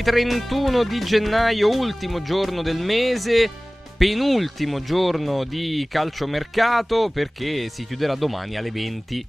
Tutti, 31 di gennaio, ultimo giorno del mese, penultimo giorno di calciomercato perché si chiuderà domani alle 20.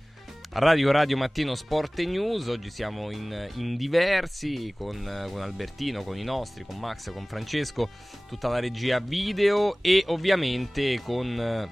Radio Radio Mattino Sport e News, oggi siamo in, in diversi con, con, Albertino, con i nostri, con Max, con Francesco, tutta la regia video e ovviamente con eh,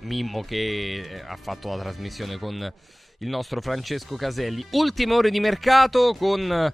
Mimmo che eh, ha fatto la trasmissione con il nostro Francesco Caselli. Ultime ore di mercato con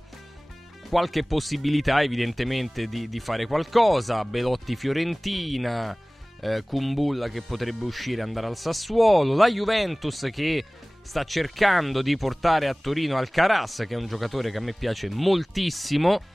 qualche possibilità evidentemente di, di fare qualcosa. Belotti Fiorentina, eh, Kumbulla che potrebbe uscire e andare al Sassuolo, la Juventus che sta cercando di portare a Torino Alcaraz che è un giocatore che a me piace moltissimo.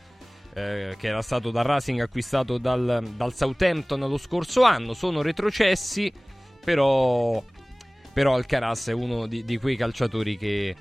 Eh, che era stato da Racing acquistato dal, dal Southampton lo scorso anno. Sono retrocessi, però però Alcaraz è uno di, di quei calciatori che,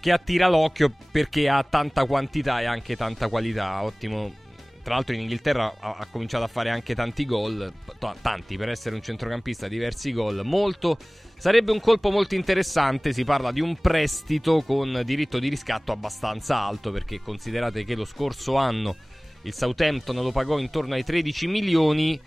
che attira l'occhio perché ha tanta quantità e anche tanta qualità. Ottimo. Tra l'altro in Inghilterra ha, ha cominciato a fare anche tanti gol, t- tanti per essere un centrocampista, diversi gol. Molto sarebbe un colpo molto interessante, si parla di un prestito con diritto di riscatto abbastanza alto perché considerate che lo scorso anno il Southampton lo pagò intorno ai 13 milioni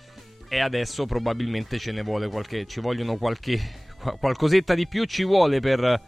e adesso probabilmente ce ne vuole qualche, ci vogliono qualche, qualcosetta di più ci vuole per,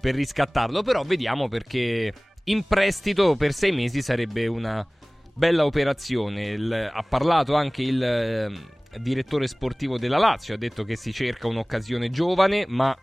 per riscattarlo, però vediamo perché in prestito per sei mesi sarebbe una bella operazione. Il, ha parlato anche il eh, direttore sportivo della Lazio, ha detto che si cerca un'occasione giovane, ma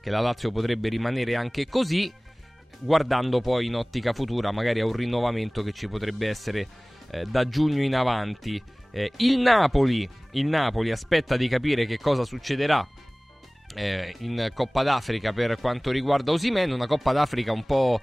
che la Lazio potrebbe rimanere anche così, guardando poi in ottica futura magari a un rinnovamento che ci potrebbe essere eh, da giugno in avanti. Eh, il, Napoli, il Napoli aspetta di capire che cosa succederà eh, in Coppa d'Africa per quanto riguarda Osimen, una Coppa d'Africa un po'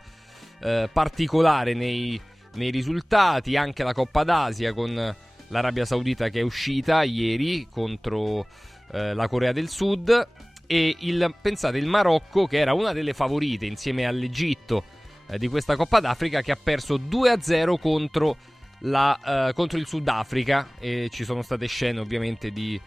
eh, particolare nei, nei, risultati, anche la Coppa d'Asia con l'Arabia Saudita che è uscita ieri contro eh, la Corea del Sud e il, pensate il Marocco che era una delle favorite insieme all'Egitto eh, di questa Coppa d'Africa che ha perso 2-0 contro la, uh, contro il Sudafrica. E ci sono state scene ovviamente di,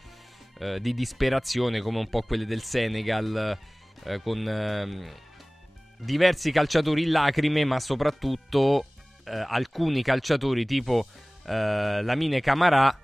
uh, di disperazione come un po' quelle del Senegal uh, con ehm, diversi calciatori in lacrime ma soprattutto alcuni calciatori tipo Lamine Camarà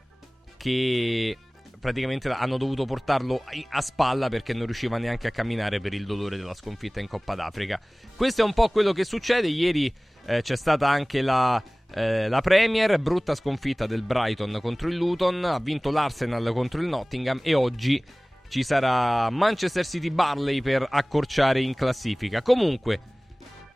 che praticamente hanno dovuto portarlo a spalla perché non riusciva neanche a camminare per il dolore della sconfitta in Coppa d'Africa. Questo è un po' quello che succede. Ieri eh, c'è stata anche la eh, la Premier, brutta sconfitta del Brighton contro il Luton, ha vinto l'Arsenal contro il Nottingham e oggi ci sarà Manchester City Barley per accorciare in classifica. Comunque,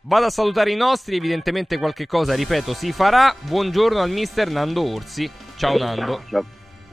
vado a salutare i nostri, evidentemente qualche cosa, ripeto, si farà. Buongiorno al mister Nando Orsi. Ciao Nando. Ciao,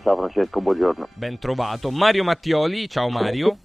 ciao Francesco, buongiorno. Ben trovato. Mario Mattioli, ciao Mario.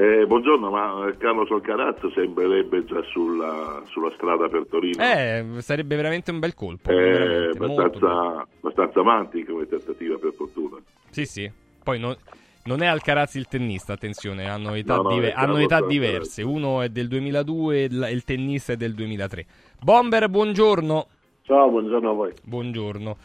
Eh, buongiorno, ma eh, Carlos Alcarazzo sembrerebbe già sulla, sulla, strada per Torino. Eh, sarebbe veramente un bel colpo. È abbastanza, abbastanza avanti come trattativa per fortuna. Sì, sì. Poi non, non è Alcaraz il tennista, attenzione, hanno età, no, no, dive- hanno età diverse. Uno è del 2002 e il tennista è del 2003. Bomber, buongiorno. Ciao, buongiorno a voi. Buongiorno.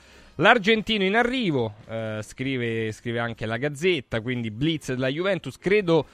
L'Argentino in arrivo, eh, scrive, scrive anche la Gazzetta, quindi Blitz della Juventus. Credo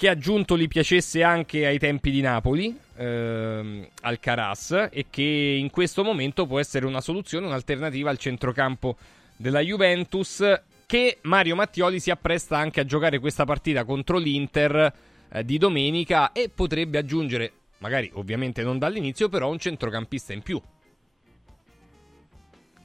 che aggiunto gli piacesse anche ai tempi di Napoli, ehm, al Caras, e che in questo momento può essere una soluzione, un'alternativa al centrocampo della Juventus, che Mario Mattioli si appresta anche a giocare questa partita contro l'Inter eh, di domenica e potrebbe aggiungere, magari ovviamente non dall'inizio, però un centrocampista in più.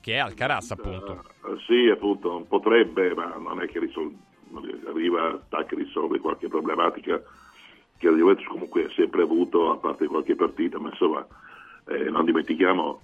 Che è Alcaraz, appunto. Uh, sì, appunto, potrebbe, ma non è che risolve arriva, attacca, risolve qualche problematica che la Juventus comunque ha sempre avuto, a parte qualche partita, ma insomma eh, non dimentichiamo,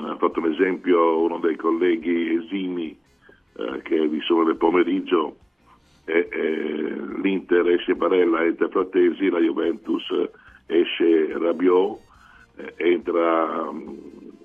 ha fatto un esempio uno dei colleghi esimi eh, che vi sono nel pomeriggio, eh, l'Inter esce Barella, entra Frattesi, la Juventus esce Rabiot, eh, entra um,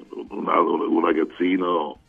un, un ragazzino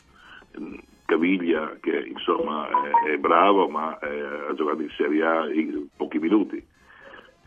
Caviglia che insomma è, bravo ma è, ha giocato in Serie A in pochi minuti.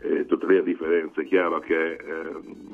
Eh, tutte le differenze, è chiaro che eh,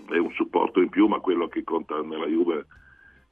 è un supporto in più, ma quello che conta nella Juve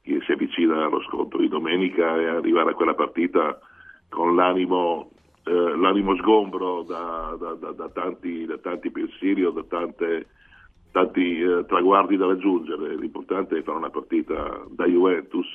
che si avvicina allo scontro di domenica è arrivare a quella partita con l'animo, eh, l'animo sgombro da, da, da, da, tanti, da tanti pensieri o da tante tanti eh, traguardi da raggiungere, l'importante è fare una partita da Juventus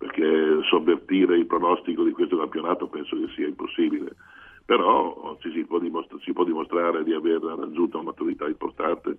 perché sovvertire il pronostico di questo campionato penso che sia impossibile, però ci si può, dimostra- si può dimostrare di aver raggiunto una maturità importante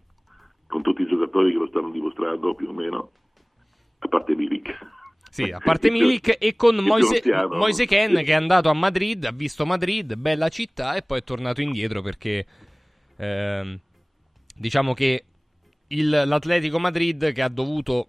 con tutti i giocatori che lo stanno dimostrando più o meno, a parte Milik. Sì, a parte Milik e con Moise, Moise Ken che è andato a Madrid, ha visto Madrid, bella città e poi è tornato indietro perché ehm, diciamo che il, l'Atletico Madrid che ha dovuto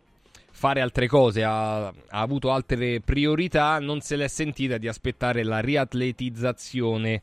fare altre cose, ha, ha, avuto altre priorità, non se l'è sentita di aspettare la riatletizzazione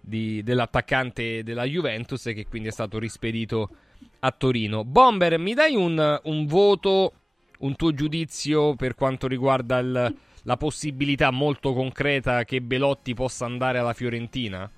di, dell'attaccante della Juventus che quindi è stato rispedito a Torino. Bomber, mi dai un, un voto, un tuo giudizio per quanto riguarda il, la possibilità molto concreta che Belotti possa andare alla Fiorentina?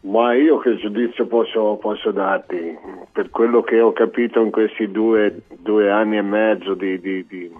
Ma io che giudizio posso, posso, darti? Per quello che ho capito in questi due, due anni e mezzo di, di, di,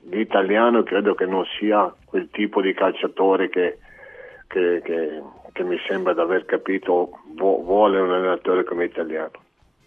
di, italiano, credo che non sia quel tipo di calciatore che, che, che, che mi sembra di aver capito vuole un allenatore come italiano.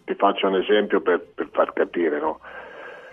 Ti faccio un esempio per, per far capire. No?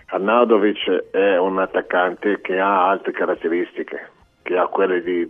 Arnaudovic è un attaccante che ha altre caratteristiche, che ha quelle di,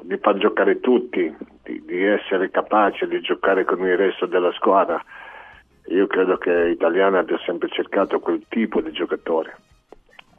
di, di far giocare tutti, di, di, essere capace di giocare con il resto della squadra. Io credo che l'italiano abbia sempre cercato quel tipo di giocatore,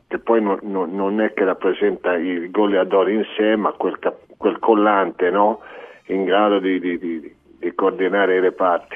che poi non, non, non è che rappresenta il goleador in sé, ma quel, quel collante no? in grado di, di, coordinare i reparti.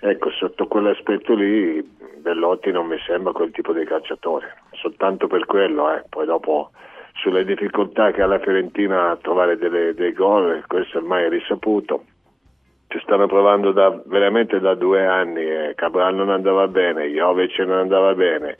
Ecco, sotto quell'aspetto lì Bellotti non mi sembra quel tipo di calciatore, soltanto per quello, eh. poi dopo sulle difficoltà che ha la Fiorentina a trovare delle, dei gol, questo ormai è risaputo. Ci stanno provando da, veramente da due anni, eh. Cabral non andava bene, Jovic non andava bene,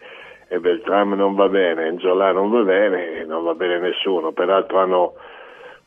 e Beltram non va bene, Enzola non va bene, non va bene nessuno. Peraltro hanno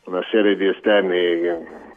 una serie di esterni,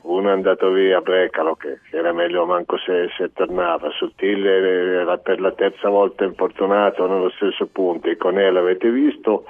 uno è andato via, Brecalo, che, era meglio manco se, se tornava, Sottile era per la terza volta infortunato nello stesso punto, e con Conel avete visto,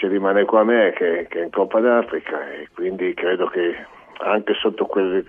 ci rimane qua me che, che, è in Coppa d'Africa e quindi credo che anche, quel,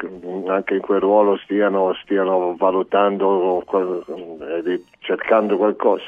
anche in quel ruolo stiano, stiano valutando, eh, cercando qualcosa.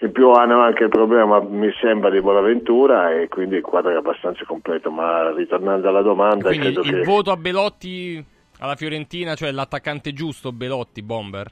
In più hanno anche il problema, mi sembra, di Bonaventura e quindi il quadro è abbastanza completo. Ma ritornando alla domanda, quindi credo il che... voto a Belotti alla Fiorentina, cioè l'attaccante giusto Belotti, Bomber?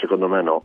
Secondo me no.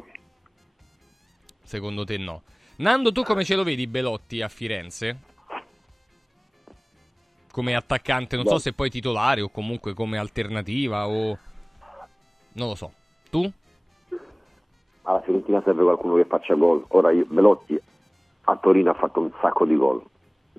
Secondo te no. Nando, tu come ce lo vedi Belotti a Firenze? Come attaccante, non Beh. so se poi titolare o comunque come alternativa o... Non lo so. Tu? Alla Fiorentina serve qualcuno che faccia gol. Ora io, Belotti a Torino ha fatto un sacco di gol.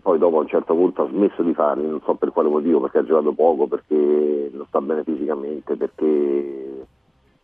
Poi dopo a un certo punto ha smesso di farli, non so per quale motivo, perché ha giocato poco, perché non sta bene fisicamente, perché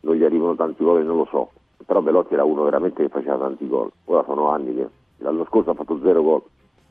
non gli arrivano tanti gol non lo so però Belotti era uno veramente che faceva tanti gol, ora sono anni che l'anno scorso ha fatto zero gol,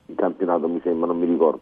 in campionato mi sembra, non mi ricordo,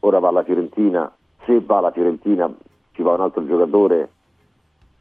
ora va alla Fiorentina, se va alla Fiorentina ci va un altro giocatore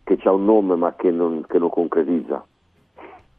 che ha un nome ma che non, che non concretizza.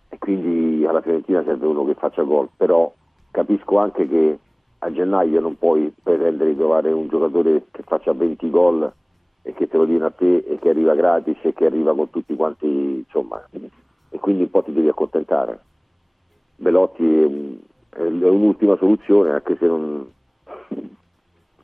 E quindi alla Fiorentina serve uno che faccia gol, però capisco anche che a gennaio non puoi pretendere di trovare un giocatore che faccia 20 gol e che te lo diano a te e che arriva gratis e che arriva con tutti quanti, insomma, e quindi un po' ti devi accontentare. Belotti è, un'ultima soluzione, anche se non,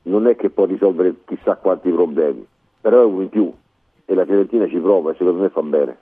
non è che può risolvere chissà quanti problemi, però è uno in più e la Fiorentina ci prova e secondo me fa bene.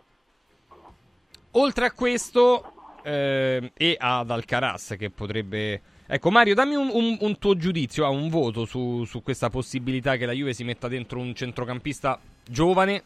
Oltre a questo eh, e ad Alcaraz che potrebbe Ecco, Mario, dammi un, un, un tuo giudizio, ah, un voto su, su, questa possibilità che la Juve si metta dentro un centrocampista giovane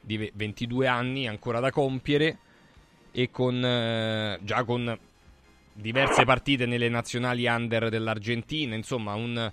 di 22 anni, ancora da compiere, e con eh, già con diverse partite nelle nazionali under dell'Argentina, insomma, un,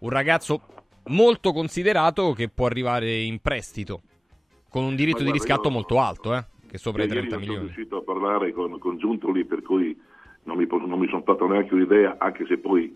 un ragazzo molto considerato che può arrivare in prestito con un diritto guarda, di riscatto io, molto alto, eh, che sopra i 30 milioni. Sono riuscito a parlare con, con Giuntoli, per cui non mi, non mi sono fatto neanche un'idea, anche se poi,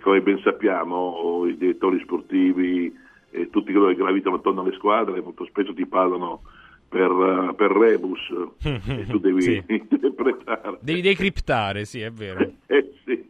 come ben sappiamo, i direttori sportivi e tutti coloro che gravitano attorno alle squadre molto spesso ti parlano per, per rebus e tu devi sì. interpretare. Devi decriptare, sì, è vero. eh sì,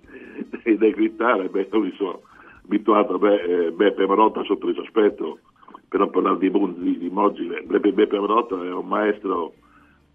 devi decriptare, beh, io mi sono abituato, beh, eh, Beppe Marotta sotto il sospetto per non parlare di, di, di Mogile, Beppe Peverotto è un maestro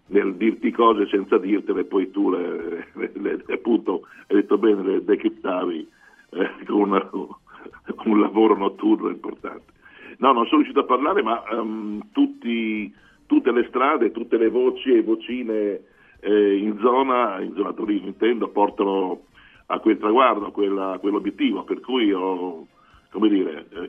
nel dirti cose senza dirtele, poi tu le, le, le, appunto, hai detto bene, le decriptavi eh, con una, un lavoro notturno importante. No, non sono riuscito a parlare, ma um, tutti, tutte le strade, tutte le voci e vocine eh, in zona, in zona Torino intendo, portano a quel traguardo, a, quella, a quell'obiettivo, per cui ho, come dire, eh,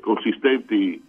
consistenti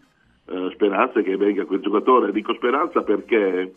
eh, speranze che venga quel giocatore. Dico speranza perché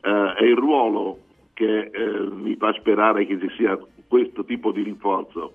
eh, è il ruolo che eh, mi fa sperare che ci sia questo tipo di rinforzo,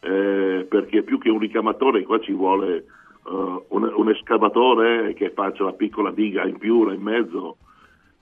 eh, perché più che un ricamatore qua ci vuole uh, un, un, escavatore che faccia una piccola diga in più, in mezzo,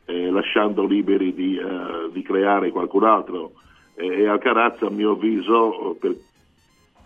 eh, lasciando liberi di, uh, di, creare qualcun altro. E, e Alcarazza, a mio avviso, per,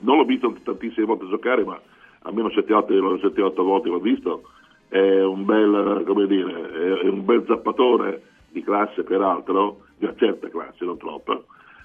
non l'ho visto tantissime volte giocare, ma almeno 7-8 volte l'ho visto, è un bel, dire, è un bel zappatore di classe peraltro, di una certa classe, non troppa,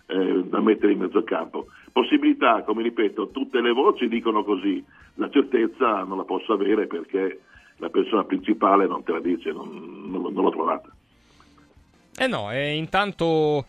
eh, da mettere in mezzo campo. Possibilità, come ripeto, tutte le voci dicono così, la certezza non la posso avere perché la persona principale non te la dice, non, non, non l'ho trovata. Eh no, e intanto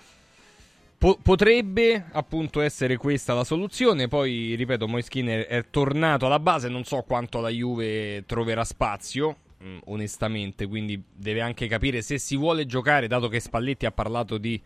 po- potrebbe appunto essere questa la soluzione. Poi, ripeto, Moiskin è, è tornato alla base, non so quanto la Juve troverà spazio. Mm, onestamente, quindi deve anche capire se si vuole giocare, dato che Spalletti ha parlato di,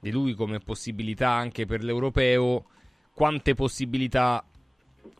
di lui come possibilità anche per l'europeo, quante possibilità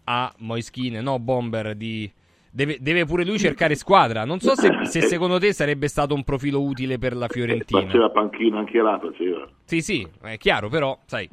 ha Moischine, no Bomber, di... Deve, deve, pure lui cercare squadra. Non so se, se, secondo te sarebbe stato un profilo utile per la Fiorentina. Faceva panchina anche là, faceva. Sì, sì, è chiaro, però, sai,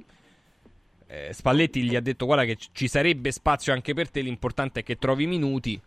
eh, Spalletti gli ha detto guarda che ci sarebbe spazio anche per te, l'importante è che trovi minuti.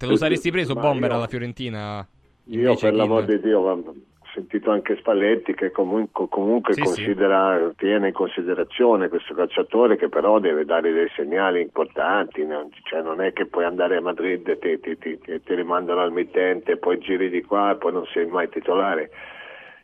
Te lo saresti preso Bomber io, alla Fiorentina? Io per l'amor di Dio ho sentito anche Spalletti che comunque, comunque sì, considera, sì. tiene in considerazione questo calciatore che però deve dare dei segnali importanti, cioè non è che puoi andare a Madrid e ti, ti, ti, ti rimandano al mittente, poi giri di qua e poi non sei mai titolare.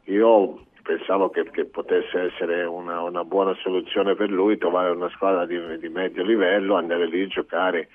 Io pensavo che, che potesse essere una, una, buona soluzione per lui trovare una squadra di, di medio livello, andare lì a giocare.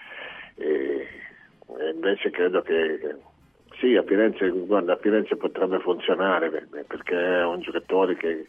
E invece credo che sì, a Firenze, guarda, a Firenze potrebbe funzionare perché è un giocatore che,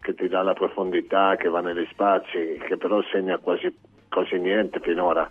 che, ti dà la profondità, che va negli spazi, che però segna quasi, quasi niente finora,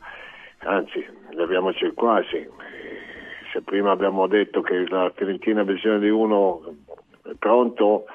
anzi, leviamoci il quasi. Se prima abbiamo detto che la Fiorentina ha bisogno di uno pronto,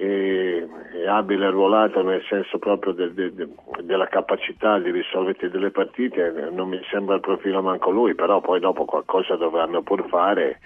e, è abile e ruolato nel senso proprio de, de, de, della capacità di risolvere delle partite, non mi sembra il profilo manco lui, però poi dopo qualcosa dovranno pur fare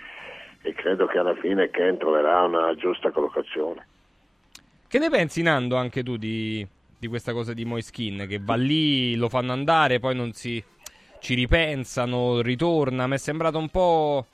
e credo che alla fine Ken troverà una giusta collocazione. Che ne pensi Nando anche tu di, di questa cosa di Moiskin che va lì, lo fanno andare, poi non si ci ripensano, ritorna, mi è sembrato un po'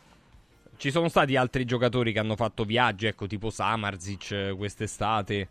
Ci sono stati altri giocatori che hanno fatto viaggi, ecco, tipo Samarzic quest'estate,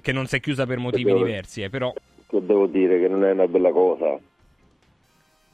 che non si è chiusa per motivi devo, diversi, eh, però... Che devo dire che non è una bella cosa.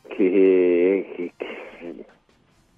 Che, che,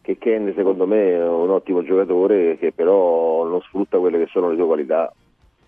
che Ken secondo me è un ottimo giocatore che però non sfrutta quelle che sono le sue qualità.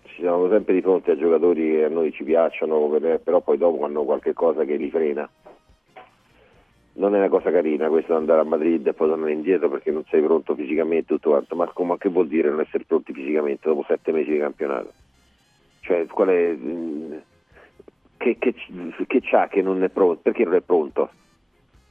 Ci siamo sempre di fronte a giocatori che a noi ci piacciono, però poi dopo hanno qualche cosa che li frena non è una cosa carina questo andare a Madrid e poi tornare indietro perché non sei pronto fisicamente tutto quanto, ma come, che vuol dire non essere pronti fisicamente dopo sette mesi di campionato? Cioè, qual è, mm, che, che, che c'ha che non è pronto? Perché non è pronto?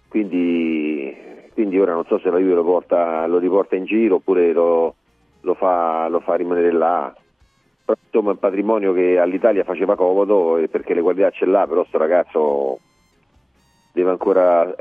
Quindi, quindi ora non so se la Juve lo, porta, lo riporta in giro oppure lo, lo, fa, lo fa rimanere là. Insomma è un patrimonio che all'Italia faceva comodo perché le qualità ce l'ha, però sto ragazzo deve ancora,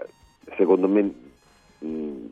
secondo me, mh, mm,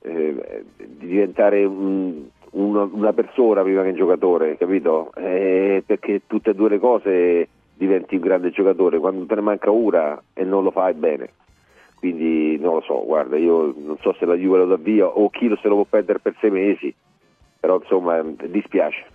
eh, diventare un, una, una, persona prima che un giocatore, capito? Eh, perché tutte e due le cose diventi un grande giocatore, quando te ne manca una e non lo fai bene. Quindi non lo so, guarda, io non so se la Juve lo dà via o chi lo se lo può perdere per sei mesi, però insomma dispiace.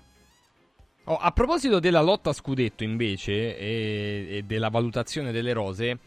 Oh, a proposito della lotta a scudetto invece e, e della valutazione delle rose,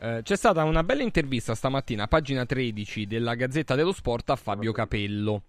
eh, c'è stata una bella intervista stamattina, pagina 13 della Gazzetta dello Sport, a Fabio Capello,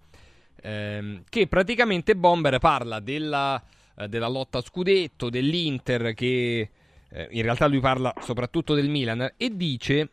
ehm, che praticamente Bomber parla della, eh, della lotta a scudetto, dell'Inter, che eh, in realtà lui parla soprattutto del Milan, e dice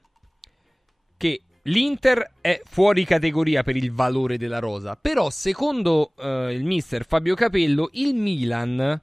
che L'Inter è fuori categoria per il valore della rosa, però secondo eh, il mister Fabio Capello il Milan,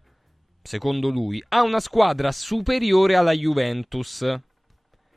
secondo lui, ha una squadra superiore alla Juventus.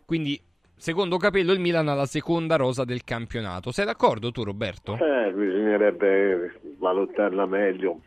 Quindi, secondo Capello, il Milan ha la seconda rosa del campionato. Sei d'accordo tu, Roberto? Eh, bisognerebbe valutarla meglio,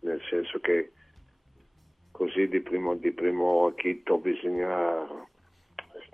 nel senso che così di primo, di primo acchitto bisogna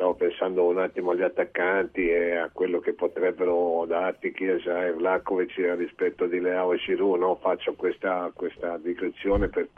stavo pensando un attimo agli attaccanti e a quello che potrebbero darti Chiesa e Vlakovic rispetto di Leao e Giroud, no? faccio questa, questa digressione per,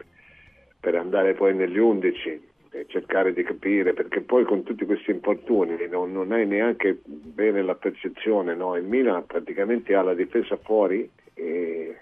per, andare poi negli 11 e cercare di capire, perché poi con tutti questi infortuni no? non hai neanche bene la percezione, no? il Milan praticamente ha la difesa fuori e,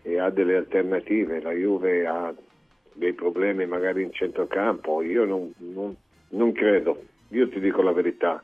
e ha delle alternative, la Juve ha dei problemi magari in centrocampo, io non, non, non credo, io ti dico la verità,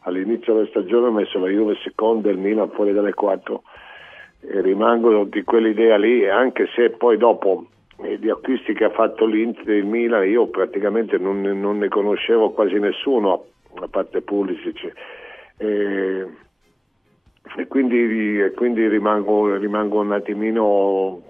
all'inizio della stagione ho messo la Juve seconda e il Milan fuori dalle quattro e rimango di quell'idea lì, anche se poi dopo eh, gli acquisti che ha fatto l'Inter il Milan io praticamente non, non, ne conoscevo quasi nessuno, a parte Pulisic. E, e quindi, e quindi rimango, rimango, un attimino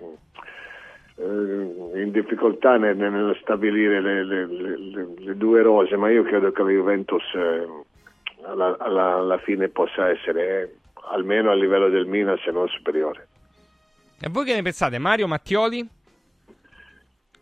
eh, in difficoltà nel, nel stabilire le, le, le, le, due rose, ma io credo che la Juventus eh, alla, alla, alla, fine possa essere eh, almeno a livello del Milan, se non superiore. E voi che ne pensate, Mario Mattioli?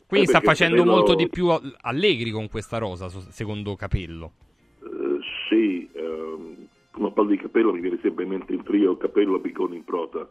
Quindi eh sta facendo Capello... molto di più Allegri con questa rosa, secondo Capello. Uh, sì, uh, come parlo di Capello mi viene sempre in mente il trio Capello, Bigoni in prota.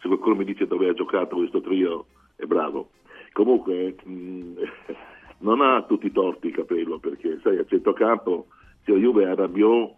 Se qualcuno mi dice dove ha giocato questo trio, è bravo. Comunque mh, mm, non ha tutti i torti Capello perché sai a centrocampo sia Juve ha Rabiot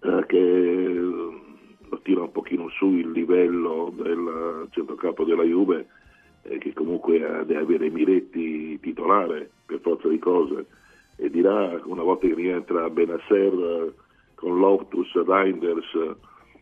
eh, che lo tira un pochino su il livello del centrocampo della Juve eh, che comunque deve avere Miretti titolare per forza di cose e dirà una volta che rientra Benasser eh, con Loftus, Reinders eh,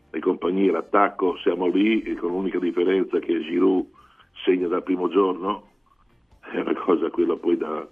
e compagnia l'attacco siamo lì e con l'unica differenza che Giroud segna dal primo giorno, è una cosa quella poi da,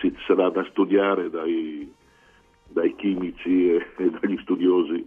si sarà da studiare dai, dai chimici e, e, dagli studiosi.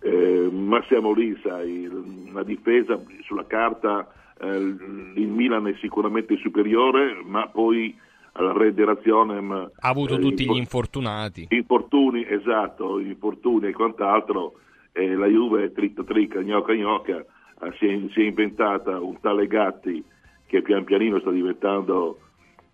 Eh, ma siamo lì, sai, la difesa sulla carta, eh, il Milan è sicuramente superiore, ma poi alla redazione ha avuto eh, tutti gli infortunati. Infortuni, esatto, infortuni e quant'altro. Eh, la Juve tricca tricca, gnocca gnocca eh, si, è, si, è, inventata un tale Gatti che pian pianino sta diventando,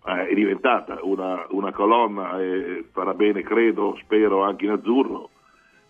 eh, è diventata una, una, colonna e farà bene, credo, spero, anche in azzurro,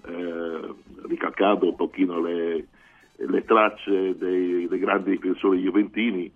eh, ricalcando un pochino le, le tracce dei, dei, grandi difensori juventini,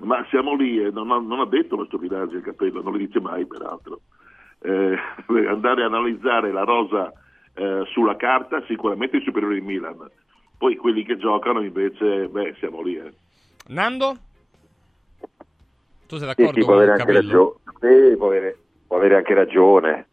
ma siamo lì e non ha, non ha detto una stupidaggine il capello, non lo dice mai peraltro. Eh, andare a analizzare la rosa eh, sulla carta sicuramente è superiore di Milan poi quelli che giocano invece, beh, siamo lì. Eh. Nando? Tu sei d'accordo sì, sì, può avere, anche ragione. Sì, può, avere, può avere anche ragione,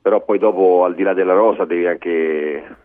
però poi dopo al di là della rosa devi anche,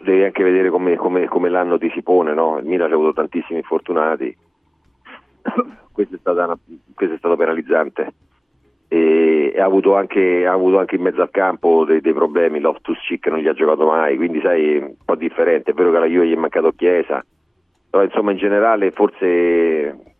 devi anche vedere come, come, come, l'anno ti si pone, no? Il Milan ha avuto tantissimi infortunati, questo è, una, questo è stato penalizzante. E ha avuto anche, ha avuto anche in mezzo al campo dei, dei problemi, Loftus Cheek non gli ha giocato mai, quindi sai, un po' differente, è vero che alla Juve gli è mancato Chiesa, però insomma in generale forse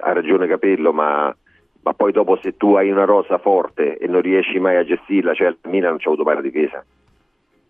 ha ragione Capello, ma, ma, poi dopo se tu hai una rosa forte e non riesci mai a gestirla, cioè il Milan non c'ha avuto mai la difesa,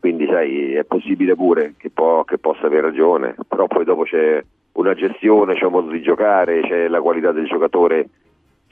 quindi sai, è possibile pure che, può, che possa avere ragione, però poi dopo c'è una gestione, c'è un modo di giocare, c'è la qualità del giocatore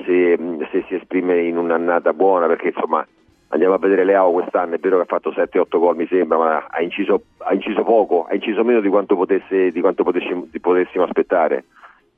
se, se, si esprime in un'annata buona, perché insomma andiamo a vedere Leao quest'anno, è vero che ha fatto 7-8 gol mi sembra, ma ha inciso, ha inciso poco, ha inciso meno di quanto, potesse, di quanto potessimo, potessimo, aspettare,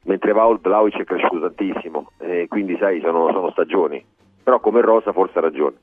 mentre Vlaovic è cresciuto tantissimo, e quindi sai sono, sono stagioni, però come Rosa forse ha ragione.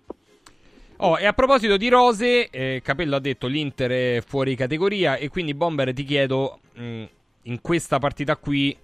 Oh, e a proposito di rose, eh, Capello ha detto l'Inter è fuori categoria e quindi Bomber ti chiedo mh, in questa partita qui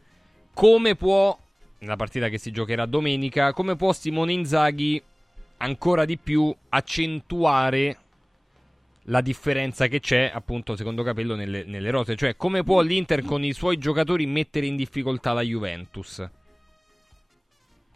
come può nella partita che si giocherà domenica, come può Simone Inzaghi ancora di più accentuare la differenza che c'è, appunto, secondo Capello, nelle, nelle rose. Cioè, come può l'Inter con i suoi giocatori mettere in difficoltà la Juventus?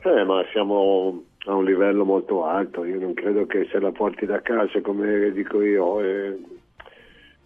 Eh, ma siamo a un livello molto alto. Io non credo che se la porti da casa, come dico io, eh,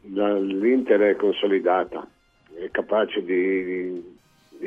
l'Inter è consolidata, è capace di, di,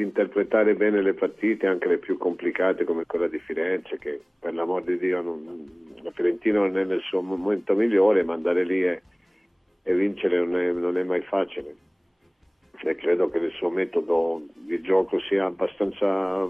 interpretare bene le partite, anche le più complicate come quella di Firenze, che per l'amor di Dio non, la Fiorentina non è nel suo momento migliore, ma andare lì e, e vincere non è, non è mai facile. E credo che il suo metodo di gioco sia abbastanza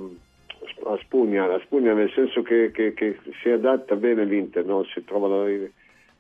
a spugna, a spugna nel senso che, che, che, si adatta bene l'Inter, no? si trova la,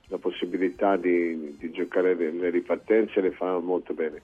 la possibilità di, di, giocare le, le ripartenze, le fa molto bene,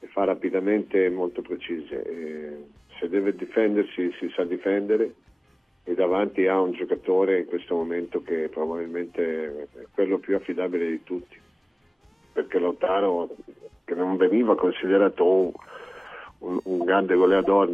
le fa rapidamente e molto precise. E se deve difendersi si sa difendere e davanti ha un giocatore in questo momento che probabilmente è quello più affidabile di tutti, perché Lottaro che non veniva considerato un, un, grande goleador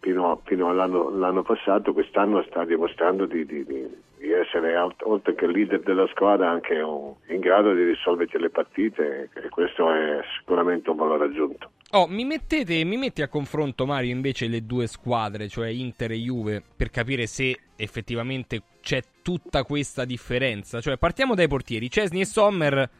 fino, fino all'anno, passato, quest'anno sta dimostrando di, di, di, di essere, oltre che leader della squadra, anche un, in grado di risolvere le partite e questo è sicuramente un valore aggiunto. Oh, mi, mettete, mi metti a confronto, Mario, invece le due squadre, cioè Inter e Juve, per capire se effettivamente c'è tutta questa differenza. Cioè, partiamo dai portieri. Cesni e Sommer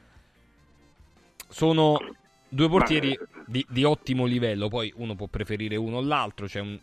sono Due portieri di, di, ottimo livello, poi uno può preferire uno o l'altro, c'è, un,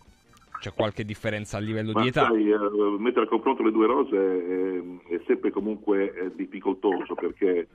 c'è qualche differenza a livello Ma di età. Sai, uh, mettere a confronto le due rose è, è sempre comunque difficoltoso perché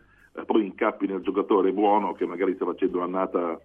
poi incappi nel giocatore buono che magari sta facendo un'annata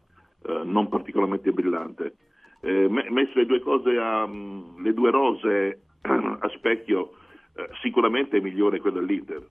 non particolarmente brillante. Eh, messe le due cose a, um, le due rose a specchio, sicuramente è migliore quella dell'Inter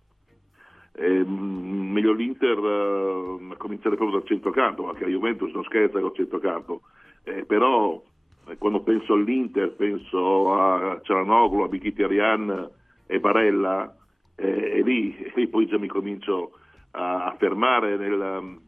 eh, meglio l'Inter uh, a cominciare proprio dal centrocampo, anche la Juventus non scherza col centrocampo, eh, però eh, quando penso all'Inter penso a Cialanoglu, a Mkhitaryan e Barella eh, e lì, e lì, poi già mi comincio a, a fermare nel,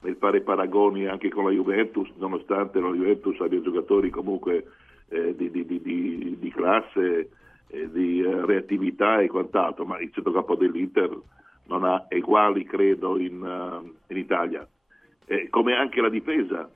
nel, fare paragoni anche con la Juventus, nonostante la Juventus abbia giocatori comunque eh, di, di, di, di, classe, di eh, reattività e quant'altro, ma il centrocampo dell'Inter non ha eguali credo in, uh, in Italia, eh, come anche la difesa,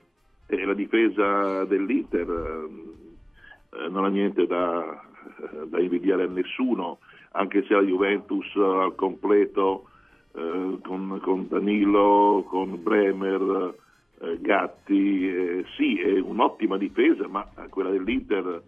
eh, la difesa dell'Inter eh, non ha niente da, da, invidiare a nessuno, anche se la Juventus al completo eh, con, con, Danilo, con Bremer, eh, Gatti, sì è un'ottima difesa, ma quella dell'Inter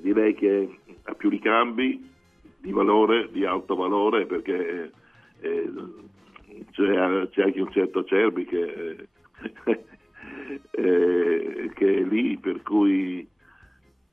direi che ha più ricambi di valore, di alto valore, perché eh, c'è, c'è, anche un certo Cerbi che, eh, che, è lì, per cui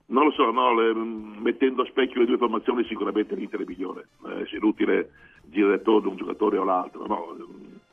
non lo so, no, le, mettendo a specchio le due formazioni sicuramente l'Inter è migliore, eh, se è inutile girare attorno un giocatore o l'altro, no,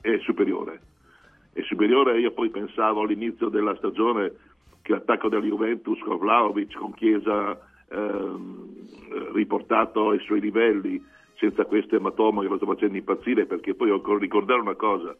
è superiore. È superiore, io poi pensavo all'inizio della stagione che l'attacco della Juventus con Vlaovic, con Chiesa ehm, riportato ai suoi livelli, senza questo ematoma che lo sto facendo impazzire, perché poi ancora ricordare una cosa,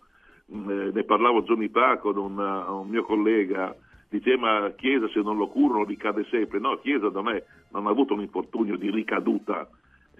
mm, eh, ne parlavo giorni fa con una, un mio collega, diceva Chiesa se non lo curano ricade sempre, no, Chiesa da me non ha avuto un infortunio di ricaduta,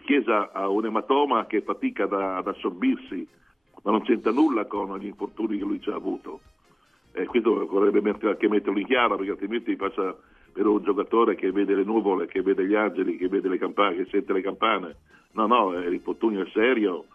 Chiesa ha un ematoma che fatica da, ad assorbirsi, ma non c'entra nulla con gli infortuni che lui ci ha avuto. E questo vorrebbe anche metterlo in chiaro, perché altrimenti passa per un giocatore che vede le nuvole, che vede gli angeli, che vede le campane, che sente le campane. No, no, l'infortunio è serio,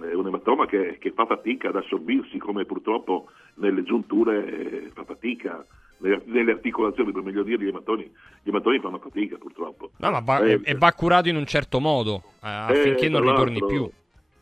è un ematoma che, che, fa fatica ad assorbirsi, come purtroppo nelle giunture eh, fa fatica. Nelle, articolazioni, per meglio dire, gli ematoni, gli ematoni fanno fatica purtroppo. No, ma va, eh, e va curato in un certo modo eh, affinché non ritorni più.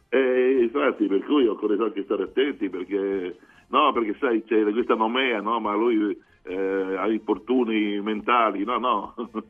Eh, infatti, per cui occorre anche stare attenti perché, no, perché sai, c'è questa nomea, no, ma lui eh, ha infortuni mentali, no, no,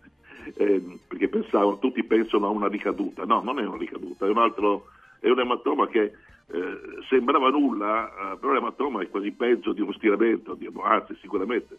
eh, perché pensavo, tutti pensano a una ricaduta, no, non è una ricaduta, è un altro, è un ematoma che eh, sembrava nulla, eh, però l'ematoma è quasi peggio di uno stiramento, anzi sicuramente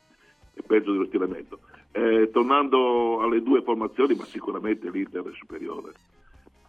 è peggio di uno stiramento. Eh, tornando alle due formazioni, ma sicuramente l'Inter è superiore.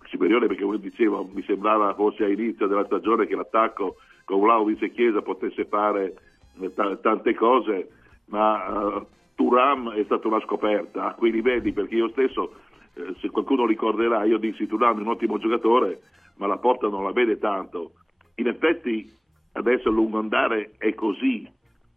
Superiore perché come dicevo, mi sembrava forse all'inizio della stagione che l'attacco con Vlaovic e Chiesa potesse fare eh, t- tante cose, ma uh, Turam è stata una scoperta a quei livelli perché io stesso, eh, se qualcuno ricorderà, io dissi Turam è un ottimo giocatore, ma la porta non la vede tanto. In effetti adesso a lungo andare è così,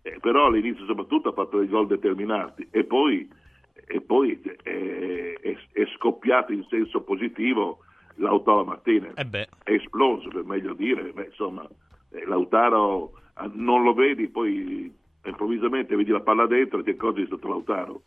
eh, però all'inizio soprattutto ha fatto dei gol determinati e poi, e poi è, è, è, scoppiato in senso positivo Lautaro Martinez. Eh è esploso per meglio dire, Beh, insomma, eh, Lautaro non lo vedi, poi improvvisamente vedi la palla dentro e ti accorgi sotto Lautaro.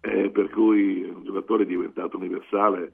Eh, per cui un giocatore è diventato universale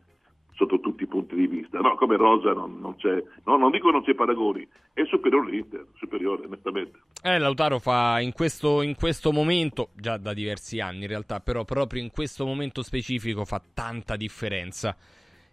sotto tutti i punti di vista. No, come Rosa non, non c'è, no, non dico non c'è paragoni, è superiore l'Inter, superiore onestamente. Eh, Lautaro fa in questo, in questo momento, già da diversi anni in realtà, però proprio in questo momento specifico fa tanta differenza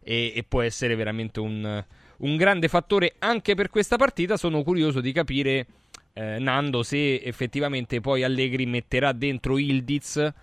e, e può essere veramente un, un, grande fattore anche per questa partita. Sono curioso di capire, eh, Nando, se effettivamente poi Allegri metterà dentro Ildiz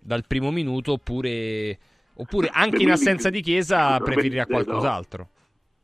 dal primo minuto oppure Oppure anche in assenza di Chiesa preferirà qualcos'altro?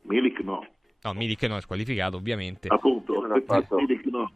Milik no. No, Milik no è squalificato ovviamente. Appunto, Milik no.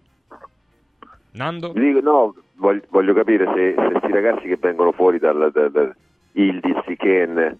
Nando? Dico, no, voglio, voglio, capire se questi ragazzi che vengono fuori dal, dal, dal Ildiz, Ken,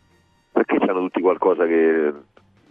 perché hanno tutti qualcosa che...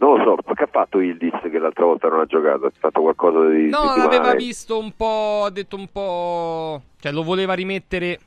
Non lo so, perché ha fatto Ildiz che l'altra volta non ha giocato? Ha fatto qualcosa di... No, l'aveva visto un po', ha detto un po'... Cioè lo voleva rimettere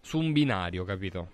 su un binario, capito?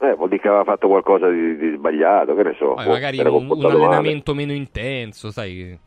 Eh, vuol dire che aveva fatto qualcosa di, di sbagliato, che ne so. Vabbè, magari un, un allenamento male. meno intenso, sai.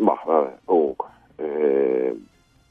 Ma vabbè, comunque. Eh,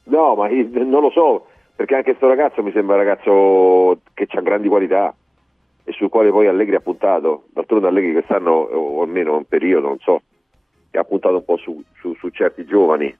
no, ma io, non lo so, perché anche questo ragazzo mi sembra un ragazzo che ha grandi qualità e sul quale poi Allegri ha puntato. D'altronde Allegri quest'anno, o almeno un periodo, non so, ha puntato un po' su, su, su certi giovani.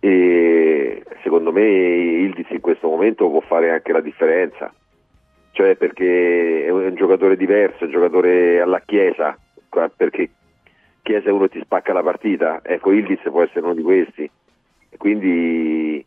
E secondo me Ildiz in questo momento può fare anche la differenza. Cioè perché è un giocatore diverso, è un giocatore alla Chiesa, perché Chiesa è uno ti spacca la partita, ecco Ildiz può essere uno di questi, quindi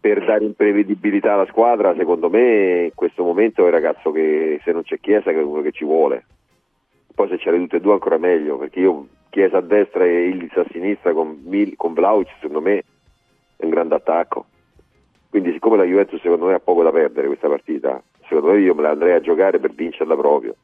per dare imprevedibilità alla squadra secondo me in questo momento è un ragazzo che se non c'è Chiesa è uno che ci vuole, poi se c'è le tutte e due ancora meglio, perché io Chiesa a destra e Ildiz a sinistra con, Mil, con Vlaovic secondo me è un grande attacco, quindi siccome la Juventus secondo me ha poco da perdere questa partita, secondo me io me la andrei a giocare per vincerla proprio.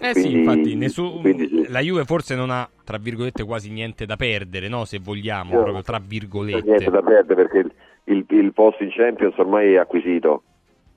Eh quindi, sì, infatti, nessun... quindi, la Juve forse non ha, tra virgolette, quasi niente da perdere, no? Se vogliamo, no, proprio tra virgolette. Niente da perdere perché il, il, il, posto in Champions ormai è acquisito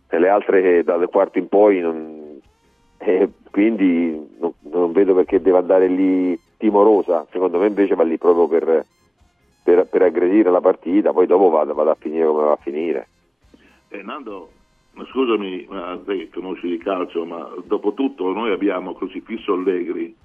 e le altre dal quarto in poi non... eh, quindi non, non, vedo perché deve andare lì timorosa, secondo me invece va lì proprio per, per, per aggredire la partita, poi dopo vada, vada a finire come va a finire. Eh, Nando, ma scusami, ma te conosci di calcio, ma dopo tutto noi abbiamo crocifisso Allegri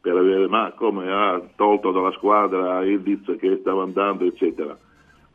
per avere, ma come ha tolto dalla squadra Ildiz che stava andando, eccetera.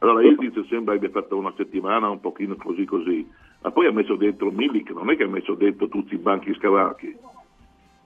Allora Ildiz sembra abbia fatto una settimana un pochino così così, ma poi ha messo dentro Milik, non è che ha messo dentro tutti i banchi scavacchi,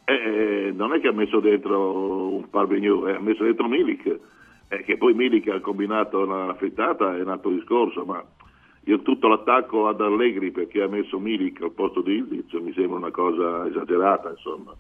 eh, non è che ha messo dentro un Parvegno, eh, ha messo dentro Milik, eh, che poi Milik ha combinato una frittata, è un altro discorso, ma io tutto l'attacco ad Allegri perché ha messo Milik al posto di Ildiz mi sembra una cosa esagerata, insomma.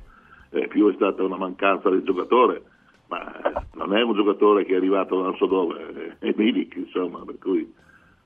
Eh, più è stata una mancanza del giocatore, ma non è un giocatore che è arrivato non so dove, è Milik, insomma, per cui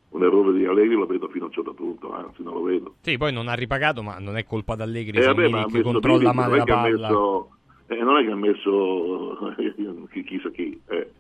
un errore di Allegri lo vedo fino a un certo punto, anzi non lo vedo. Sì, poi non ha ripagato, ma non è colpa d'Allegri eh, se vabbè, Milik controlla Milik, male la palla. Messo, eh, non è che ha messo chissà chi. Eh.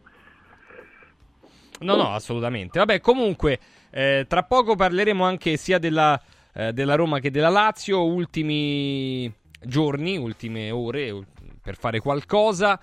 No, no, assolutamente. Vabbè, comunque eh, tra poco parleremo anche sia della, eh, della, Roma che della Lazio, ultimi giorni, ultime ore per fare qualcosa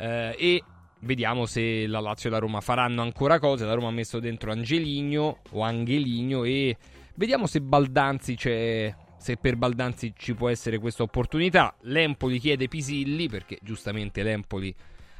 eh, e vediamo se la Lazio e la Roma faranno ancora cose. La Roma ha messo dentro Angeligno o Angeligno e vediamo se Baldanzi c'è se per Baldanzi ci può essere questa opportunità. L'Empoli chiede Pisilli perché giustamente l'Empoli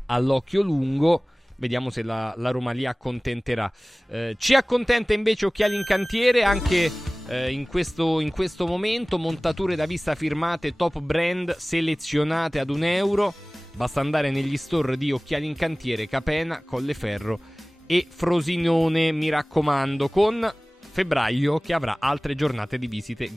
ha l'occhio lungo. Vediamo se la, la Roma li accontenterà. Eh, ci accontenta invece Occhiali in Cantiere anche eh, in, questo, in questo momento. Montature da vista firmate top brand selezionate ad un euro. Basta andare negli store di Occhiali in Cantiere, Capena, Colleferro e Frosinone, mi raccomando, con febbraio che avrà altre giornate di visite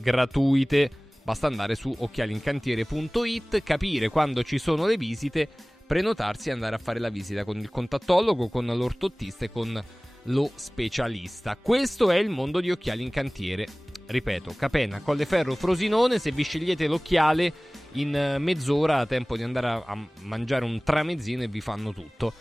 gratuite. Basta andare su occhialincantiere.it, capire quando ci sono le visite prenotarsi e andare a fare la visita con il contattologo, con l'ortottista e con lo specialista. Questo è il mondo di occhiali in cantiere. Ripeto, Capena, Colleferro, Frosinone, se vi scegliete l'occhiale in mezz'ora ha tempo di andare a, a mangiare un tramezzino e vi fanno tutto.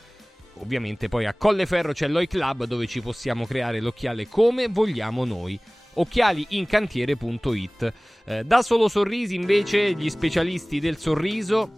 Ovviamente poi a Colleferro c'è l'Oi Club dove ci possiamo creare l'occhiale come vogliamo noi occhialiincantiere.it. Eh, da solo sorrisi invece gli specialisti del sorriso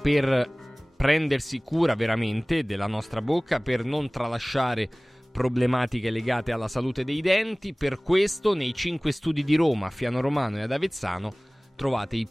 per prendersi cura veramente della nostra bocca, per non tralasciare problematiche legate alla salute dei denti. Per questo nei 5 studi di Roma, a Fiano Romano e ad Avezzano trovate i,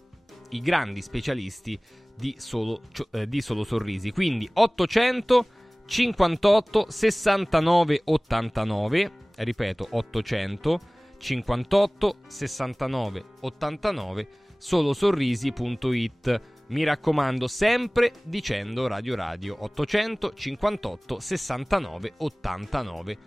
i grandi specialisti di solo, eh, di solo sorrisi. Quindi 800 58 69 89, ripeto 800 58 69 89 solosorrisi.it. Mi raccomando, sempre dicendo Radio Radio 800 58 69 89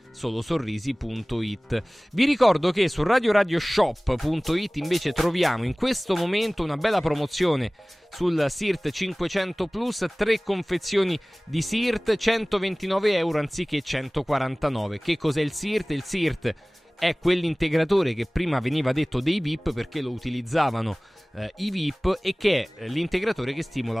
solosorrisi.it. Vi ricordo che su radioradioshop.it invece troviamo in questo momento una bella promozione sul SIRT 500 Plus, tre confezioni di SIRT, 129 euro anziché 149. Che cos'è il SIRT? Il SIRT è quell'integratore che prima veniva detto dei VIP perché lo utilizzavano eh, i VIP e che è l'integratore che stimola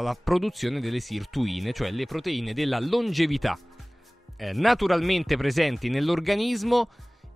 la produzione delle sirtuine, cioè le proteine della longevità eh, naturalmente presenti nell'organismo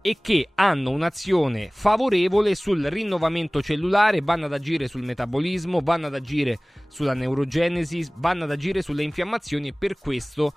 e che hanno un'azione favorevole sul rinnovamento cellulare, vanno ad agire sul metabolismo, vanno ad agire sulla neurogenesi, vanno ad agire sulle infiammazioni e per questo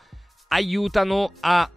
aiutano a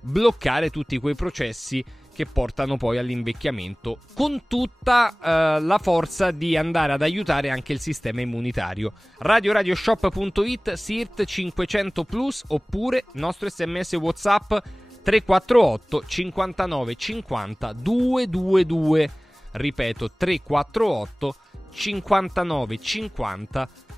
bloccare tutti quei processi che portano poi all'invecchiamento, con tutta eh, la forza di andare ad aiutare anche il sistema immunitario. RadioRadioshop.it, SIRT 500 Plus oppure nostro sms WhatsApp 348 59 50 222. Ripeto 348 59 50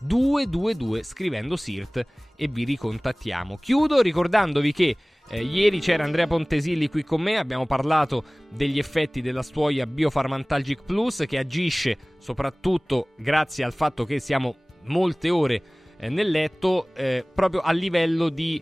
222 scrivendo SIRT e vi ricontattiamo. Chiudo ricordandovi che eh, ieri c'era Andrea Pontesilli qui con me, abbiamo parlato degli effetti della stuoia Biofarmantalgic Plus che agisce soprattutto grazie al fatto che siamo molte ore eh, nel letto eh, proprio a livello di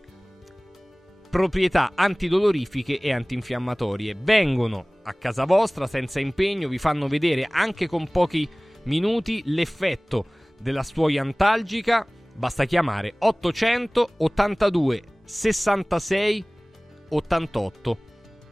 proprietà antidolorifiche e antinfiammatorie. Vengono a casa vostra senza impegno, vi fanno vedere anche con pochi minuti l'effetto della stuoia antalgica. Basta chiamare 882 66 88.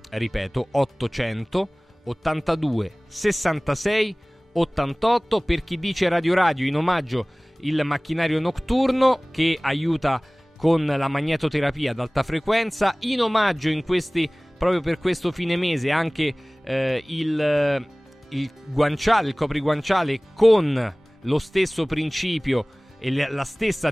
Ripeto, 800 82 66 88 per chi dice Radio Radio in omaggio il macchinario notturno che aiuta con la magnetoterapia ad alta frequenza in omaggio in questi proprio per questo fine mese anche eh, il, il guanciale il copriguanciale con lo stesso principio e la stessa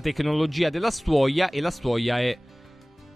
tecnologia della stuoia e la stuoia è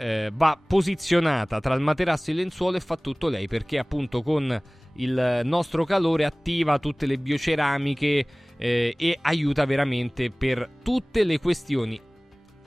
eh, va posizionata tra il materasso e il lenzuolo e fa tutto lei perché appunto con il nostro calore attiva tutte le bioceramiche eh, e aiuta veramente per tutte le questioni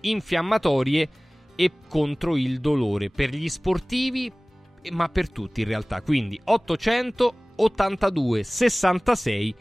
infiammatorie e contro il dolore per gli sportivi ma per tutti in realtà. Quindi 882 66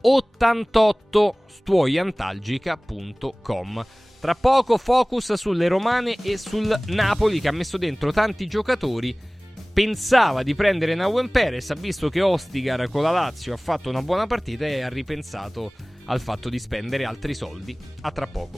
88 stuoiantalgica.com tra poco focus sulle romane e sul Napoli che ha messo dentro tanti giocatori. Pensava di prendere Nauen Perez, ha visto che Ostigar con la Lazio ha fatto una buona partita e ha ripensato al fatto di spendere altri soldi. A tra poco.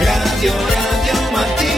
Radio Radio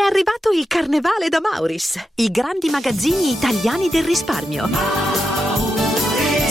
arrivato il carnevale da Mauris, i grandi magazzini italiani del risparmio.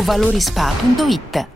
valorispa.it.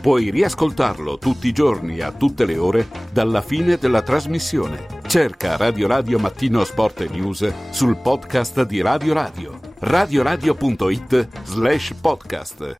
Puoi riascoltarlo tutti i giorni a tutte le ore dalla fine della trasmissione. Cerca Radio Radio Mattino Sport e News sul podcast di Radio Radio. radioradio.it slash podcast.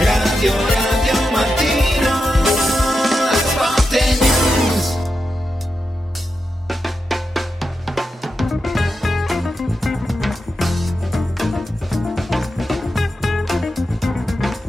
Radio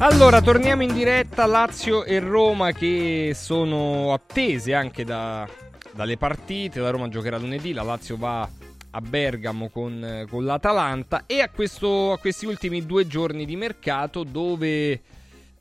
Allora, torniamo in diretta. Lazio e Roma che sono attese anche da- dalle partite. La Roma giocherà lunedì, la Lazio va a Bergamo con, con l'Atalanta e a, questo- a questi ultimi due giorni di mercato dove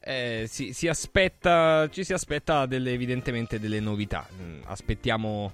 eh, si, si aspetta, ci si aspetta delle- evidentemente delle novità. Mm, Aspettiamo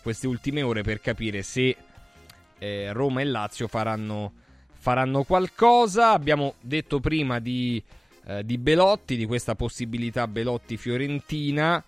queste ultime ore per capire se eh, Roma e Lazio faranno, faranno qualcosa. Abbiamo detto prima di, eh, di Belotti, di questa possibilità Belotti-Fiorentina.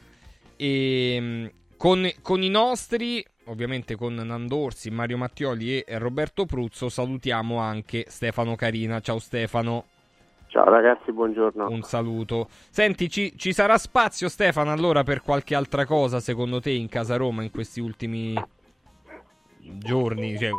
E mm, con, con i nostri, ovviamente con Nandorsi, Mario Mattioli e Roberto Pruzzo, salutiamo anche Stefano Carina. Ciao Stefano. Ciao ragazzi, buongiorno. Un saluto. Senti, ci, ci sarà spazio Stefano allora per qualche altra cosa secondo te in casa Roma in questi ultimi giorni? Cioè,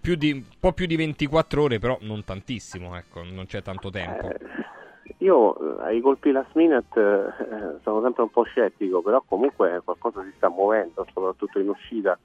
più di, un po' più di 24 ore, però non tantissimo, ecco, non c'è tanto tempo. Io eh, ai colpi last minute eh, sono sempre un po' scettico, però comunque qualcosa si sta muovendo, soprattutto in uscita,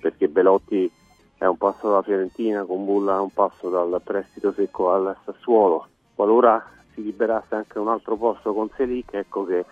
perché Belotti è un passo dalla Fiorentina, con Bulla è un passo dal prestito secco al Sassuolo. Qualora si liberasse anche un altro posto con Selic, ecco che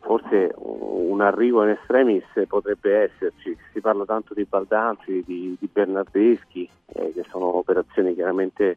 forse un arrivo in estremis potrebbe esserci. Si parla tanto di Baldanzi, di, di Bernardeschi, eh, che sono operazioni chiaramente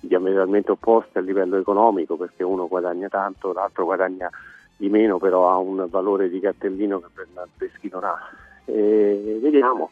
diametralmente opposte a livello economico, perché uno guadagna tanto, l'altro guadagna di meno, però ha un valore di cartellino che Bernardeschi non ha. E vediamo.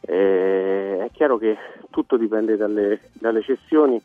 Eh, è chiaro che tutto dipende dalle, dalle cessioni,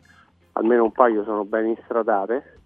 almeno un paio sono ben instradate,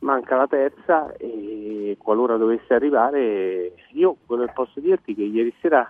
manca la terza e qualora dovesse arrivare, io quello che posso dirti che ieri sera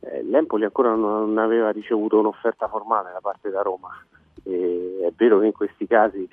eh, l'Empoli ancora non aveva ricevuto un'offerta formale da parte da Roma. E è vero che in questi casi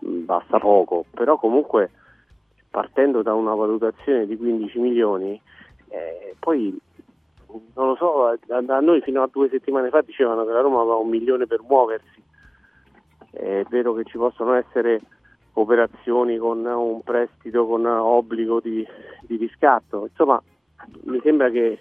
mh, basta poco, però comunque partendo da una valutazione di 15 milioni, eh, poi non lo so, a, a noi fino a due settimane fa dicevano che la Roma aveva un milione per muoversi. È vero che ci possono essere operazioni con un prestito con obbligo di, di riscatto, insomma mi sembra che,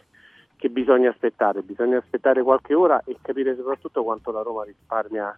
che bisogna aspettare, bisogna aspettare qualche ora e capire soprattutto quanto la Roma risparmia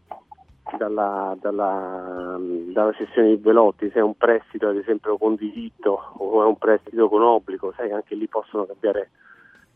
dalla, dalla, dalla sessione di Velotti, se è un prestito ad esempio con diritto o è un prestito con obbligo, sai anche lì possono cambiare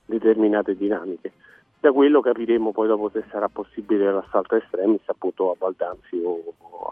determinate dinamiche. Da quello capiremo poi dopo se sarà possibile l'assalto estremis appunto a Baldanzi o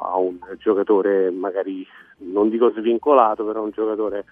a un giocatore magari non dico svincolato, però un giocatore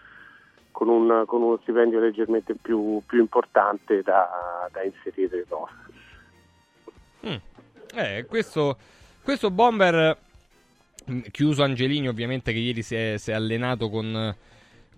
con, un, con uno stipendio leggermente più, più importante da, da inserire in roster. Mm. Eh, questo, questo bomber mm, chiuso Angelini ovviamente che ieri si è, si è allenato con,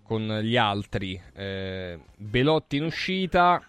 con, gli altri eh, Belotti in uscita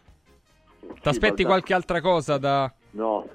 ti aspetti qualche altra cosa da No.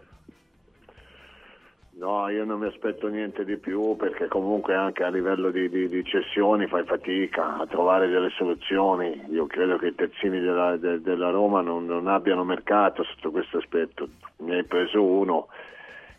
No, io non mi aspetto niente di più perché comunque anche a livello di, di, di cessioni fai fatica a trovare delle soluzioni. Io credo che i terzini della, de, della Roma non, non, abbiano mercato sotto questo aspetto. Ne hai preso uno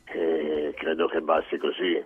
e credo che basti così.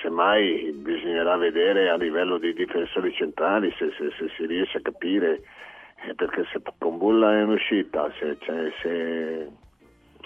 Semmai bisognerà vedere a livello di difensori centrali se, se, se si riesce a capire eh, perché se Pombulla è in uscita, se, se, se,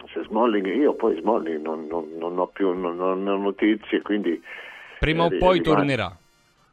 se Smalling, io poi Smalling non, non, non ho più non, non ho notizie, quindi... prima o eh, poi rimane- tornerà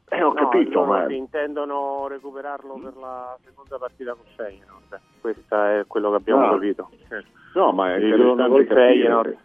Eh, ho No, capito, no, ma... intendono recuperarlo per la seconda partita con Feyenoord. Questo è quello che abbiamo Ah. capito. No, ma è capire. Feyenoord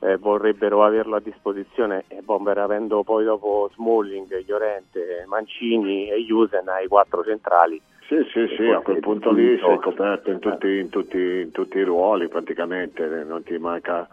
eh, vorrebbero averlo a disposizione e Bomber avendo poi dopo Smalling, Llorente, Mancini e Jusen ai quattro centrali. Sì, sì, sì, a quel punto lì sei coperto in tutti, in tutti- in tutti i ruoli praticamente, eh, non ti manca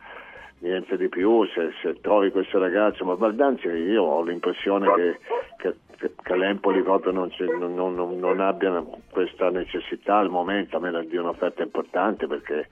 niente di più. Se, se trovi questo ragazzo, ma Baldanzi io ho l'impressione che, che, che- che l'Empoli proprio non, non- non- non abbia questa necessità al momento, a meno di un'offerta importante perché,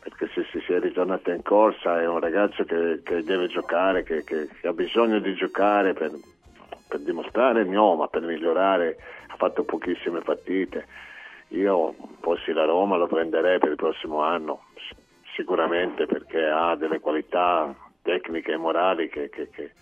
perché se si, si è ritornata in corsa è un ragazzo che, che deve giocare, che, che- che ha bisogno di giocare per, per dimostrare il ma per migliorare, ha fatto pochissime partite. Io fossi la Roma lo prenderei per il prossimo anno, sicuramente perché ha delle qualità tecniche e morali che, che- che-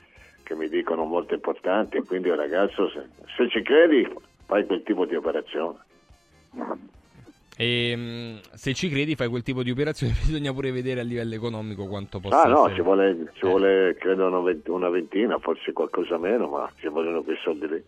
che mi dicono molto importanti quindi ragazzo se, se ci credi fai quel tipo di operazione. E mm, se ci credi fai quel tipo di operazione bisogna pure vedere a livello economico quanto possa Ah no, essere ci vuole, ci vuole credo una, vent- una ventina, forse qualcosa meno, ma ci vogliono quei soldi lì.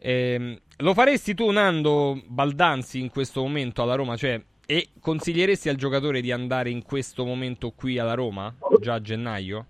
Ehm, lo faresti tu, Nando Baldanzi, in questo momento alla Roma? Cioè, e consiglieresti al giocatore di andare in questo momento qui alla Roma? Già a gennaio?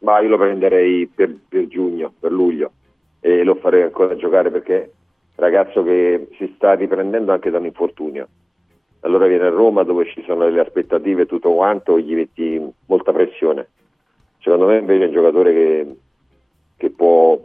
Ma io lo prenderei per, per giugno, per luglio e lo farei ancora giocare perché ragazzo che si sta riprendendo anche da un infortunio. Allora viene a Roma dove ci sono delle aspettative e tutto quanto, gli metti molta pressione. Secondo me invece è un giocatore che, che può,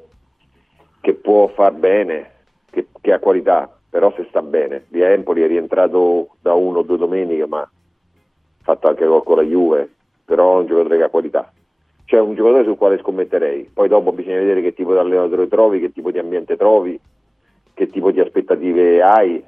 che può far bene, che, che ha qualità, però se sta bene. Di Empoli è rientrato da uno o due domeniche, ma ha fatto anche gol con la Juve, però è un giocatore che ha qualità. C'è un giocatore sul quale scommetterei, poi dopo bisogna vedere che tipo di allenatore trovi, che tipo di ambiente trovi, che tipo di aspettative hai,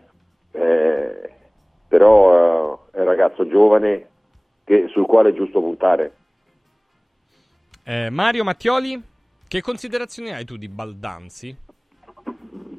eh, però eh, è un ragazzo giovane che- sul quale è giusto puntare. Eh, Mario Mattioli, che considerazioni hai tu di Baldanzi?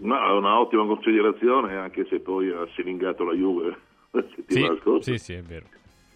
No, è una ottima considerazione, anche se poi ha silingato la Juve la Sì, settimana scorsa. sì, sì, è vero.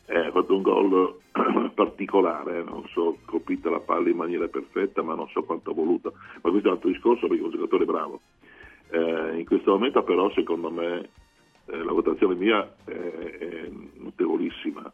Eh, ha fatto un gol particolare, non so, colpita la palla in maniera perfetta, ma non so quanto ha voluto. Ma questo è un altro discorso perché è un giocatore bravo. Eh, in questo momento però, secondo me, eh, la votazione mia è, è notevolissima,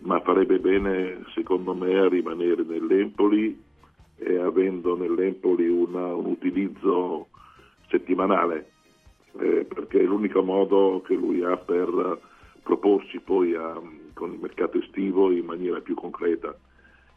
ma farebbe bene, secondo me, a rimanere nell'Empoli e avendo nell'Empoli una- un utilizzo settimanale, eh, perché è l'unico modo che lui ha per proporsi poi a- con il mercato estivo in maniera più concreta.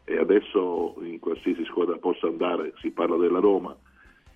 E adesso in qualsiasi squadra possa andare, si parla della Roma,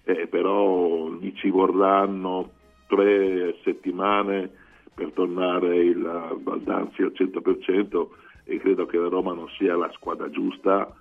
eh, però gli ci vorranno tre settimane per tornare il Baldanzi al 100% e credo che la Roma non sia la squadra giusta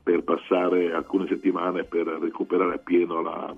per passare alcune settimane per recuperare appieno la,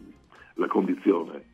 la condizione.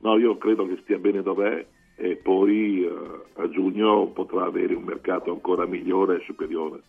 No, io credo che stia bene dov'è e poi eh, a giugno potrà avere un mercato ancora migliore e superiore.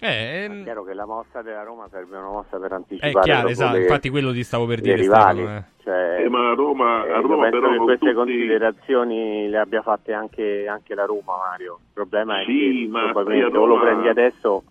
Eh, È chiaro che la mossa della Roma serve una mossa per È anticipare chiaro, proprio esatto, le- infatti quello ti stavo per dire. rivali. Eh. Cioè, Eh, ma a Roma, eh, a io Roma penso però che queste tutti... considerazioni le abbia fatte anche, anche la Roma, Mario. Il problema è Sì, che ma probabilmente sai, a o lo Roma- prendi adesso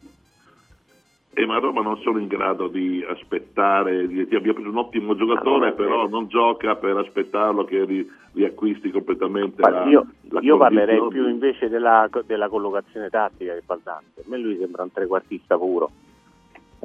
Eh, ma Roma non sono in grado di aspettare, di, di- abbia preso un ottimo giocatore, no, però eh. non gioca per aspettarlo che ri- riacquisti completamente la, io, la io parlerei più invece della, della collocazione tattica di Baldanzi. A me lui sembra un trequartista puro.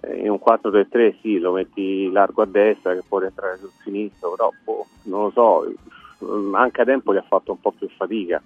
Eh, in un 4-3-3 sì, lo metti largo a destra che può entrare sul sinistro, però boh, non lo so, anche a tempo gli ha fatto un po' più fatica.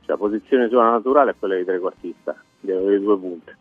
Cioè, la posizione sua naturale è quella di trequartista, di avere due punte.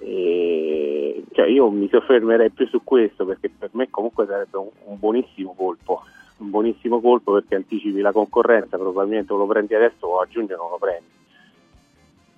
E, cioè, io mi soffermerei più su questo perché per me comunque sarebbe un, un buonissimo colpo un buonissimo colpo perché anticipi la concorrenza, probabilmente o lo prendi adesso o a giugno non lo prendi.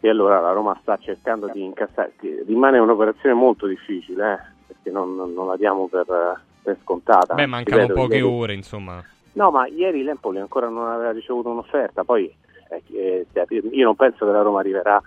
E allora la Roma sta cercando di incassare, rimane un'operazione molto difficile, eh, perché non, non- la diamo per, per scontata. Beh, mancano ripeto, poche ieri- ore, insomma. No, ma ieri l'Empoli ancora non aveva ricevuto un'offerta, poi eh, eh, io non penso che la Roma arriverà,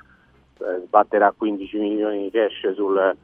sbatterà 15 milioni di cash sul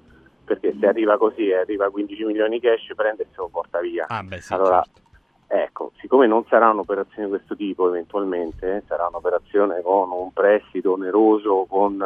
perché se arriva così arriva a 15 milioni di cash prende e se lo porta via. Ah, beh, sì, allora, certo. ecco, siccome non sarà un'operazione di questo tipo eventualmente, eh, sarà un'operazione con un prestito oneroso, con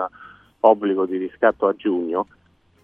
obbligo di riscatto a giugno,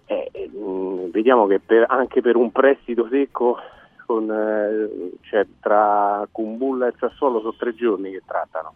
eh, eh, mh, vediamo che per- anche per un prestito secco con, eh, cioè, tra Kumbulla e Sassuolo sono tre giorni che trattano.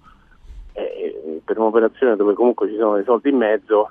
Eh, eh, per un'operazione dove comunque ci sono dei soldi in mezzo,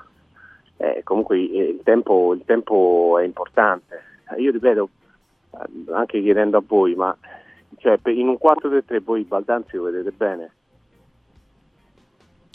eh, comunque eh, il tempo, il tempo è importante. Eh, Io ripeto, anche chiedendo a voi, ma cioè, in un 4-3-3 voi Baldanzi lo vedete bene?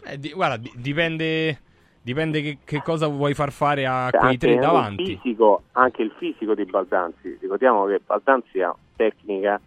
Eh, di- guarda, di- dipende, dipende che, che cosa vuoi far fare a Cioè, quei anche tre il davanti. fisico, anche il fisico di Baldanzi, ricordiamo che Baldanzi ha tecnica,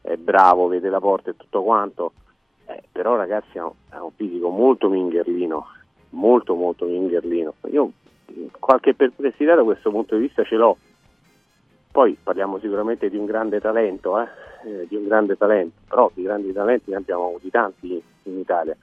è bravo, vede la porta e tutto quanto, eh, però ragazzi ha un, ha un fisico molto mingherlino, molto molto mingherlino. Io mh, qualche perplessità da questo punto di vista ce l'ho. Poi parliamo sicuramente di un grande talento, eh, eh, di un grande talento, però di grandi talenti ne abbiamo avuti tanti in Italia.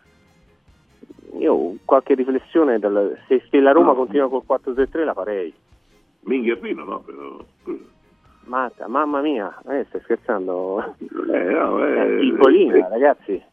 Io qualche riflessione, dal- se, la Roma continua col 4-3-3 la farei. Mingherlino, no? Però... Matta, mamma mia, eh, stai scherzando? Eh, no, eh, è piccolina, eh, ragazzi.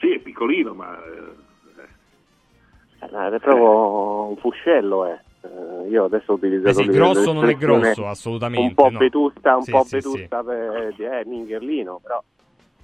Sì, è piccolino, ma... eh, Eh, È proprio un fuscello, eh. Eh, io adesso ho utilizzato Eh sì, grosso non è grosso, assolutamente, Un po' no. vetusta, un Sì, po' sì, vetusta per eh, Mingherlino, però.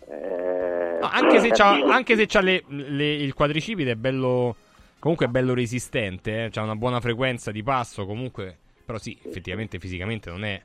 eh, No, anche se eh, anche se c'ha le- le- il quadricipite è bello. Comunque è bello resistente, eh, c'ha una buona frequenza di passo. Comunque, però sì, effettivamente fisicamente non è.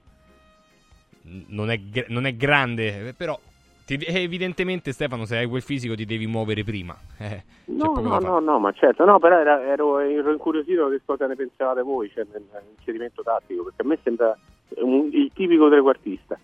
Non è, non è grande, eh, però. Ti- eh, evidentemente, Stefano, se hai quel fisico ti devi muovere prima. Eh, No, no, no, no, ma certo, no, però era- ero, ero incuriosito che cosa ne pensavate voi, cioè nel- nell'inserimento tattico, perché a me sembra un- il tipico trequartista.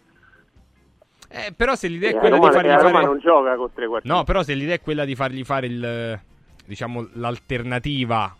Eh, però se l'idea Eh, è a quella Roma- di fargli eh, a Roma fare. non gioca con trequartisti. No, però se l'idea è quella di fargli fare il. Diciamo, l'alternativa.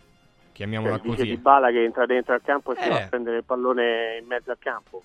Chiamiamola Cioè, dice così. Di Bala che entra dentro al campo e si Eh. va a prendere il pallone in mezzo al campo.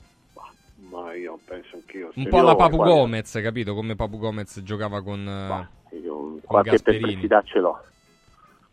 Ma io penso anch'io. Un po' alla Papu guarda, Gomez, capito? Come Papu Gomez giocava con, eh, Io con qualche Gasperini. perplessità ce l'ho.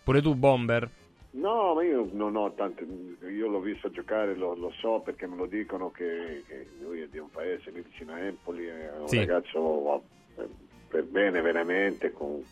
Pure tu, Bomber? No, ma io non ho tante. Io l'ho visto giocare, lo, lo so perché me lo dicono che, che lui è di un paese lì vicino a Empoli, è un Sì. ragazzo eh, per bene veramente, con,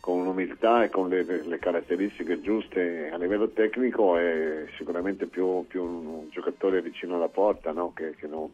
con umiltà e con le, le caratteristiche giuste a livello tecnico è sicuramente più, più un giocatore vicino alla porta no? che, che non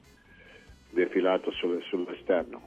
defilato sul- sull'esterno.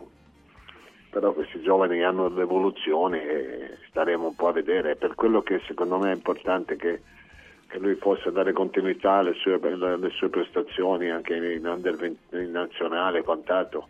Però questi giovani hanno l'evoluzione e staremo un po' a vedere. È per quello che secondo me è importante che, che lui possa dare continuità alle sue, alle sue prestazioni anche in, under 20 in nazionale e quant'altro,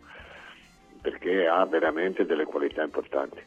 perché ha veramente delle qualità importanti.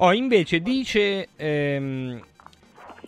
Oh, invece dice, ehm,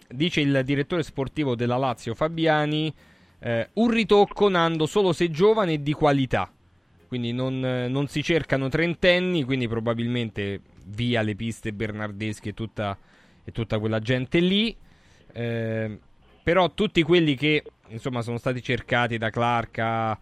dice il direttore sportivo della Lazio Fabiani, eh, un ritocco Nando solo se giovane e di qualità. Quindi non, eh, non si cercano trentenni, quindi probabilmente via le piste bernardesche e tutta, e tutta quella gente lì. Eh, però tutti quelli che insomma sono stati cercati da Clark a,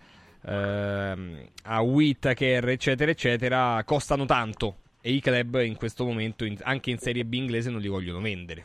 ehm, a Whittaker, eccetera, eccetera, costano tanto. E i club in questo momento, in- anche in Serie B inglese, non li vogliono vendere.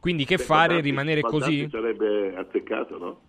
Quindi che Beh, fare? Rimanere così? sarebbe azzeccato, no?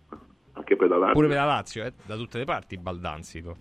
Anche per la Lazio. Pure per la Lazio, eh? da tutte le parti Baldanzi. lo-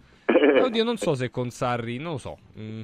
Oddio, non so se con Sarri, non lo so. Mm.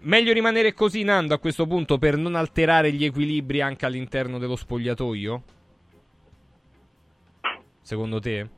Meglio rimanere così, Nando, a questo punto per non alterare gli equilibri anche all'interno dello spogliatoio? Secondo te?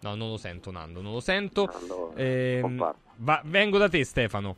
No, non lo sento, Nando, non lo sento. Ehm, va- vengo da te, Stefano.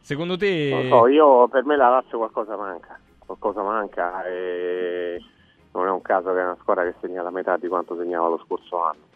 Secondo te... Non so, io per me la Lazio qualcosa manca, qualcosa manca e non è un caso che è una squadra che segna la metà di quanto segnava lo scorso anno.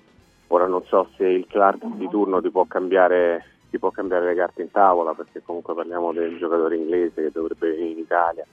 Ora non so se il Clark di turno ti può cambiare, ti può cambiare le carte in tavola perché comunque parliamo del giocatore inglese che dovrebbe venire in Italia,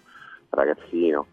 ragazzino.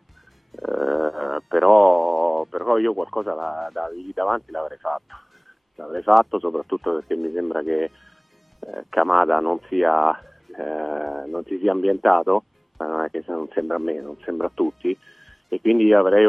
Eh, però, però io qualcosa la- da lì davanti l'avrei fatto. L'avrei fatto soprattutto perché mi sembra che eh, Kamada non sia eh, non si sia ambientato, ma non è che non sembra a me, non sembra a tutti, e quindi avrei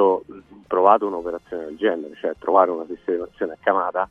provato un'operazione del genere, cioè trovare una sistemazione a Camata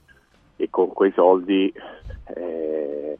e con quei soldi eh,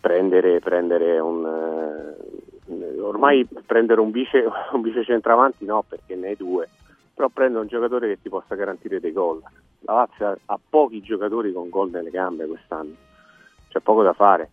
prendere, prendere un eh, ormai prendere un vice, un vice centravanti no perché ne hai due però prendere un giocatore che ti possa garantire dei gol. La Lazio ha pochi giocatori con gol nelle gambe quest'anno c'è poco da fare.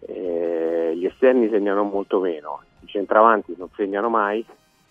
Eh, gli esterni segnano molto meno i centravanti non segnano mai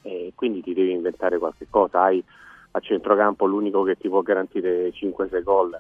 e quindi ti devi inventare qualche cosa hai a centrocampo l'unico che ti può garantire 5-6 gol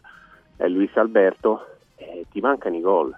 è Luis Alberto e ti mancano i gol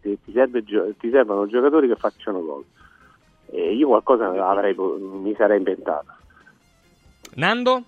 ti, ti serve ti servono giocatori che facciano gol e io qualcosa avrei, mi sarei inventato Nando?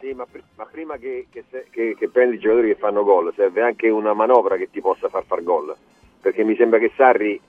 Sì, ma, pri- ma prima che, che se- che- che prendi i giocatori che fanno gol, serve anche una manovra che ti possa far far gol. Perché mi sembra che Sarri,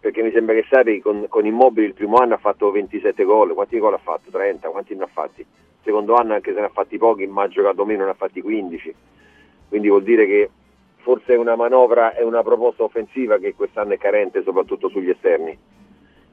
perché mi sembra che Sarri con, con Immobili il primo anno ha fatto 27 gol. Quanti gol ha fatto? 30? Quanti ne ha fatti? Il secondo anno, anche se ne ha fatti pochi, ma ha giocato meno, ne ha fatti 15. Quindi vuol dire che forse è una manovra, è una proposta offensiva che quest'anno è carente, soprattutto sugli esterni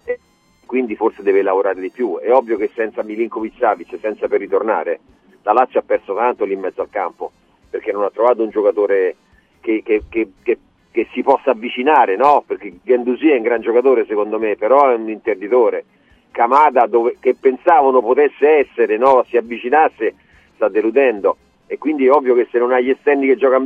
E quindi forse deve lavorare di più. È ovvio che senza Milinkovic Savic, senza per ritornare, la Lazio ha perso tanto lì in mezzo al campo, perché non ha trovato un giocatore che, che- che- che- che si possa avvicinare, no? Perché Gendusi è un gran giocatore secondo me, però è un interditore. Kamada, dove- che pensavano potesse essere, no? si avvicinasse, sta deludendo. E quindi è ovvio che se non hai gli esterni che giocano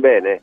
bene,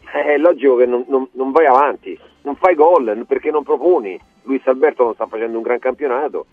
è logico che non, non- non vai avanti, non fai gol perché non proponi. Luis Alberto non sta facendo un gran campionato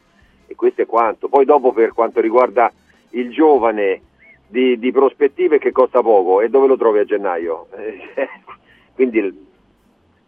e questo è quanto. Poi dopo per quanto riguarda il giovane di, di prospettive che costa poco e dove lo trovi a gennaio? Quindi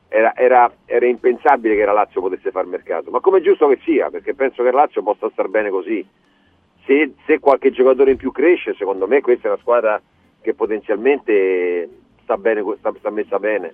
era, era- era impensabile che la Lazio potesse far mercato, ma come è giusto che sia, perché penso che la Lazio possa star bene così. Se, se qualche giocatore in più cresce, secondo me questa è una squadra che potenzialmente sta, bene, sta, sta messa bene.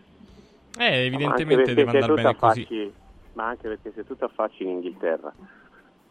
Eh, Ma anche evidentemente perché deve se andare bene così. t'affacci- Ma anche perché se tu ti affacci in Inghilterra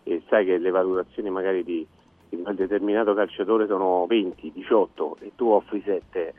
e sai che le valutazioni magari di, di un determinato calciatore sono 20, 18 e tu offri 7,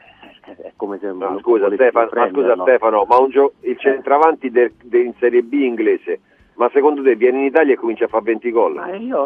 è come se non scusa, Stefano, ma scusa Stefano, ma un gio- il centravanti del- del- in Serie B inglese, ma secondo te viene in Italia e comincia a fare 20 gol?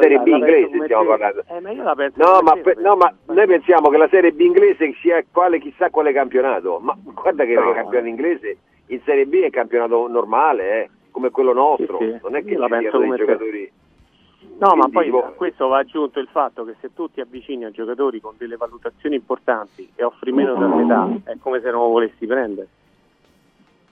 Serie la- B la inglese stiamo parlando. Eh, ma No ma, te, pe- no, ma noi pensiamo che la Serie B inglese sia quale, chissà quale campionato, ma guarda che No. il campionato inglese in Serie B è un campionato normale, eh, come quello nostro, Sì, sì. non è che Io la ci siano dei come te. No, ma poi a questo va aggiunto il fatto che se tu ti avvicini a giocatori con delle valutazioni importanti e offri meno da metà, è come se non lo volessi prendere.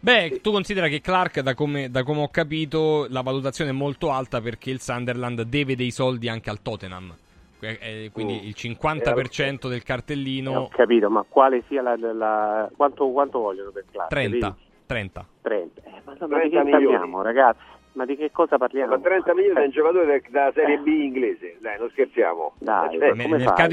Beh, tu considera che Clark, da come, da come ho capito, la valutazione è molto alta perché il Sunderland deve dei soldi anche al Tottenham. Que- eh, Quindi Mm. il 50% del Eh, ho cartellino, capito, ma quale sia la, la- la- quanto, quanto vogliono per Clark? 30. Vedi? 30. 30. Eh, ma, ma 30 di che milioni. ragazzi? Ma di che cosa parliamo? Ma 30 milioni è un giocatore del- da Serie B inglese, dai, non scherziamo. Dai, Eh, Il mercato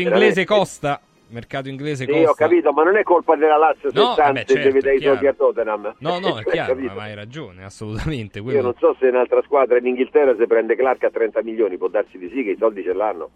inglese costa. Mercato inglese Sì, costa. ho capito, ma non è colpa della Lazio se No, vabbè, certo, deve dare i soldi a Tottenham. No, no, è Hai chiaro, ma hai ragione, assolutamente. Io quello- non so se un'altra squadra in Inghilterra se prende Clark a 30 milioni, può darsi di sì che i soldi ce l'hanno.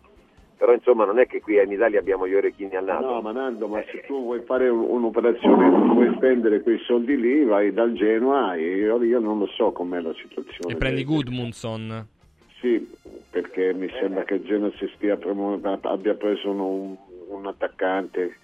Però insomma non è che qui in Italia abbiamo gli orecchini al naso. No, ma Nando, ma se tu vuoi fare un- un'operazione, vuoi spendere quei soldi lì, vai dal Genoa e io, io non lo so com'è la situazione. E prendi Goodmunson. Sì, perché mi sembra che il Genoa si stia promu- abbia preso un, un attaccante,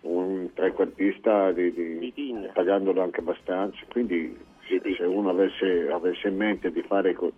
un trequartista di, di- pagandolo anche abbastanza, quindi se, se uno avesse, avesse in mente di fare co-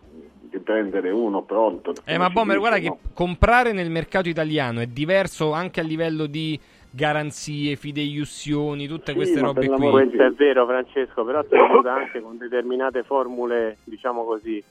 di prendere uno pronto. Eh, ma Bomber, guarda che comprare nel mercato italiano è diverso anche a livello di garanzie, fideiussioni, tutte Sì, queste robe qui. Questo è vero Francesco, però si aiuta anche con determinate formule, diciamo così,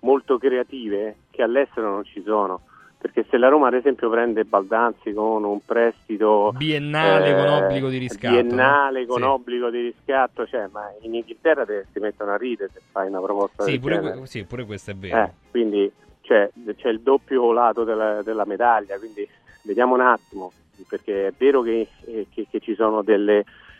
molto creative che all'estero non ci sono. Perché se la Roma ad esempio prende Baldanzi con un prestito Biennale con obbligo di riscatto, biennale no? con Sì. obbligo di riscatto, cioè, ma in Inghilterra te, si mettono a ridere se fai una proposta Sì pure, que- sì, pure questo è vero. Eh, quindi cioè, c'è il doppio lato della, della medaglia, quindi vediamo un attimo, perché è vero che, eh, che- che ci sono delle-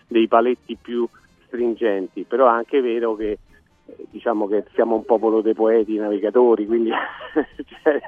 dei paletti più stringenti, però è anche vero che eh, diciamo che siamo un popolo dei poeti, navigatori, quindi cioè,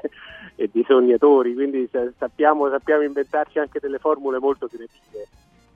e di sognatori, quindi sa- sappiamo, sappiamo inventarci anche delle formule molto creative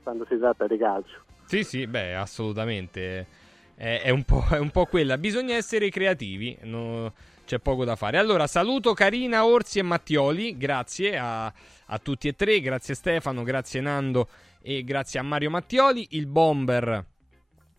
quando si tratta di calcio. Sì, sì, beh, assolutamente. È, è un po', è un po' quella. Bisogna essere creativi, no- c'è poco da fare. Allora, saluto Carina, Orsi e Mattioli. Grazie a, a tutti e tre. Grazie Stefano, grazie Nando e grazie a Mario Mattioli. Il Bomber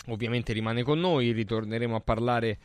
ovviamente rimane con noi. Ritorneremo a parlare.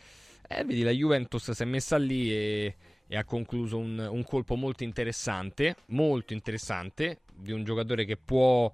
Eh, vedi, la Juventus si è messa lì e, e ha concluso un, un colpo molto interessante. Molto interessante. Di un giocatore che può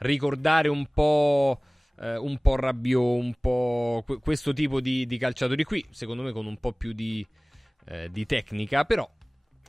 ricordare un po'. eh, un po' Rabiot, un po' que- questo tipo di, di calciatori qui, secondo me con un po' più di, eh, di tecnica, però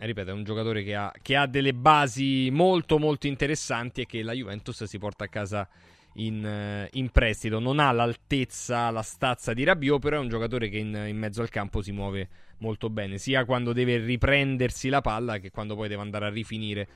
ripeto, è un giocatore che ha, che ha delle basi molto molto interessanti e che la Juventus si porta a casa in, eh, in prestito. Non ha l'altezza, la stazza di Rabiot, però è un giocatore che in, in mezzo al campo si muove molto bene, sia quando deve riprendersi la palla che quando poi deve andare a rifinire.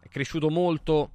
È cresciuto molto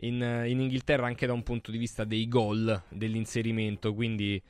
in, in Inghilterra anche da un punto di vista dei gol, dell'inserimento, quindi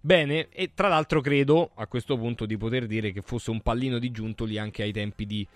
bene. E tra l'altro credo a questo punto di poter dire che fosse un pallino di Giuntoli anche ai tempi di,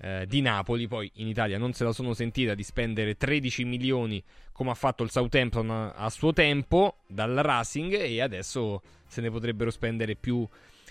eh, di Napoli. Poi in Italia non se la sono sentita di spendere 13 milioni come ha fatto il Southampton a, a suo tempo dal Racing e adesso se ne potrebbero spendere più,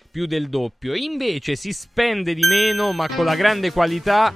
più del doppio. Invece si spende di meno ma con la grande qualità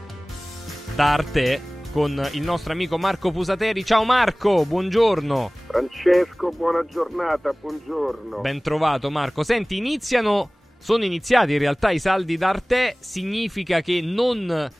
da Arte con il nostro amico Marco Pusateri. Ciao Marco, buongiorno. Francesco, buona giornata, buongiorno. Ben trovato Marco. Senti, iniziano, sono iniziati in realtà i saldi d'Arte, significa che non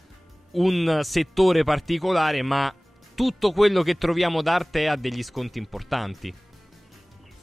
un settore particolare, ma tutto quello che troviamo da Arte ha degli sconti importanti.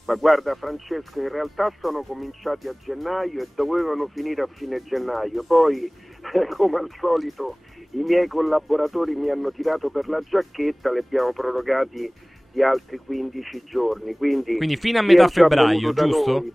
Ma guarda Francesco, in realtà sono cominciati a gennaio e dovevano finire a fine gennaio. Poi, come al solito, i miei collaboratori mi hanno tirato per la giacchetta, li abbiamo prorogati di altri 15 giorni. Quindi, Quindi fino a metà febbraio, giusto? noi-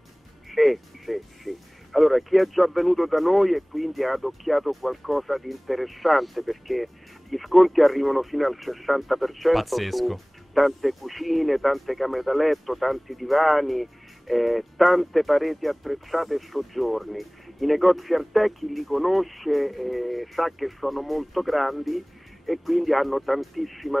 sì, sì, sì. Allora, chi è già venuto da noi e quindi ha adocchiato qualcosa di interessante perché gli sconti arrivano fino al 60% Pazzesco. su tante cucine, tante camere da letto, tanti divani, eh, tante pareti attrezzate e soggiorni. I negozi Arte chi li conosce eh, sa che sono molto grandi e quindi hanno tantissima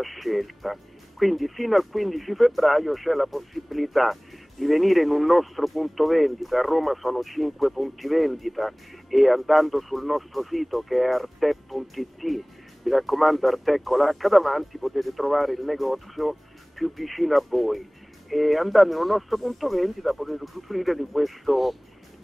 scelta. Quindi fino al 15 febbraio c'è la possibilità di venire in un nostro punto vendita, a Roma sono 5 punti vendita e andando sul nostro sito che è arte.it, mi raccomando Arte con l'H davanti, potete trovare il negozio più vicino a voi e andando in un nostro punto vendita potete usufruire di questo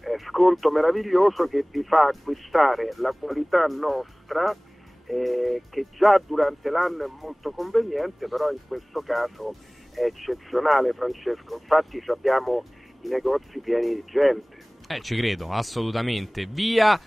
eh, sconto meraviglioso che vi fa acquistare la qualità nostra eh, che già durante l'anno è molto conveniente, però in questo caso è eccezionale Francesco, infatti abbiamo i negozi pieni di gente. Eh, ci credo, assolutamente. Via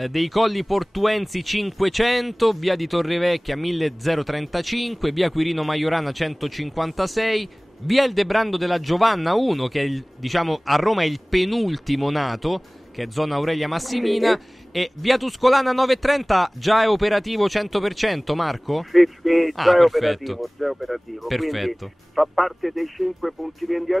dei Colli Portuensi 500, via di Torrevecchia 1035, via Quirino Maiorana 156, via il Debrando della Giovanna 1, che è il, diciamo a Roma è il penultimo nato, che è zona Aurelia Massimina, e via Tuscolana 930 già è operativo 100%, Marco? Sì, sì, Ah, già, è perfetto. operativo, già è operativo. Perfetto. Quindi fa parte dei cinque punti vendita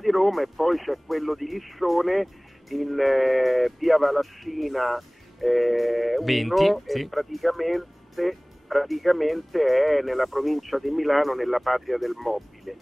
di Roma e poi c'è quello di Lissone in eh, via Valassina eh, 20, 1 sì. e praticamente, praticamente è nella provincia di Milano, nella patria del mobile.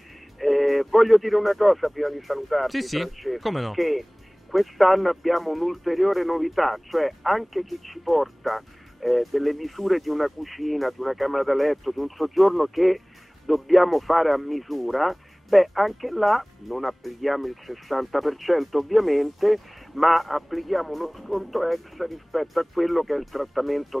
Eh, voglio dire una cosa prima di salutarti, Sì, sì, Francesco, come no. che quest'anno abbiamo un'ulteriore novità, cioè anche chi ci porta eh, delle misure di una cucina, di una camera da letto, di un soggiorno che dobbiamo fare a misura, beh anche là non applichiamo il 60% ovviamente, ma applichiamo uno sconto extra rispetto a quello che è il trattamento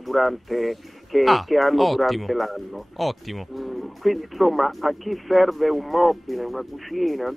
durante, che, Ah, che hanno ottimo. durante l'anno. Ottimo. Mm, Quindi insomma a chi serve un mobile, una cucina,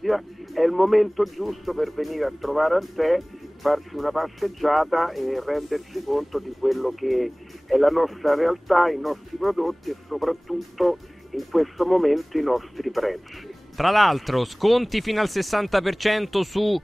è il momento giusto per venire a trovare a te, farsi una passeggiata e rendersi conto di quello che è la nostra realtà, i nostri prodotti e soprattutto in questo momento i nostri prezzi. Tra l'altro, sconti fino al 60% su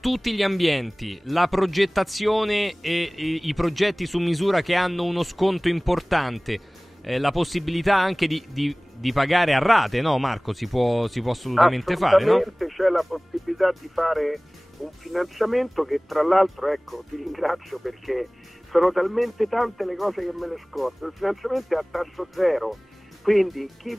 tutti gli ambienti, la progettazione e, e i progetti su misura che hanno uno sconto importante, eh, la possibilità anche di, di- di pagare a rate, no Marco? Si può, si può assolutamente fare, no? Assolutamente c'è la possibilità di fare un finanziamento che tra l'altro, ecco, ti ringrazio perché sono talmente tante le cose che me le scordo. Il finanziamento è a tasso zero, quindi chi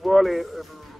vuole ehm,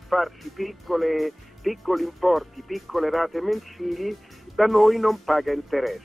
farsi piccole, piccoli importi, piccole rate mensili, da noi non paga interessi.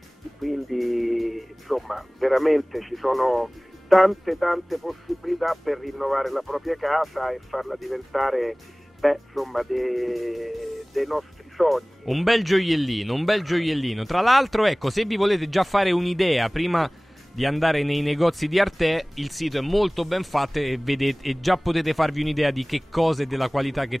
Quindi insomma veramente ci sono tante tante possibilità per rinnovare la propria casa e farla diventare beh, insomma, de- dei nostri sogni. Un bel gioiellino, un bel gioiellino. Tra l'altro, ecco, se vi volete già fare un'idea prima di andare nei negozi di Arte, il sito è molto ben fatto e, vedete, e già potete farvi un'idea di che cose e della qualità che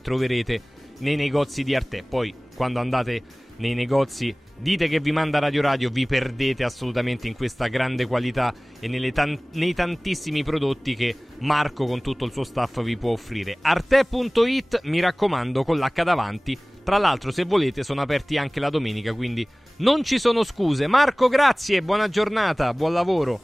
troverete nei negozi di Arte. Poi, quando andate nei negozi, dite che vi manda Radio Radio, vi perdete assolutamente in questa grande qualità e nelle tan- nei tantissimi prodotti che Marco con tutto il suo staff vi può offrire. Arte.it, mi raccomando, con l'H davanti. Tra l'altro, se volete, sono aperti anche la domenica, quindi non ci sono scuse. Marco, grazie, buona giornata, buon lavoro.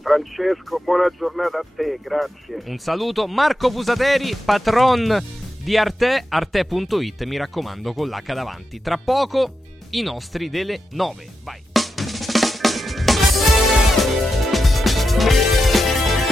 Francesco, buona giornata a te, grazie. Un saluto. Marco Pusateri, patron di Arte, arte.it, mi raccomando, con l'H davanti. Tra poco i nostri delle 9. Vai.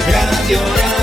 Radio Radio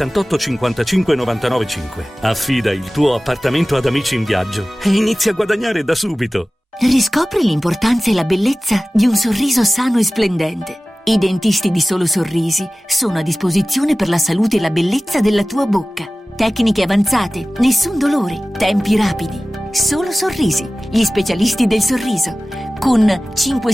55 99 5. Affida il tuo appartamento ad Amici in Viaggio e inizia a guadagnare da subito. Riscopri l'importanza e la bellezza di un sorriso sano e splendente. I dentisti di Solo Sorrisi sono a disposizione per la salute e la bellezza della tua bocca. Tecniche avanzate, nessun dolore, tempi rapidi. Solo Sorrisi, gli specialisti del sorriso, con 5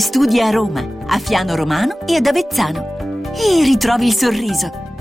studi a Roma, a Fiano Romano e ad Avezzano. E ritrovi il sorriso.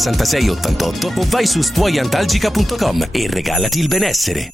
66 88 o vai su stuoiantalgica.com e regalati il benessere.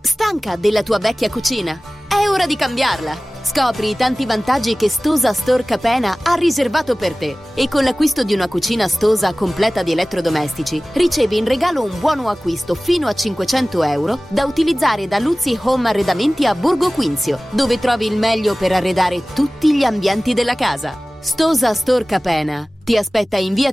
Stanca della tua vecchia cucina? È ora di cambiarla! Scopri i tanti vantaggi che Stosa Store Capena ha riservato per te e con l'acquisto di una cucina Stosa completa di elettrodomestici ricevi in regalo un buono acquisto fino a 500 euro da utilizzare da Luzzi Home Arredamenti a Borgo Quinzio, dove trovi il meglio per arredare tutti gli ambienti della casa. Stosa Store Capena ti aspetta in via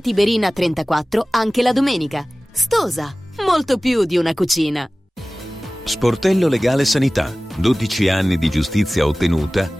Tiberina 34 anche la domenica. Stosa, molto più di una cucina. Sportello Legale Sanità. 12 anni di giustizia ottenuta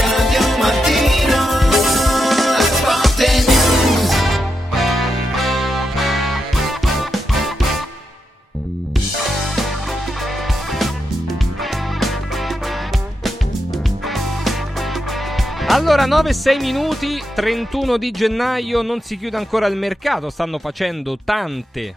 Ora 9, 6 minuti, 31 di gennaio, non si chiude ancora il mercato, stanno facendo tante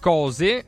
cose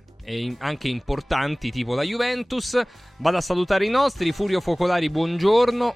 anche importanti tipo la Juventus. Vado a salutare i nostri, Furio Focolari, buongiorno.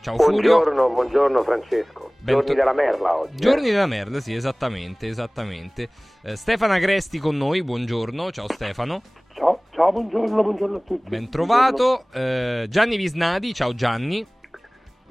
Ciao buongiorno, Furio. Buongiorno Francesco. Bento... Giorni della merla oggi. Eh. Giorni della merla, sì, esattamente, esattamente. Eh, Stefano Agresti con noi, buongiorno, ciao Stefano. Ciao, ciao buongiorno, buongiorno a tutti. Ben trovato. Eh, Gianni Visnadi, ciao Gianni.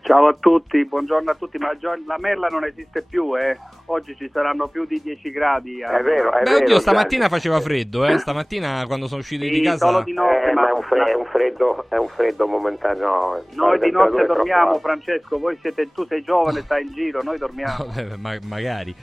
Ciao a tutti, buongiorno a tutti, ma la merla non esiste più, eh. oggi ci saranno più di 10 gradi. È vero, è Beh, vero. oddio, stamattina Gianni. faceva freddo, eh. Stamattina quando sono uscito di Sì, casa. solo di notte, Eh, ma ma è un, fre- è un freddo, è un freddo momentaneo. noi di notte dormiamo. Francesco, voi siete, tu sei giovane, stai in giro, noi dormiamo. Vabbè, ma- magari.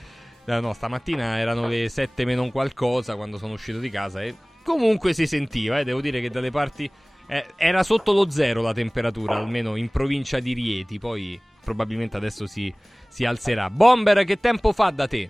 No, no, stamattina erano le 7 meno un qualcosa quando sono uscito di casa e comunque si sentiva, eh, devo dire che dalle parti eh, era sotto lo zero la temperatura, almeno in provincia di Rieti, poi probabilmente adesso si, si alzerà. Bomber, che tempo fa da te?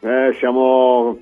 Eh, siamo,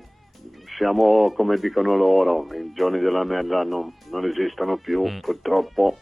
siamo, come dicono loro, i giorni della merda non, non esistono più Mm. purtroppo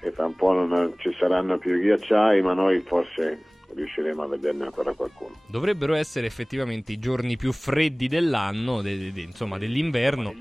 e tra un po' non ci saranno più ghiacciai, ma noi forse riusciremo a vederne ancora qualcuno. Dovrebbero essere effettivamente i giorni più freddi dell'anno, de- de- de- insomma dell'inverno.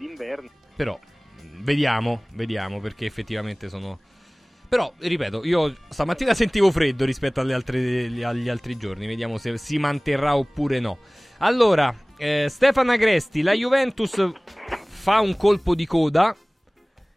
Però mh, vediamo, vediamo perché effettivamente sono. Però, ripeto, io stamattina sentivo freddo rispetto altre- agli altri giorni. Vediamo se si manterrà oppure no. Allora, eh, Stefano Agresti, la Juventus fa un colpo di coda.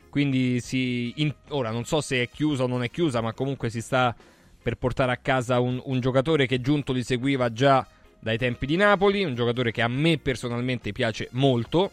Quindi si. in- ora non so se è chiusa o non è chiusa, ma comunque si sta per portare a casa un, un giocatore che Giunto li seguiva già dai tempi di Napoli. Un giocatore che a me personalmente piace molto.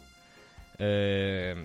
eh,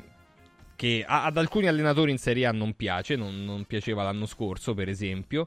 che ad alcuni allenatori in Serie A non piace, non, non piaceva l'anno scorso, per esempio.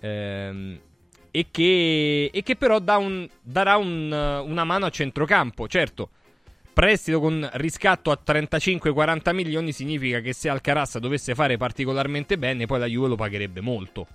ehm, e, che, e che però dà un- darà un, una mano a centrocampo. Certo, prestito con riscatto a 35-40 milioni significa che se Alcaraz dovesse fare particolarmente bene, poi la Juve lo pagherebbe molto.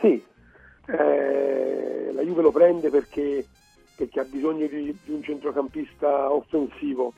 Sì, eh, la Juve lo prende perché, perché ha bisogno di, di un centrocampista offensivo.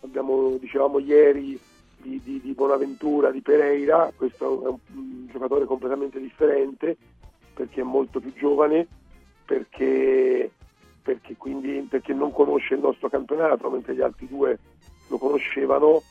Abbiamo, dicevamo ieri, di, di- di Bonaventura, di Pereira, questo è un, un giocatore completamente differente perché è molto più giovane, perché, perché quindi, perché non conosce il nostro campionato, mentre gli altri due lo conoscevano,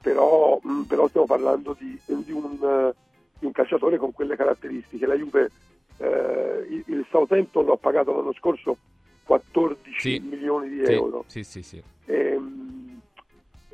però, mh, però stiamo parlando di, di un, di un calciatore con quelle caratteristiche. La Juve, eh, il, Southampton l'ha pagato l'anno scorso 14 milioni di Sì, euro. sì, sì, sì. E, e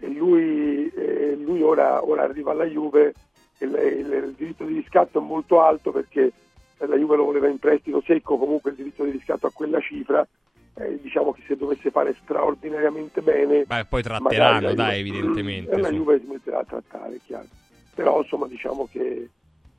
lui, e lui ora, ora arriva alla Juve e il, il- il diritto di riscatto è molto alto perché la Juve lo voleva in prestito secco, comunque il diritto di riscatto a quella cifra. eh, diciamo che se dovesse fare straordinariamente bene, Beh, poi tratteranno, la dai, Juve- evidentemente. la. Juve si metterà a trattare, chiaro. Però insomma diciamo che,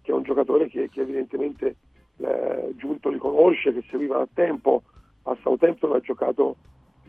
che è un giocatore che, che evidentemente eh, Giunto li conosce, che seguiva da tempo, a Southampton ha giocato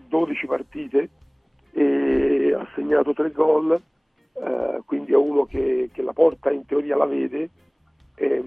12 partite e ha segnato 3 gol, eh, quindi è uno che, che la porta in teoria la vede. E,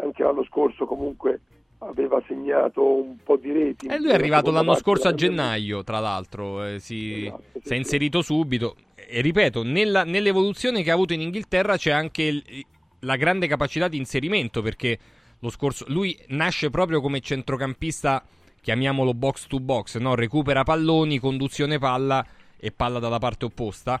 anche l'anno scorso comunque aveva segnato un po' di reti. E lui è arrivato l'anno scorso a gennaio, tra l'altro, eh, si, Esatto, sì, si è inserito subito. E ripeto, nella- nell'evoluzione che ha avuto in Inghilterra c'è anche il- la grande capacità di inserimento, perché lo scorso lui nasce proprio come centrocampista, chiamiamolo box to box, no? recupera palloni, conduzione palla e palla dalla parte opposta.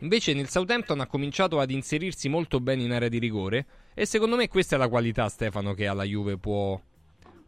Invece nel Southampton ha cominciato ad inserirsi molto bene in area di rigore e secondo me questa è la qualità, Stefano, che alla Juve può,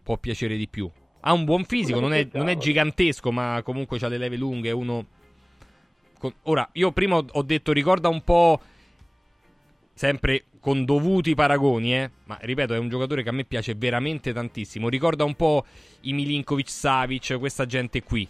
può piacere di più. Ha un buon fisico, non è, non è gigantesco, ma comunque ha le leve lunghe. Uno. con- Ora, io prima ho- ho detto, ricorda un po'. Sempre con dovuti paragoni, eh. Ma ripeto, è un giocatore che a me piace veramente tantissimo. Ricorda un po' i Milinkovic Savic, questa gente qui.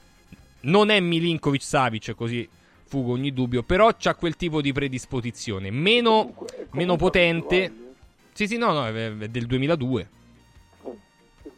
Non è Milinkovic Savic, così fugo ogni dubbio. Però c'ha quel tipo di predisposizione. Meno, meno potente. Sì, sì, no, no, è è del 2002.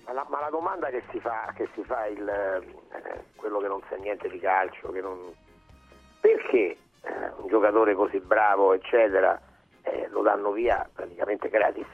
Ma la, ma la domanda che si fa, che si fa il, eh, quello che non sa niente di calcio, che non... perché eh, un giocatore così bravo, eccetera, eh, lo danno via praticamente gratis?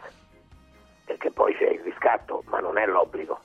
Perché poi c'è il riscatto, ma non è l'obbligo.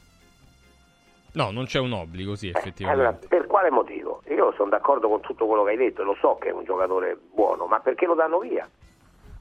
No, non c'è un obbligo, sì, Allora, effettivamente. per quale motivo? Io sono d'accordo con tutto quello che hai detto, lo so che è un giocatore buono, ma perché lo danno via?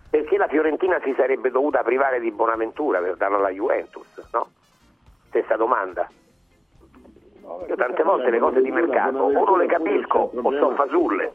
Perché la Fiorentina si sarebbe dovuta privare di Bonaventura per darlo alla Juventus, no? Stessa domanda. Io tante volte le cose di mercato o non le capisco o sono fasulle.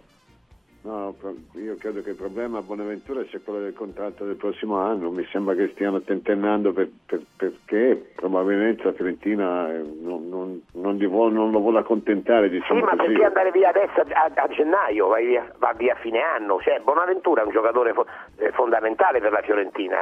No, io credo che il problema a Bonaventura sia quello del contratto del prossimo anno. Mi sembra che stiano tentennando per- per- perché probabilmente la Fiorentina eh, non, non- non vuole- non lo vuole accontentare, Sì, diciamo ma così. perché andare via adesso a, a- gennaio, vai via- va via a fine anno? Cioè, Bonaventura è un giocatore fo- eh, fondamentale per la Fiorentina.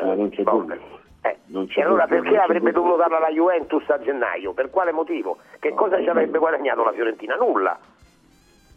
Ah, non c'è dubbio. Eh, E allora perché non avrebbe dovuto darla alla Juventus a gennaio? Per quale motivo? Che cosa ci avrebbe guadagnato la Fiorentina? Nulla.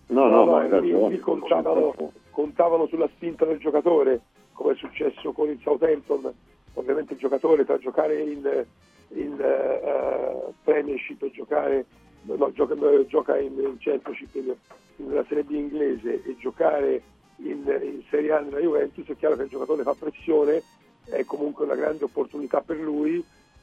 No, no, ma hai ragione. lì contavano, contavano sulla spinta del giocatore, come è successo con il Southampton. Ovviamente il giocatore tra giocare in, in eh, Premiership e giocare, no, gioca, gioca in, in Championship, in- nella Serie B inglese e giocare in, in Serie A nella Juventus, è chiaro che il giocatore fa pressione, è comunque una grande opportunità per lui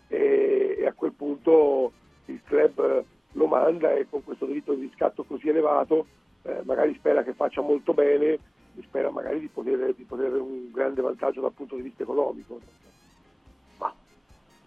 e, e a quel punto il club lo manda e con questo diritto di riscatto così elevato eh, magari spera che faccia molto bene e spera magari di poter, di poter avere un grande vantaggio dal punto di vista economico.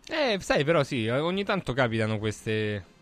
Eh, sai, però sì, ogni tanto capitano queste.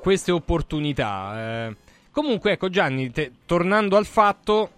Queste opportunità. eh. Comunque, ecco, Gianni, te- tornando al fatto,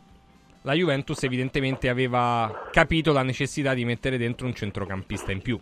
la Juventus evidentemente aveva capito la necessità di mettere dentro un centrocampista in più.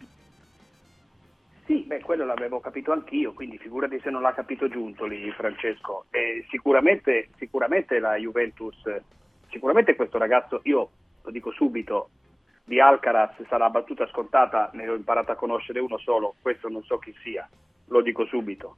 Sì, beh, quello l'avevo capito anch'io, quindi figurati se non l'ha capito Giuntoli, Francesco. E sicuramente, sicuramente la Juventus, sicuramente questo ragazzo, io lo dico subito, di Alcaraz sarà battuta scontata, ne ho imparato a conoscere uno solo, questo non so chi sia, lo dico subito.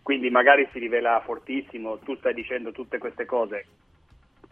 Quindi magari si rivela fortissimo, tu stai dicendo tutte queste cose,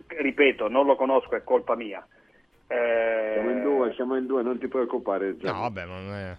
ripeto, non lo conosco, è colpa mia. Eh, Siamo in due, siamo in due, non ti preoccupare. Gianni. No, vabbè, non è.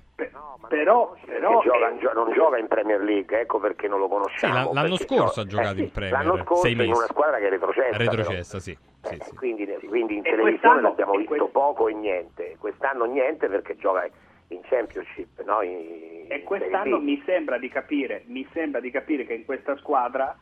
però, però gioca- gio- non gioca in Premier League, ecco perché non lo conosciamo. Sì, la- l'anno scorso gio- ha giocato eh sì, in Premier, L'anno scorso sei in una squadra che è retrocessa. Retrocessa, sì. però. Eh, Quindi, quindi in E televisione quest'anno- abbiamo e visto quest- poco e niente. Quest'anno niente perché gioca in Championship, no? In- E quest'anno mi sembra di capire, mi sembra di capire che in questa squadra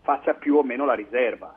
faccia più o meno la riserva.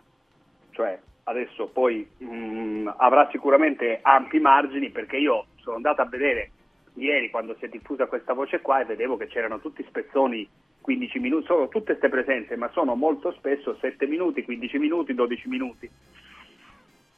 Cioè, adesso poi mh, avrà sicuramente ampi margini perché io sono andato a vedere ieri quando si è diffusa questa voce qua e vedevo che c'erano tutti spezzoni 15 minuti, sono tutte queste presenze, ma sono molto spesso 7 minuti, 15 minuti, 12 minuti.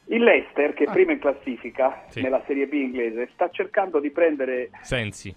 Il Leicester, che è prima in classifica Sì. nella Serie B inglese, sta cercando di prendere Sensi.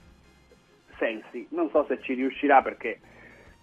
Sensi. Non so se ci riuscirà perché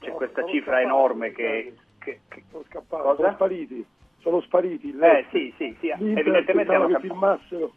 c'è No, questa cifra scappati, enorme che... che- che- Sono scappati, Cosa? sono spariti, sono spariti. il Eh sì, sì, sì, evidentemente hanno, che filmassero.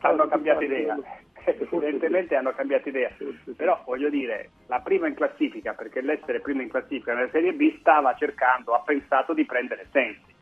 hanno cambiato idea. Evidentemente hanno cambiato idea. Però voglio dire, la prima in classifica, perché l'essere prima in classifica nella Serie B stava cercando, ha pensato di prendere Sensi.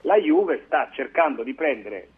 La Juve sta cercando di prendere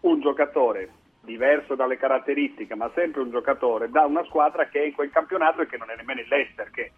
un giocatore diverso dalle caratteristiche, ma sempre un giocatore da una squadra che è in quel campionato e che non è nemmeno il Leicester, che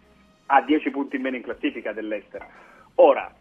ha 10 punti in meno in classifica dell'Ester. Ora,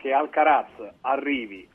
che Alcaraz arrivi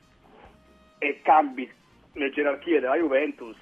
e cambi le gerarchie della Juventus,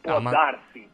può No, ma- darsi.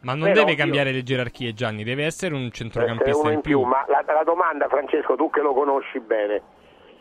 Ma non Però deve io- cambiare le gerarchie, Gianni, deve essere un essere centrocampista uno in più. Ma la, la domanda, Francesco, tu che lo conosci bene,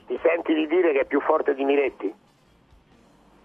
ti senti di dire che è più forte di Miretti?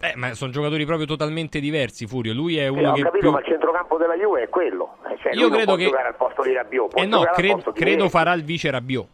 Eh, ma sono giocatori proprio totalmente diversi, Furio. Lui è Sì, uno ho che capito, più... ma il centrocampo della Juve è quello. Eh, cioè, Io credo può che- giocare al posto di Rabiot, può Eh no, cre- credo Miretti. farà il vice Rabiot.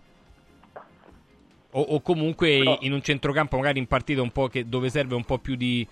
O, o comunque in un centrocampo magari in partita un po' che, dove serve un po' più di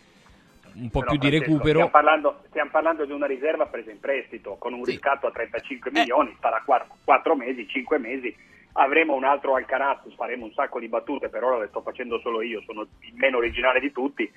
un po' Però, più di recupero. Stiamo parlando, stiamo parlando di una riserva presa in prestito con un riscatto a Eh. 35 milioni, starà 4, mesi, 5 mesi. Avremo un altro Alcaraz, faremo un sacco di battute, per ora le sto facendo solo io, sono il meno originale di tutti,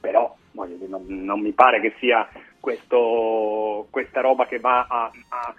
però dire, non, non mi pare che sia questo, questa roba che va a, a-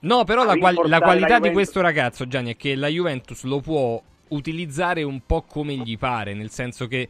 No, però la, qual- la qualità la di questo ragazzo, Gianni, è che la Juventus lo può utilizzare un po' come gli pare, nel senso che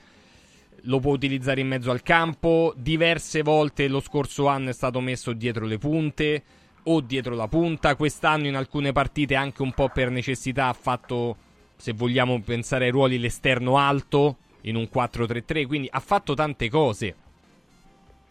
lo può utilizzare in mezzo al campo, diverse volte lo scorso anno è stato messo dietro le punte o dietro la punta, quest'anno in alcune partite anche un po' per necessità ha fatto, se vogliamo pensare ai ruoli, l'esterno alto in un 4-3-3, quindi ha fatto tante cose.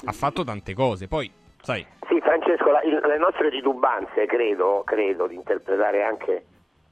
Ha fatto tante cose, poi, sai, Sì, Francesco, la- il- le nostre titubanze, credo, credo di interpretare anche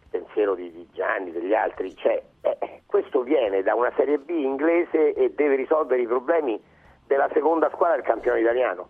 pensiero di, di Gianni, degli altri, cioè, eh, questo viene da una Serie B inglese e deve risolvere i problemi della seconda squadra del campione italiano.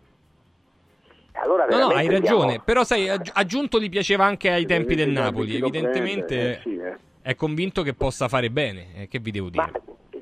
Allora, No, no, hai ragione. Però, sai, aggi- aggiunto gli piaceva anche ai tempi del Napoli. Evidentemente eh, sì, eh. è convinto che possa fare bene. Eh, che vi devo dire?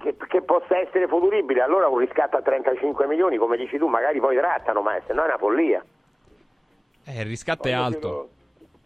che, che possa essere futuribile, allora un riscatto a 35 milioni, come dici tu, magari poi trattano, ma se no è una follia. Eh, il riscatto è alto.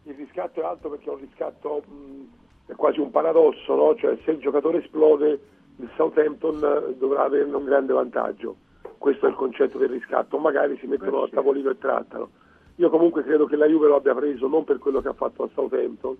Il riscatto è alto perché è un riscatto mh, è quasi un paradosso, no? Cioè se il giocatore esplode il Southampton eh, dovrà averne un grande vantaggio. Questo è il concetto del riscatto, magari si mettono a tavolino e trattano. Io comunque credo che la Juve lo abbia preso non per quello che ha fatto a Southampton,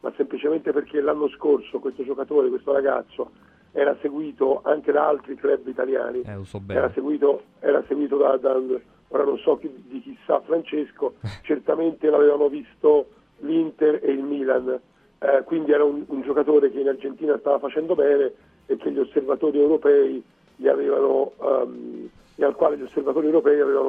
ma semplicemente perché l'anno scorso questo giocatore, questo ragazzo, era seguito anche da altri club italiani. Eh, so. Era seguito, era seguito da, da- ora non so chi- di chissà Francesco, certamente l'avevano visto l'Inter e il Milan, Eh, quindi era un, un giocatore che in Argentina stava facendo bene e che gli osservatori europei gli avevano, ehm, e al quale gli osservatori europei avevano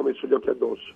messo gli occhi addosso.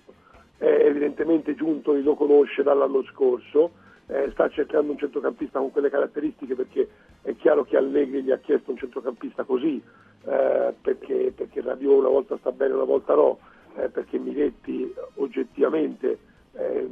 Eh, evidentemente Giuntoli lo conosce dall'anno scorso, eh, sta cercando un centrocampista con quelle caratteristiche perché è chiaro che Allegri gli ha chiesto un centrocampista così, eh, perché, perché Rabiot una volta sta bene, una volta no, eh, perché Miretti oggettivamente eh,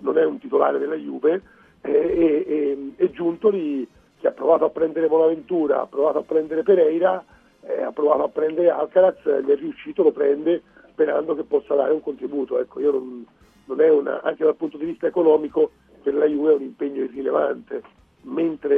non- è un titolare della Juve eh, e, e- Giuntoli che ha provato a prendere Bonaventura, ha provato a prendere Pereira, eh, ha provato a prendere Alcaraz, eh, gli è riuscito, lo prende sperando che possa dare un contributo. Ecco, non, non una, anche dal punto di vista economico per la Juve è un impegno irrilevante, mentre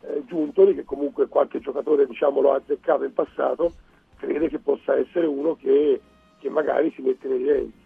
eh, Giuntoli, che comunque qualche giocatore diciamo, lo ha azzeccato in passato, crede che possa essere uno che, che magari si mette nei evidenza.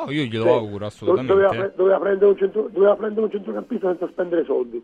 Oh, io glielo Cioè, auguro assolutamente. Doveva, doveva prendere un centro- doveva prendere un centrocampista senza spendere soldi.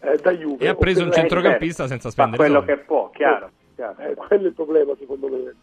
eh, da Juve. E ha preso un centrocampista senza spendere quello soldi. che può, chiaro. Eh, quello è il problema secondo me.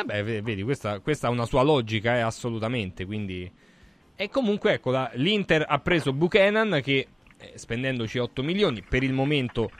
Eh beh, ve- vedi, questa, questa ha una sua logica, eh, assolutamente. Quindi... E comunque, ecco, la- l'Inter ha preso Buchanan che, eh, spendendoci 8 milioni, per il momento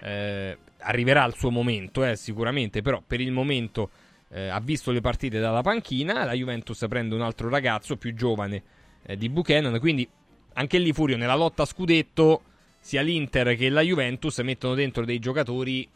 eh, arriverà al suo momento, eh, sicuramente, però per il momento eh, ha visto le partite dalla panchina. La Juventus prende un altro ragazzo più giovane eh, di Buchanan, quindi anche lì Furio nella lotta a scudetto sia l'Inter che la Juventus mettono dentro dei giocatori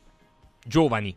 giovani,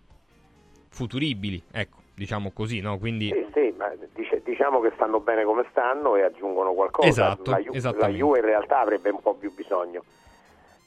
futuribili, ecco, diciamo così, no? Quindi Sì, sì, ma dice- diciamo che stanno bene come stanno e aggiungono qualcosa. Esatto, la, Ju- la. Juve in realtà avrebbe un po' più bisogno.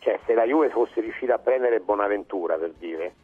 Cioè, se la Juve fosse riuscita a prendere Bonaventura, per dire,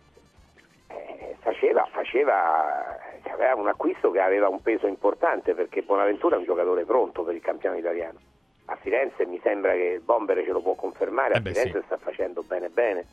eh, faceva, faceva, aveva un acquisto che aveva un peso importante perché Bonaventura è un giocatore pronto per il campione italiano. A Firenze mi sembra che il Bomber ce lo può confermare, a Eh beh, Firenze sì. sta facendo bene bene.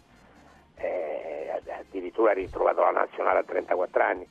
Eh, addirittura ha ritrovato la nazionale a 34 anni.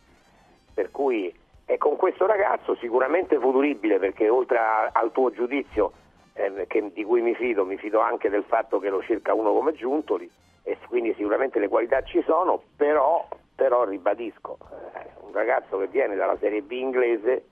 Per cui è con questo ragazzo sicuramente futuribile perché oltre a- al tuo giudizio eh, che- di cui mi fido, mi fido anche del fatto che lo cerca uno come Giuntoli e quindi sicuramente le qualità ci sono, però, però ribadisco, eh, un ragazzo che viene dalla Serie B inglese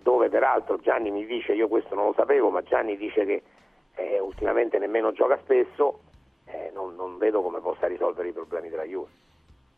dove peraltro Gianni mi dice, io questo non lo sapevo, ma Gianni dice che eh, ultimamente nemmeno gioca spesso, eh, non, non vedo come possa risolvere i problemi della Juve.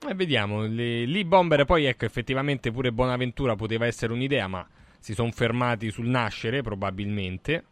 E vediamo, le- lì Bomber poi ecco effettivamente pure Bonaventura poteva essere un'idea, ma si sono fermati sul nascere probabilmente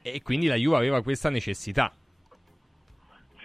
e quindi la Juve aveva questa necessità.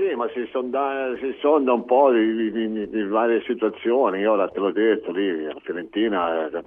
Sì, ma si sonda, si sonda un po' di, di- di- varie situazioni. Ora te l'ho detto, lì la Fiorentina eh,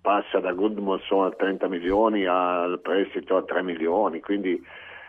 passa da Goodmanson a 30 milioni al prestito a 3 milioni, quindi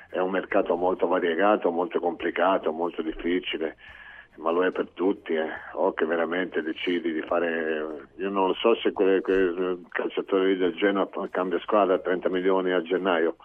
è un mercato molto variegato, molto complicato, molto difficile, ma lo è per tutti. eh. O che veramente decidi di fare... Io non so se quel, quel calciatore lì del Genoa cambia squadra a 30 milioni a gennaio.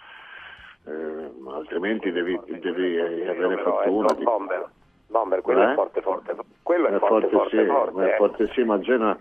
Eh, altrimenti devi, devi avere fortuna. di- Bomber, Bomber, quello Eh? è forte forte, quello è, è forte forte sì, forte, è eh. forte sì, ma Genoa,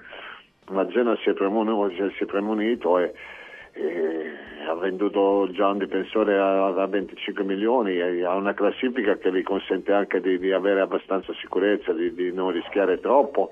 ma Genoa si, è premonu- si è premunito e, e ha venduto già un difensore a, a 25 milioni e ha una classifica che gli consente anche di, di avere abbastanza sicurezza, di, di non rischiare troppo,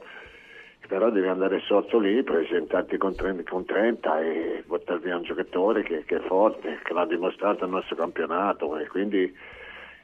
però devi andare sotto lì, presentarti con 30, con 30 e portare via un giocatore che, che è forte, che l'ha dimostrato nel nostro campionato e quindi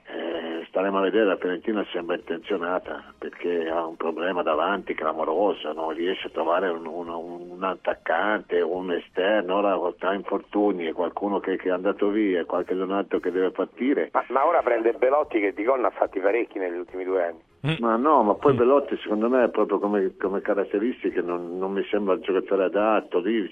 eh, staremo a vedere, la Fiorentina sembra intenzionata perché ha un problema davanti clamoroso, non riesce a trovare un, un- un attaccante, un esterno, ora tra infortuni e qualcuno che, che è andato via, qualche donato che deve partire. Ma, ma ora prende Belotti che di gol ha fatti parecchi negli ultimi due anni. Ma no, ma poi Belotti secondo me proprio come, come caratteristiche non, non mi sembra il giocatore adatto, lì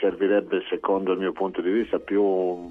servirebbe secondo il mio punto di vista più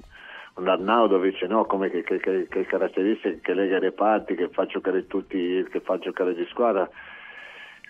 un Arnaudovic, no? come che, che- che- che caratteristiche che lega i reparti, che fa giocare tutti, che fa giocare di squadra.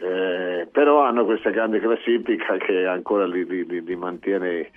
Eh, però hanno questa grande classifica che ancora li, li- li- mantiene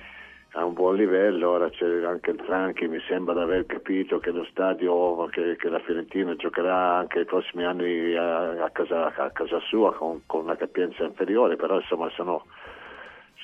a un buon livello, ora c'è anche il Franchi, mi sembra di aver capito che lo stadio, che, che la Fiorentina giocherà anche i prossimi anni a, a casa, a casa sua con, con una capienza inferiore, però insomma sono,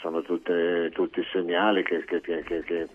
sono tutte- tutti segnali che- che- che-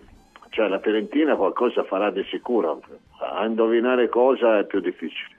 cioè la Fiorentina qualcosa farà di sicuro, a indovinare cosa è più difficile.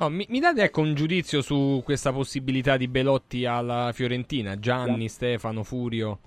Oh, mi, mi date ecco un giudizio su questa possibilità di Belotti alla Fiorentina? Gianni, Stefano, Furio.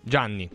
Gianni.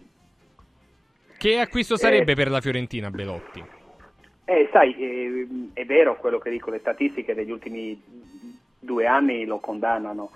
Che acquisto sarebbe per la Fiorentina Belotti? Eh, sai, eh, è vero quello che dico, le statistiche degli ultimi due anni lo condannano.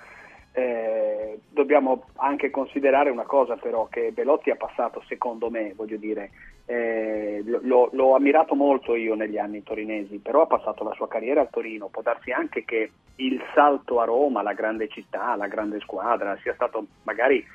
Eh, dobbiamo anche considerare una cosa però, che Belotti ha passato, secondo me, voglio dire, eh, lo- l'ho ammirato molto io negli anni torinesi, però ha passato la sua carriera a Torino, può darsi anche che il salto a Roma, la grande città, la grande squadra, sia stato magari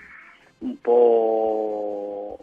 un po'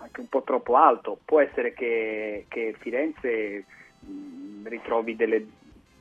anche un po' troppo alto. Può essere che, che Firenze mh, ritrovi delle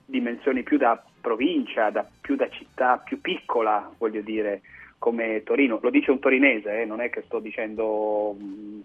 dimensioni più da provincia, da- più da città più piccola, voglio dire, come Torino. Lo dice un torinese, eh, non è che sto dicendo mh,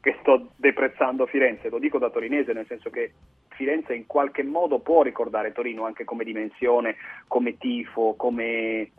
che sto deprezzando Firenze, lo dico da torinese, nel senso che Firenze in qualche modo può ricordare Torino anche come dimensione, come tifo, come...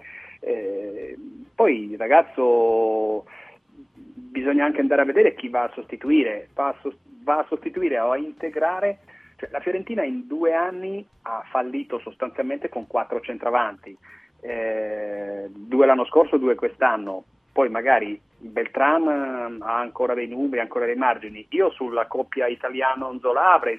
eh, poi ragazzo bisogna anche andare a vedere chi va a sostituire, va a, sos- va a sostituire o a integrare. Cioè, la Fiorentina in due anni ha fallito sostanzialmente con quattro centravanti, Eh, due l'anno scorso, due quest'anno. Poi magari Beltran eh, ha ancora dei numeri, ancora dei margini. Io sulla coppia italiano-Nzola avrei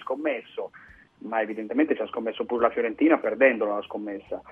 scommesso, ma evidentemente ci ha scommesso pure la Fiorentina perdendola la scommessa.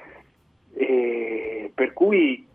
E per cui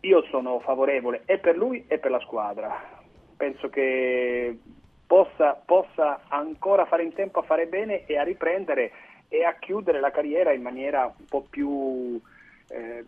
io sono favorevole e per lui e per la squadra. Penso che possa, possa ancora fare in tempo a fare bene e a riprendere e a chiudere la carriera in maniera un po' più, eh,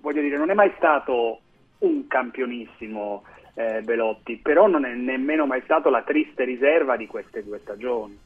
voglio dire, non è mai stato un campionissimo eh, Belotti, però non è nemmeno mai stato la triste riserva di queste due stagioni.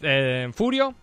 Eh, Furio?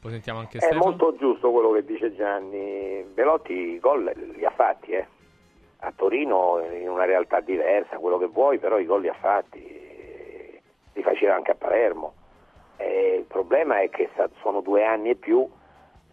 Poi sentiamo anche È Stefano. molto giusto quello che dice Gianni. Belotti i gol li ha fatti, eh. a Torino in una realtà diversa, quello che vuoi, però i gol li ha fatti, li faceva anche a Palermo. Eh, il problema è che sono due anni e più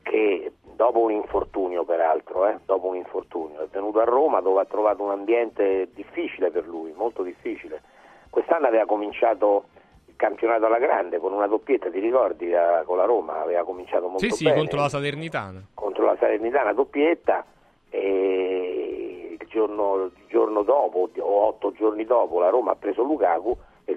che dopo un infortunio peraltro, eh, dopo un infortunio, è venuto a Roma dove ha trovato un ambiente difficile per lui, molto difficile. Quest'anno aveva cominciato il campionato alla grande con una doppietta, ti ricordi, a- con la Roma, aveva cominciato molto Sì, sì, bene contro la Salernitana. contro la Salernitana doppietta e giorno, il giorno dopo o otto giorni dopo la Roma ha preso Lukaku e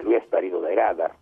lui è sparito dai radar.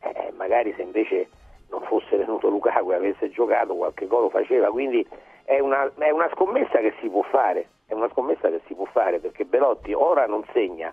Eh, magari se invece non fosse venuto Lukaku e avesse giocato qualche gol faceva, quindi è una, è una scommessa che si può fare, è una scommessa che si può fare perché Belotti ora non segna,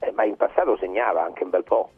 eh, ma in passato segnava anche un bel po'.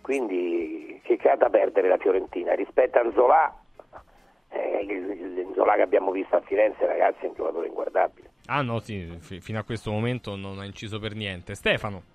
Quindi che ha da perdere la Fiorentina rispetto a Anzola, eh, Nzola che abbiamo visto a Firenze ragazzi è un giocatore inguardabile. Ah no, sì, fi- fino a questo momento non ha inciso per niente. Stefano.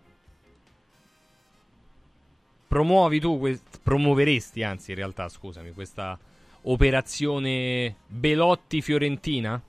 Promuovi tu, que- promuoveresti anzi in realtà, scusami, questa operazione Belotti-Fiorentina?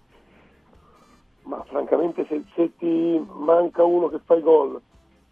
Ma francamente se, se ti manca uno che fa i gol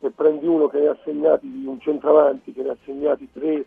e prendi uno che ne ha segnati un centravanti, che ne ha segnati tre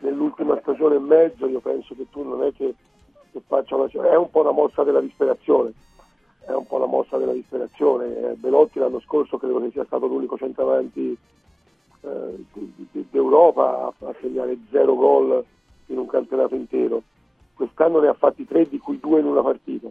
nell'ultima stagione e mezzo, io penso che tu non è che, che faccia una... è un po' una mossa della disperazione. È un po' una mossa della disperazione. Eh, Belotti l'anno scorso credo che sia stato l'unico centravanti eh, d'Europa a, a segnare zero gol in un campionato intero. Quest'anno ne ha fatti tre, di cui due in una partita.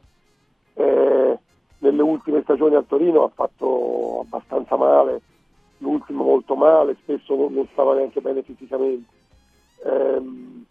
Eh, nelle ultime stagioni al Torino ha fatto abbastanza male, l'ultimo molto male, spesso non, non stava neanche bene fisicamente. Ehm,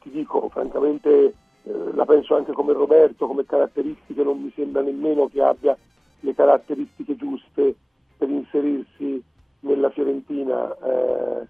ti dico, francamente, eh, la penso anche come Roberto, come caratteristiche non mi sembra nemmeno che abbia le caratteristiche giuste per inserirsi nella Fiorentina. Eh,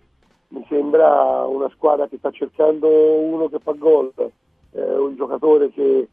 mi sembra una squadra che sta cercando uno che fa gol, eh, un giocatore che,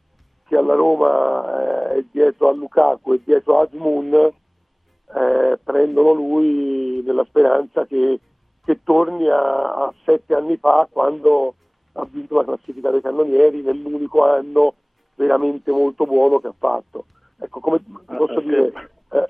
che alla Roma eh, è dietro a Lukaku e dietro a Azmoun, eh, prendono lui nella speranza che, che torni a, a sette anni fa quando ha vinto la classifica dei cannonieri nell'unico anno veramente molto buono che ha fatto. Ecco, come ti posso dire, eh,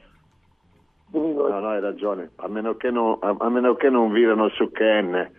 No, no, hai ragione. A meno che non, a, a meno che non virano su Ken.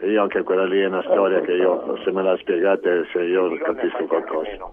Io anche quella lì è una storia che io, se me la spiegate, se io capisco qualcosa.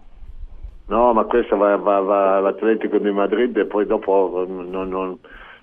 No, ma questo va, va- va all'Atletico di Madrid e poi dopo non, non-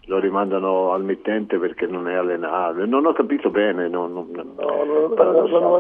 lo rimandano al mittente perché non è allenato. Non ho capito bene. non- non- No, lo-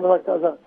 mandato a casa,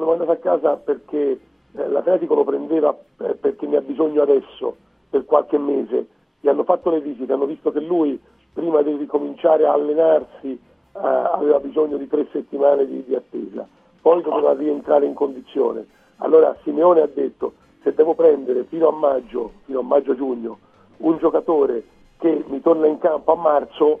a casa perché eh, l'Atletico lo prendeva eh, perché ne ha bisogno adesso, per qualche mese. Gli hanno fatto le visite, hanno visto che lui prima di ricominciare a allenarsi eh, aveva bisogno di tre settimane di, di attesa, poi doveva rientrare in condizione. Allora Simeone ha detto se devo prendere fino a maggio, fino a maggio-giugno, un giocatore che mi torna in campo a marzo,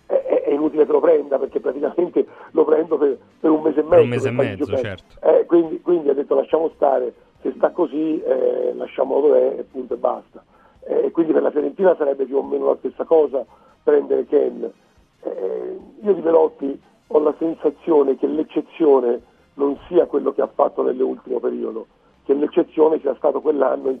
è, è- è inutile che lo prenda perché praticamente lo prendo per, per un mese e mezzo. Per un mese e mezzo, certo. Eh, quindi, quindi ha detto lasciamo stare, se sta così eh, lasciamolo dov'è e punto e basta. Eh, quindi per la Fiorentina sarebbe più o meno la stessa cosa prendere Ken. Eh, io di Velotti ho la sensazione che l'eccezione non sia quello che ha fatto nell'ultimo periodo, che l'eccezione sia stato quell'anno in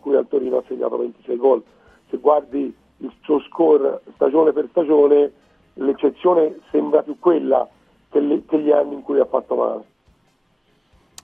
cui al Torino ha segnato 26 gol. Se guardi il suo score stagione per stagione, l'eccezione sembra più quella che, le- che gli anni in cui ha fatto male.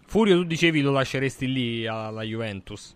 Furio, tu dicevi lo lasceresti lì alla Juventus?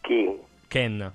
Chi? Ken.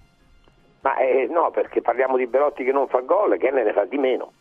Ma eh, no, perché parliamo di Belotti che non fa gol, Ken ne fa di meno.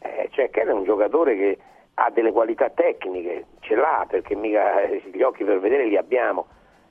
Eh, cioè Ken è un giocatore che ha delle qualità tecniche, ce l'ha perché mica eh, gli occhi per vedere li abbiamo,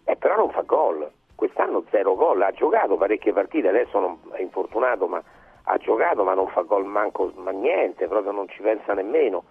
eh, però non fa gol. Quest'anno zero gol, ha giocato parecchie partite, adesso non, è infortunato, ma ha giocato ma non fa gol manco ma niente, proprio non ci pensa nemmeno.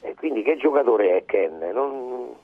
E quindi che giocatore è Ken? Non-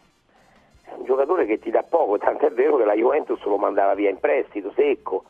un giocatore che ti dà poco, tant'è vero che la Juventus lo mandava via in prestito, secco.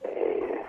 Eh,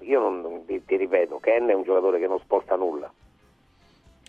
io non, ti, ti ripeto, Ken è un giocatore che non sposta nulla.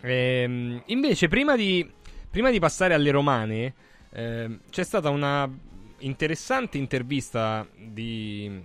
Ehm, invece, prima di, prima di passare alle romane, ehm, c'è stata una interessante intervista di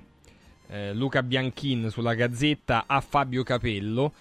eh, Luca Bianchin sulla Gazzetta a Fabio Capello,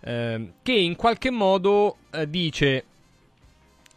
ehm, che in qualche modo eh, dice,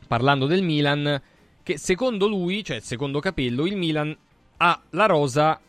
parlando del Milan, che secondo lui, cioè secondo Capello, il Milan ha la rosa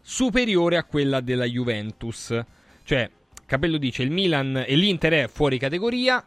superiore a quella della Juventus. Cioè, Capello dice il Milan e l'Inter è fuori categoria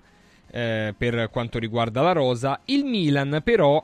eh, per quanto riguarda la rosa. Il Milan, però,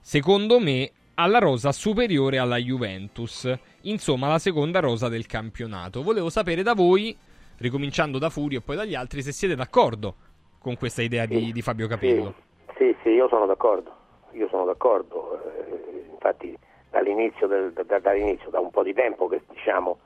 secondo me, ha la rosa superiore alla Juventus. Insomma, la seconda rosa del campionato. Volevo sapere da voi, ricominciando da Furio e poi dagli altri, se siete d'accordo con questa idea di, di Fabio Capello. Sì, sì, io sono d'accordo, io sono d'accordo. Eh, infatti dall'inizio, del- da, dall'inizio, da un po' di tempo che diciamo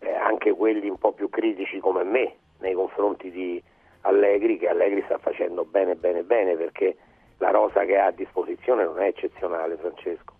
eh, anche quelli un po' più critici come me nei confronti di Allegri, che Allegri sta facendo bene bene bene perché la rosa che ha a disposizione non è eccezionale Francesco.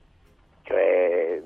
Cioè,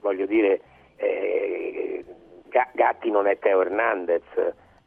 voglio dire, eh, Ga- Gatti non è Teo Hernandez,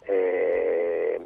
eh,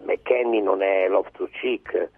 McKenny non è Loftus Cheek,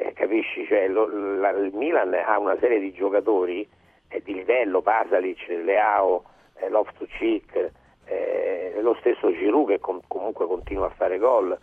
eh, capisci? Cioè, lo- la- il Milan ha una serie di giocatori eh, di livello, Pasalic, Leao, eh, Loftus Cheek, eh, lo stesso Giroud che com- comunque continua a fare gol.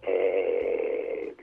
Eh,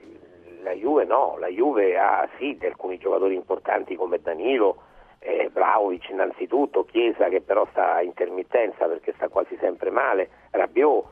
la Juve no, la Juve ha sì alcuni giocatori importanti come Danilo, eh, Vlaovic innanzitutto, Chiesa che però sta a intermittenza perché sta quasi sempre male, Rabiot,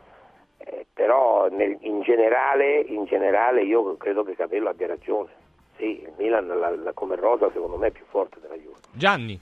eh, però nel- in, generale, in generale io credo che Capello abbia ragione. Sì, il Milan la- la- come rosa secondo me è più forte della Juve. Gianni.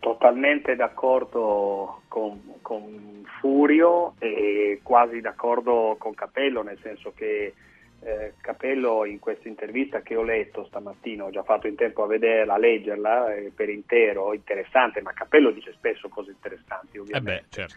Totalmente d'accordo con, con Furio e quasi d'accordo con Capello, nel senso che eh, Capello in questa intervista che ho letto stamattina, ho già fatto in tempo a vederla, a leggerla eh, per intero, interessante, ma Capello dice spesso cose interessanti Eh ovviamente. beh, certo.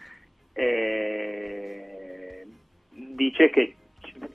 Eh, dice che,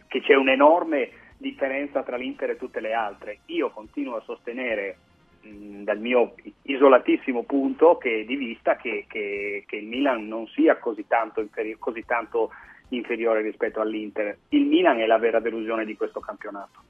che c'è un'enorme differenza tra l'Inter e tutte le altre. Io continuo a sostenere dal mio isolatissimo punto che, di vista che, che- che il Milan non sia così tanto, inferi- così tanto inferiore rispetto all'Inter. Il Milan è la vera delusione di questo campionato.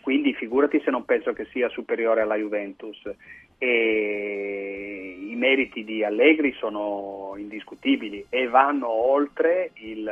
Quindi figurati se non penso che sia superiore alla Juventus. E I meriti di Allegri sono indiscutibili e vanno oltre il,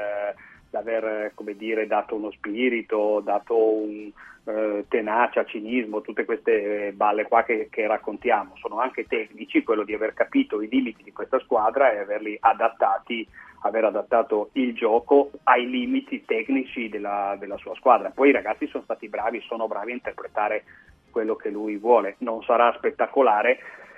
l'aver dire, dato uno spirito, dato un eh, tenacia, cinismo, tutte queste balle qua che, che raccontiamo. Sono anche tecnici, quello di aver capito i limiti di questa squadra e averli adattati aver adattato il gioco ai limiti tecnici della, della sua squadra. Poi i ragazzi sono stati bravi, sono bravi a interpretare quello che lui vuole. Non sarà spettacolare,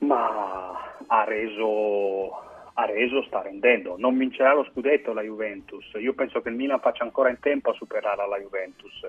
ma ha reso, ha reso, sta rendendo. Non vincerà lo scudetto la Juventus. Io penso che il Milan faccia ancora in tempo a superare la Juventus,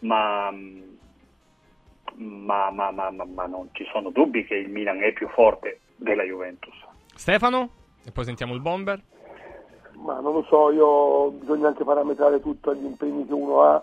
ma, ma, ma, ma, ma- ma non ci sono dubbi che il Milan è più forte della Juventus. Stefano? E poi sentiamo il bomber. Ma non lo so, io bisogna anche parametrare tutto agli impegni che uno ha.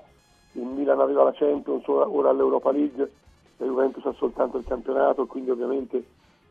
Il Milan aveva la Champions, ora, ora l'Europa League, la Juventus ha soltanto il campionato, quindi ovviamente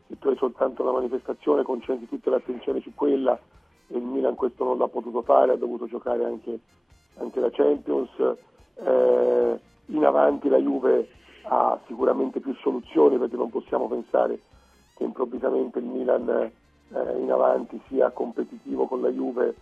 se tu hai soltanto la manifestazione concentri tutta l'attenzione su quella e il Milan questo non l'ha potuto fare, ha dovuto giocare anche, anche la Champions. Eh, in avanti la Juve ha sicuramente più soluzioni perché non possiamo pensare che improvvisamente il Milan eh, in avanti sia competitivo con la Juve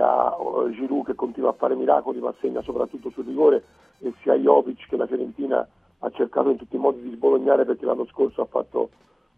ha eh, Giroud che continua a fare miracoli ma segna soprattutto sul rigore e se ha Jovic che la Fiorentina ha cercato in tutti i modi di sbolognare perché l'anno scorso ha fatto,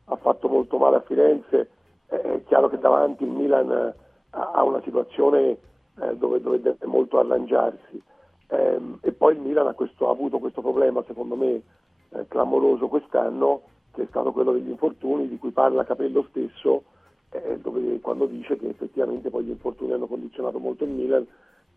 ha fatto molto male a Firenze è chiaro che davanti il Milan eh, ha ha una situazione eh, dove, dove deve molto arrangiarsi. Ehm, e poi il Milan ha, questo- ha avuto questo problema secondo me eh, clamoroso quest'anno che è stato quello degli infortuni di cui parla Capello stesso eh, dove, quando dice che effettivamente poi gli infortuni hanno condizionato molto il Milan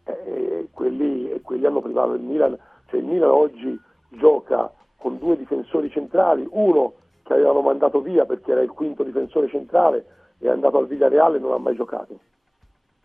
eh, e quelli, e quelli hanno privato il Milan. Cioè il Milan oggi gioca con due difensori centrali uno che avevano mandato via perché era il quinto difensore centrale è andato al Villarreal e non ha mai giocato.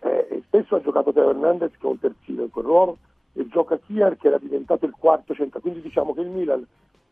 Eh, e spesso ha giocato Teo Hernandez che è un terzino in quel ruolo e gioca Kiar che era diventato il quarto centrale quindi diciamo che il Milan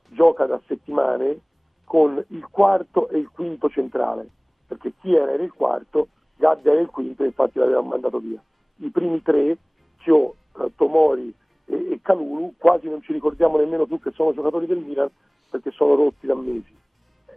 gioca da settimane con il quarto e il quinto centrale perché Kier era il quarto Gabbia era il quinto infatti l'avevamo mandato via. I primi tre Chio, eh, Tomori e, e Calulu quasi non ci ricordiamo nemmeno più che sono giocatori del Milan perché sono rotti da mesi.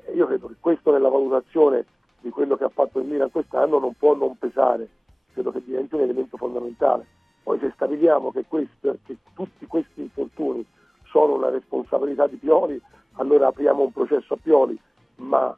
E io credo che questo nella valutazione di quello che ha fatto il Milan quest'anno non può non pesare. Credo che diventi un elemento fondamentale. Poi se stabiliamo che, questo- che tutti questi infortuni sono una responsabilità di Pioli, allora apriamo un processo a Pioli, ma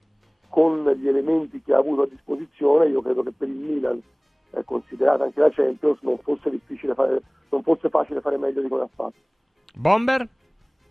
con gli elementi che ha avuto a disposizione io credo che per il Milan, eh, considerata anche la Champions, non fosse difficile fare, non fosse facile fare meglio di come ha fatto. Bomber?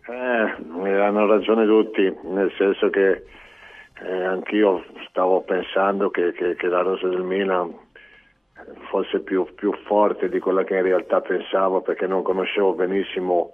Eh, hanno ragione tutti, nel senso che eh, anch'io stavo pensando che, che- che la rosa del Milan fosse più, più forte di quella che in realtà pensavo perché non conoscevo benissimo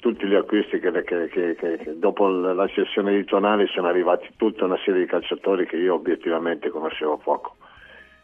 tutti gli acquisti che, che- che- che- dopo la sessione di tonali sono arrivati tutta una serie di calciatori che io obiettivamente conoscevo poco.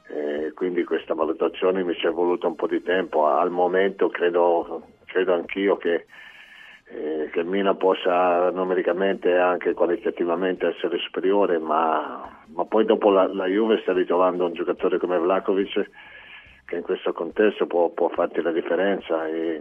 Eh, quindi questa valutazione mi ci è voluto un po' di tempo. Al momento credo, credo anch'io che, eh, che Milan possa numericamente e anche qualitativamente essere superiore, ma, ma poi dopo la, la Juve sta ritrovando un giocatore come Vlakovic che in questo contesto può, può farti la differenza e, e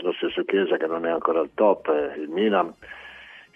lo stesso Chiesa che non è ancora al top. Eh, Il Milan,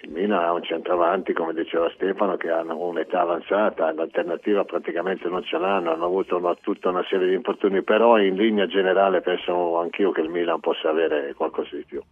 il Milan ha un centravanti, come diceva Stefano, che hanno un'età avanzata, l'alternativa praticamente non ce l'hanno, hanno avuto una- tutta una serie di infortuni, però in linea generale penso anch'io che il Milan possa avere qualcosa di più.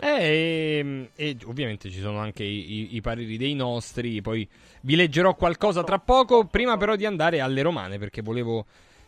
Eh, e, e ovviamente ci sono anche i, i- i pareri dei nostri. Poi vi leggerò qualcosa tra poco. Prima, però, di andare alle romane, perché volevo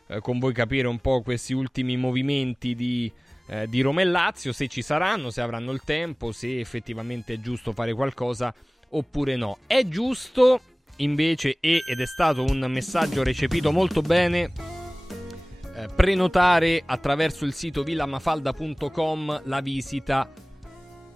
eh, con voi capire un po' questi ultimi movimenti di, eh, di Roma e Lazio, se ci saranno, se avranno il tempo, se effettivamente è giusto fare qualcosa oppure no. È giusto, invece, ed è stato un messaggio recepito molto bene eh, prenotare attraverso il sito villamafalda.com la visita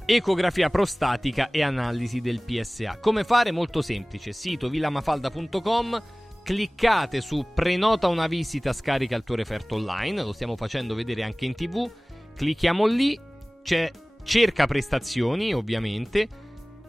ecografia prostatica e analisi del PSA. Come fare? Molto semplice. Sito villamafalda.com cliccate su prenota una visita, scarica il tuo referto online, lo stiamo facendo vedere anche in TV. Clicchiamo lì, c'è cerca prestazioni, ovviamente.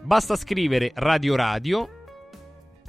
Basta scrivere Radio Radio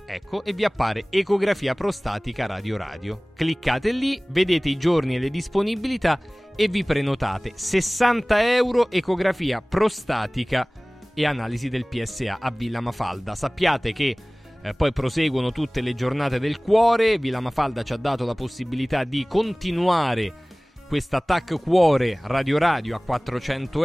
Ecco, e vi appare ecografia prostatica radio radio. Cliccate lì, vedete i giorni e le disponibilità e vi prenotate 60 euro ecografia prostatica e analisi del PSA a Villa Mafalda. Sappiate che eh, poi proseguono tutte le giornate del cuore. Villa Mafalda ci ha dato la possibilità di continuare questa TAC cuore radio radio a 400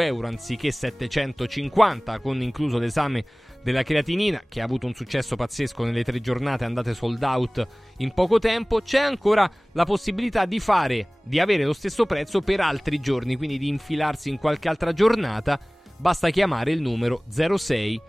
euro anziché 750 con incluso l'esame della creatinina che ha avuto un successo pazzesco nelle tre giornate andate sold out in poco tempo c'è ancora la possibilità di fare di avere lo stesso prezzo per altri giorni quindi di infilarsi in qualche altra giornata. Basta chiamare il numero 06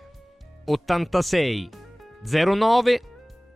86 09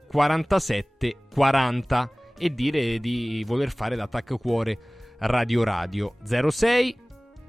47 40 e dire di voler fare l'attacco cuore radio radio. 06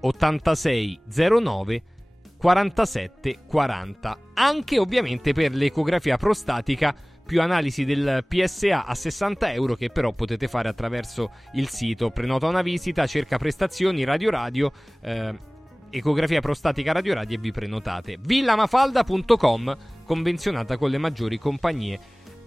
86 09 47 40 anche ovviamente per l'ecografia prostatica più analisi del PSA a 60 euro che però potete fare attraverso il sito. Prenota una visita cerca prestazioni radio radio eh, ecografia prostatica radio radio e vi prenotate. Villamafalda.com convenzionata con le maggiori compagnie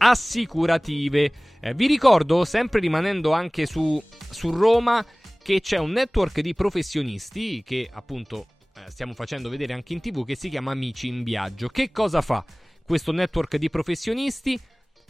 assicurative Eh, vi ricordo sempre rimanendo anche su, su Roma che c'è un network di professionisti che appunto eh, stiamo facendo vedere anche in tv che si chiama Amici in Viaggio. Che cosa fa questo network di professionisti?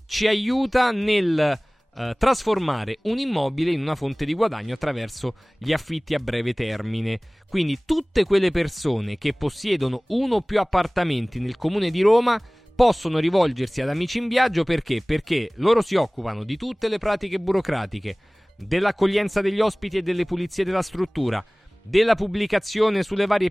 Ci aiuta nel eh, trasformare un immobile in una fonte di guadagno attraverso gli affitti a breve termine. Quindi tutte quelle persone che possiedono uno o più appartamenti nel comune di Roma possono rivolgersi ad Amici in Viaggio perché? Perché loro si occupano di tutte le pratiche burocratiche, dell'accoglienza degli ospiti e delle pulizie della struttura, della pubblicazione sulle varie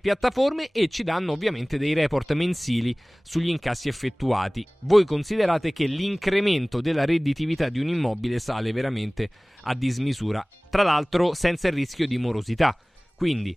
piattaforme e ci danno ovviamente dei report mensili sugli incassi effettuati. Voi considerate che l'incremento della redditività di un immobile sale veramente a dismisura, tra l'altro senza il rischio di morosità. Quindi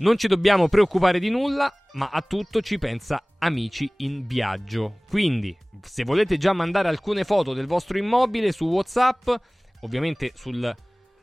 non ci dobbiamo preoccupare di nulla, ma a tutto ci pensa Amici in Viaggio. Quindi, se volete già mandare alcune foto del vostro immobile su WhatsApp, ovviamente sul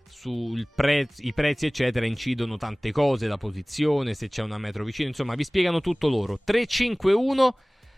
sui prezzi, prezzi, eccetera, incidono tante cose, la posizione, se c'è una metro vicino, insomma, vi spiegano tutto loro. 351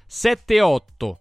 78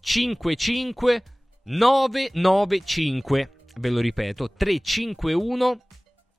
55 995. Ve lo ripeto, 351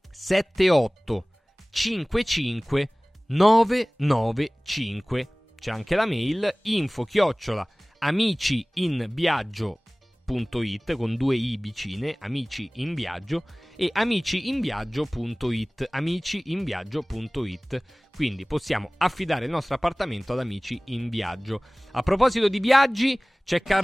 78 55 995. C'è anche la mail info chiocciola amiciinviaggio.it con due i vicine, amici in viaggio e amiciinviaggio.it, amiciinviaggio.it. Quindi possiamo affidare il nostro appartamento ad Amici in Viaggio. A proposito di viaggi, c'è Car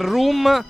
Room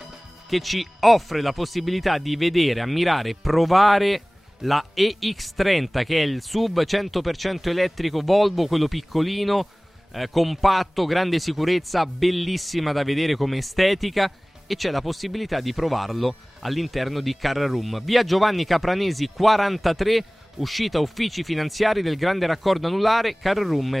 che ci offre la possibilità di vedere, ammirare, provare la EX30 che è il sub 100% elettrico Volvo, quello piccolino, eh, compatto, grande sicurezza, bellissima da vedere come estetica e c'è la possibilità di provarlo all'interno di Car Room. Via Giovanni Capranesi 43 uscita uffici finanziari del grande raccordo anulare, Car Room è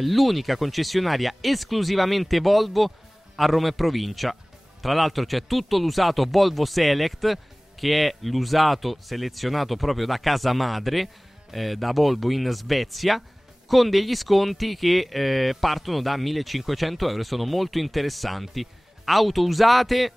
l'unica concessionaria esclusivamente Volvo a Roma e provincia. Tra l'altro c'è tutto l'usato Volvo Select, che è l'usato selezionato proprio da casa madre, eh, da Volvo in Svezia, con degli sconti che eh, partono da 1500 euro e sono molto interessanti. Auto usate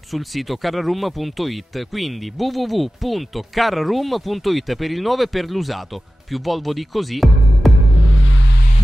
sul sito carroom.it, quindi www.carroom.it per il nuovo e per l'usato. Più Volvo di così.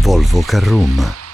Volvo Carroom.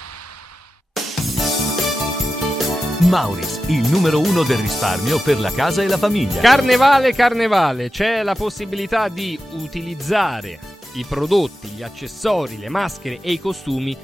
Mauris, il numero uno del risparmio per la casa e la famiglia. Carnevale, carnevale, c'è la possibilità di utilizzare i prodotti, gli accessori, le maschere e i costumi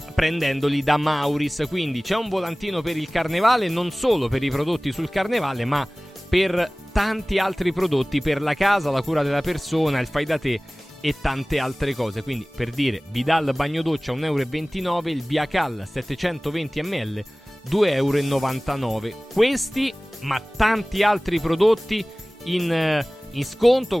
prendendoli da Mauris. Quindi c'è un volantino per il carnevale, non solo per i prodotti sul carnevale, ma per tanti altri prodotti per la casa, la cura della persona, il fai da te e tante altre cose. Quindi per dire Vidal bagno doccia 1,29 euro, il Biacal 720 ml 2,99 euro. Questi, ma tanti altri prodotti in, eh, in sconto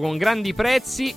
con grandi prezzi.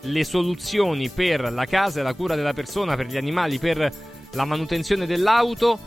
Le soluzioni per la casa e la cura della persona, per gli animali, per la manutenzione dell'auto,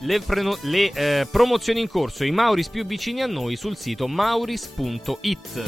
le, preno- le eh, promozioni in corso, i Mauris più vicini a noi sul sito mauris.it.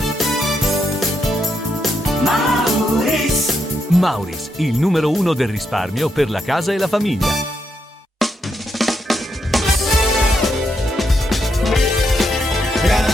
Mauris. Mauris, il numero uno del risparmio per la casa e la famiglia.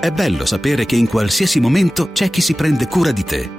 È bello sapere che in qualsiasi momento c'è chi si prende cura di te.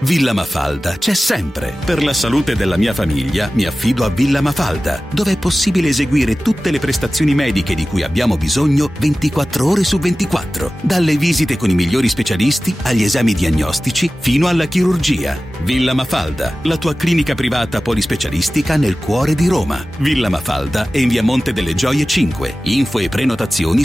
Villa Mafalda c'è sempre. Per la salute della mia famiglia mi affido a Villa Mafalda, dove è possibile eseguire tutte le prestazioni mediche di cui abbiamo bisogno 24 ore su 24, dalle visite con i migliori specialisti agli esami diagnostici fino alla chirurgia. Villa Mafalda, la tua clinica privata polispecialistica nel cuore di Roma. Villa Mafalda è in via Monte delle Gioie 5. Info e prenotazioni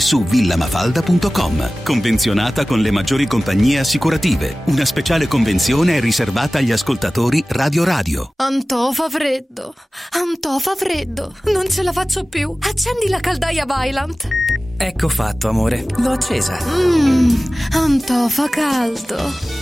su villamafalda.com. Convenzionata con le maggiori compagnie assicurative. Una speciale convenzione è riservata agli ascoltatori Radio Radio. Antò fa freddo. Antò fa freddo. Non ce la faccio più. Accendi la caldaia Vylant. Ecco fatto, amore. L'ho accesa. Mmm, Antò fa caldo.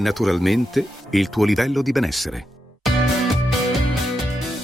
naturalmente il tuo livello di benessere.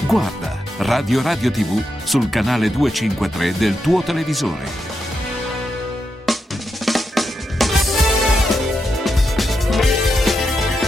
Guarda Radio Radio TV sul canale 253 del tuo televisore.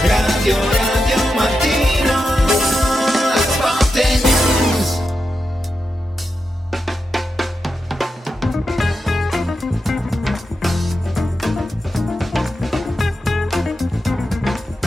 Radio Radio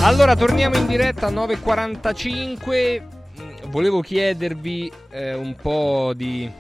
Allora, torniamo in diretta a 9.45. Mm, Volevo chiedervi eh, un po' di,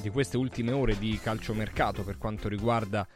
di queste ultime ore di calciomercato per quanto riguarda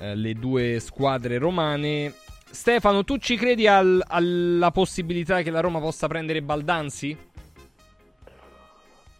eh, le due squadre romane. Stefano, tu ci credi al- alla possibilità che la Roma possa prendere Baldanzi?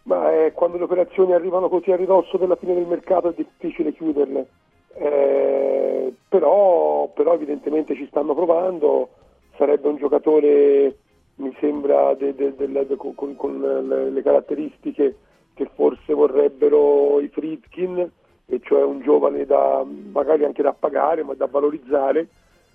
Ma eh, quando le operazioni arrivano così a ridosso della fine del mercato è difficile chiuderle. Eh, però, però evidentemente ci stanno provando. Sarebbe un giocatore, mi sembra, de- de- de- con, con le, caratteristiche che forse vorrebbero i Friedkin, e cioè un giovane da magari anche da pagare, ma da valorizzare.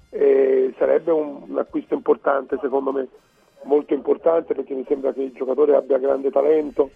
Eh, sarebbe un, un acquisto importante secondo me, molto importante perché mi sembra che il giocatore abbia grande talento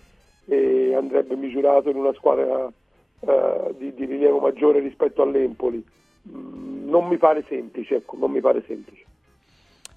e andrebbe misurato in una squadra eh, di, di rilievo maggiore rispetto all'Empoli. Mm, non mi pare semplice, ecco, non mi pare semplice.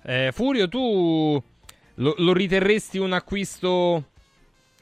Eh, Furio, tu lo, lo riterresti un acquisto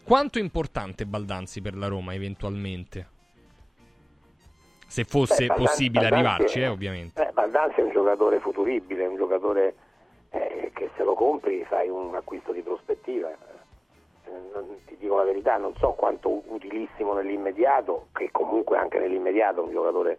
quanto importante Baldanzi per la Roma eventualmente? Se fosse Beh, Baldan- possibile Baldanzi arrivarci, eh, ovviamente. Eh, Baldanzi è un giocatore futuribile, è un giocatore eh, che se lo compri fai un acquisto di prospettiva. Eh, non- ti dico la verità, non so quanto utilissimo nell'immediato, che comunque anche nell'immediato è un giocatore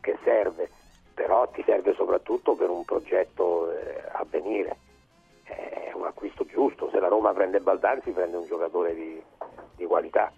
che serve, però ti serve soprattutto per un progetto eh, a venire. È un acquisto giusto, se la Roma prende Baldanzi prende un giocatore di, di qualità.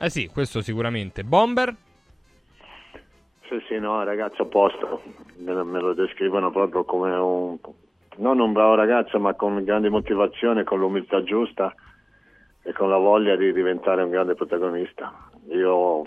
Eh sì, questo sicuramente. Bomber? Sì, sì, no, ragazzo a posto. Me lo, me lo descrivono proprio come un non un bravo ragazzo, ma con grande motivazione, con l'umiltà giusta e con la voglia di diventare un grande protagonista. Io,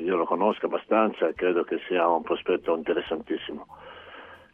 io lo conosco abbastanza e credo che sia un prospetto interessantissimo.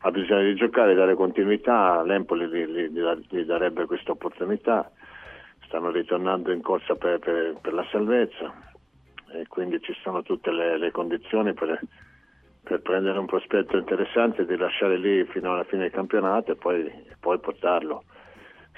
Ha bisogno di giocare, dare continuità, l'Empoli gli, gli- gli- darebbe questa opportunità. Stanno ritornando in corsa per, per- per la salvezza e quindi ci sono tutte le, le condizioni per, per prendere un prospetto interessante di lasciare lì fino alla fine del campionato e poi, e poi portarlo.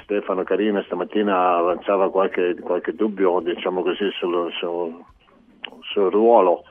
Stefano Carina stamattina avanzava qualche, qualche dubbio, diciamo così, sul, sul- sul ruolo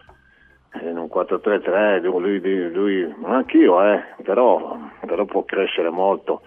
in un 4-3-3, lui, lui, lui- anch'io, eh, però, però può crescere molto,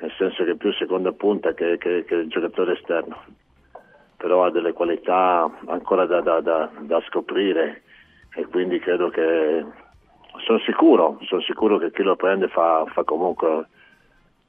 nel senso che più seconda punta che, che, che il giocatore esterno però ha delle qualità ancora da, da- da- da scoprire e quindi credo che sono sicuro, sono sicuro che chi lo prende fa, fa comunque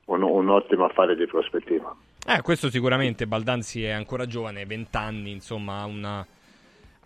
un, un ottimo affare di prospettiva. Eh, questo sicuramente. Baldanzi è ancora giovane, 20 anni, insomma, ha, una-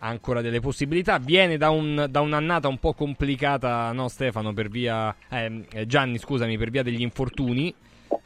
ha ancora delle possibilità. Viene da, un- da un'annata un po' complicata, no, Stefano, per via. ehm, eh, Gianni, scusami, per via degli infortuni,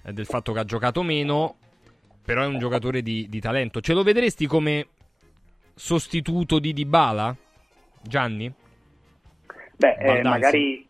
eh, del fatto che ha giocato meno. Però è un giocatore di, di talento. Ce lo vedresti come sostituto di Dybala? Gianni? Beh, eh, magari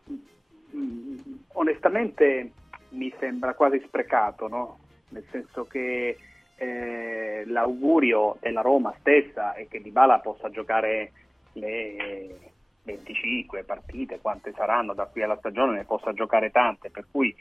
mh, onestamente mi sembra quasi sprecato, no? Nel senso che eh, l'augurio della Roma stessa è che Dybala possa giocare le 25 partite, quante saranno da qui alla stagione, ne possa giocare tante, per cui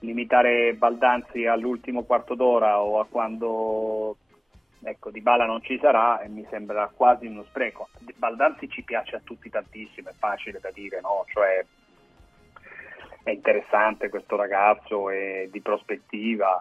limitare Baldanzi all'ultimo quarto d'ora o a quando ecco, Dybala non ci sarà e mi sembra quasi uno spreco. Baldanzi ci piace a tutti tantissimo, è facile da dire, no? Cioè, è interessante questo ragazzo, è di prospettiva.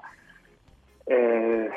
Eh,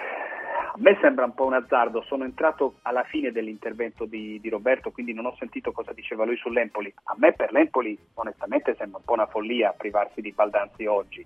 me sembra un po' un azzardo, sono entrato alla fine dell'intervento di, di Roberto, quindi non ho sentito cosa diceva lui sull'Empoli. A me per l'Empoli onestamente sembra un po' una follia privarsi di Baldanzi oggi,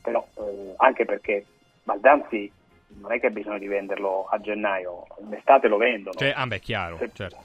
però eh, anche perché Baldanzi non è che ha bisogno di venderlo a gennaio, in estate lo vendono. Cioè, ah beh, chiaro, Se- certo.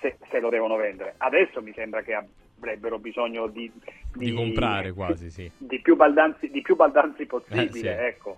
se, se lo devono vendere. Adesso mi sembra che avrebbero bisogno di, Di comprare quasi, sì. di più baldanzi, di più baldanzi possibile. Eh, sì. ecco.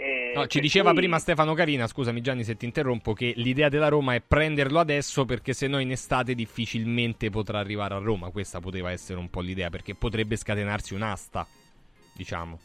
E No, ci diceva cui- prima Stefano Carina, scusami Gianni se ti interrompo, che l'idea della Roma è prenderlo adesso perché se no in estate difficilmente potrà arrivare a Roma. Questa poteva essere un po' l'idea perché potrebbe scatenarsi un'asta, diciamo.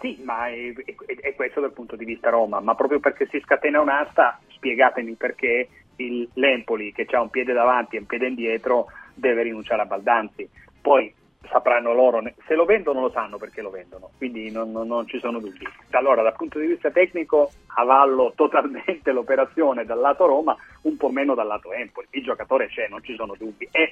Sì, ma è, è- è questo dal punto di vista Roma, ma proprio perché si scatena un'asta, spiegatemi perché il, l'Empoli, che ha un piede davanti e un piede indietro, deve rinunciare a Baldanzi. Poi sapranno loro, se lo vendono lo sanno perché lo vendono, quindi non, non- non ci sono dubbi. Allora, dal punto di vista tecnico, avallo totalmente l'operazione dal lato Roma, un po' meno dal lato Empoli. Il giocatore c'è, non ci sono dubbi. È,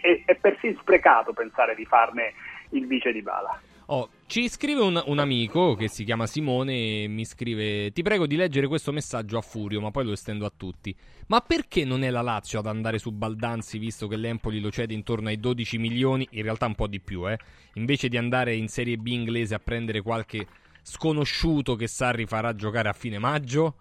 è- è persino sprecato pensare di farne il vice di Bala. Oh, ci scrive un, un amico che si chiama Simone e mi scrive: Ti prego di leggere questo messaggio a Furio, ma poi lo estendo a tutti. Ma perché non è la Lazio ad andare su Baldanzi, visto che l'Empoli lo cede intorno ai 12 milioni, in realtà un po' di più, eh? Invece di andare in Serie B inglese a prendere qualche sconosciuto che Sarri farà giocare a fine maggio?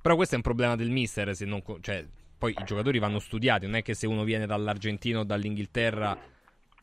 Però questo è un problema del mister, se non cioè, poi i giocatori vanno studiati, non è che se uno viene dall'Argentina o dall'Inghilterra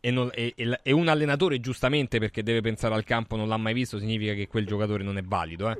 e, non- e- e un allenatore giustamente perché deve pensare al campo non l'ha mai visto, significa che quel giocatore non è valido, eh?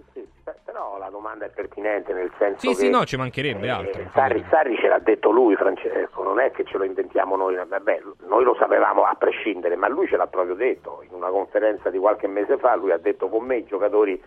Però la domanda è pertinente nel senso Sì, che sì, no, ci mancherebbe altro. Sarri, Sarri ce l'ha detto lui, Francesco, non è che ce lo inventiamo noi, vabbè, noi lo sapevamo a prescindere, ma lui ce l'ha proprio detto in una conferenza di qualche mese fa, lui ha detto con me i giocatori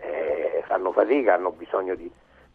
eh, fanno fatica, hanno bisogno di,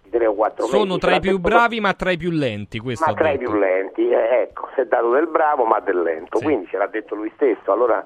di tre o quattro mesi. Sono tra i più bravi ma tra i più lenti, questo ma tra i detto. più lenti, eh, ecco, si è dato del bravo ma del lento, quindi ce l'ha detto lui stesso, allora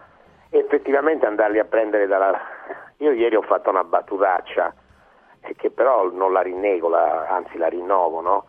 effettivamente andarli a prendere dalla... Io ieri ho fatto una battutaccia, eh, che però non la rinnego, la- anzi la rinnovo, no?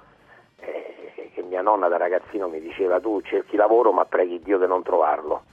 Eh, che mia nonna da ragazzino mi diceva tu cerchi lavoro ma preghi Dio di non trovarlo.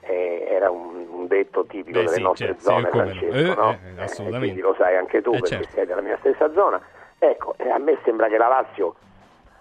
Eh, era un, un detto tipico Beh, delle sì, nostre certo, sì, zone, come no. Francesco, Eh, no? eh, assolutamente. quindi lo sai anche tu perché certo. sei della mia stessa zona. Ecco, eh, a me sembra che la Lazio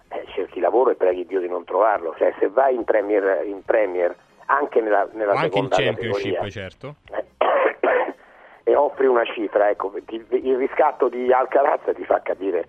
eh, cerchi lavoro e preghi Dio di non trovarlo. Cioè, se vai in Premier, in Premier anche nella, nella O anche in seconda Championship, categoria, certo. e offri una cifra, ecco, ti- il riscatto di Alcaraz ti fa capire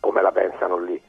come la pensano lì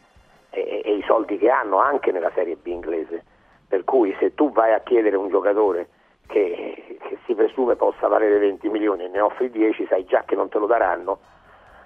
e, e i soldi che hanno anche nella Serie B inglese. Per cui se tu vai a chiedere un giocatore che, che si presume possa valere 20 milioni e ne offri 10, sai già che non te lo daranno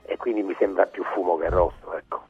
e quindi mi sembra più fumo che rosso. Ecco.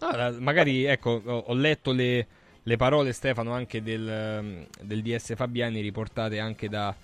Ah, magari, ecco, ho, letto le, le parole, Stefano, anche del, del DS Fabiani, riportate anche da-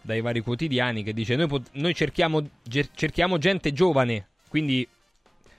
dai vari quotidiani, che dice noi, pot- noi cerchiamo, ger- cerchiamo gente giovane, quindi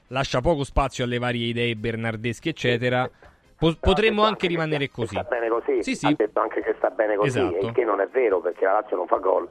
lascia poco spazio alle varie idee bernardesche, eccetera. Po- potremmo anche rimanere così. Sta bene così, Sì, sì. ha detto anche che sta bene così, Esatto. il che non è vero perché la Lazio non fa gol.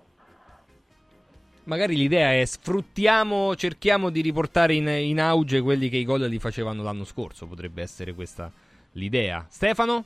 Magari l'idea è sfruttiamo, cerchiamo di riportare in, in auge quelli che i gol li facevano l'anno scorso. Potrebbe essere questa l'idea. Stefano?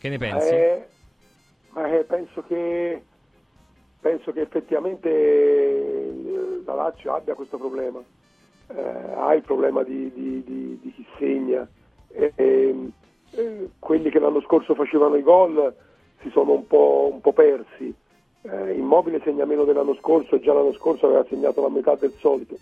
Che ne pensi? Eh, eh, penso, che, penso che effettivamente eh, la Lazio abbia questo problema. Eh, ha il problema di, di- di- di chi segna. E, e, eh, quelli che l'anno scorso facevano i gol si sono un po', un po' persi. Eh, Immobile segna meno dell'anno scorso e già l'anno scorso aveva segnato la metà del solito.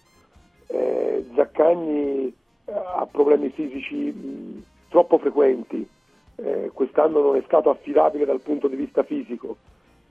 Eh, Zaccagni eh, ha problemi fisici mh, troppo frequenti, eh, quest'anno non è stato affidabile dal punto di vista fisico,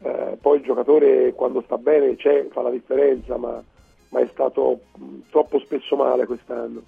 Eh, poi il giocatore quando sta bene c'è, fa la differenza, ma, ma è stato mh, troppo spesso male quest'anno.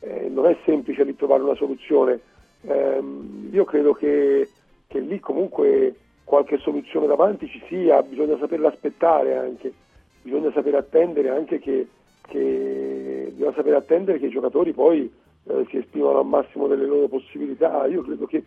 Eh, non è semplice ritrovare una soluzione. Ehm, io credo che, che lì comunque qualche soluzione davanti ci sia, bisogna saperla aspettare anche, bisogna sapere attendere anche che, che- attendere che i giocatori poi eh, si esprimano al massimo delle loro possibilità. Io credo che, eh,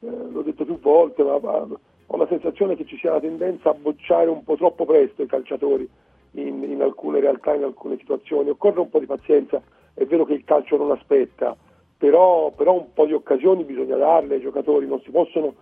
l'ho detto più volte, ma, ma ho la sensazione che ci sia la tendenza a bocciare un po' troppo presto i calciatori in, in alcune realtà, in alcune situazioni. Occorre un po' di pazienza, è vero che il calcio non aspetta, però, però un po' di occasioni bisogna darle ai giocatori, non si possono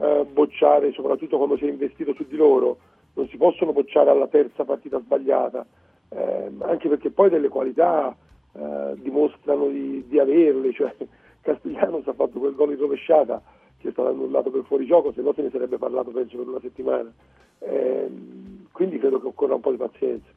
eh, bocciare, soprattutto quando si è investito su di loro, non si possono bocciare alla terza partita sbagliata, eh, anche perché poi delle qualità eh, dimostrano di, di averle, cioè Castiglianos ha fatto quel gol in rovesciata che è stato annullato per fuorigioco, se no se ne sarebbe parlato penso per una settimana. Ehm, quindi credo che occorra un po' di pazienza.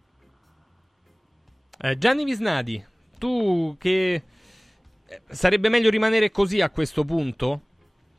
Eh, Gianni Visnadi, tu che eh, sarebbe meglio rimanere così a questo punto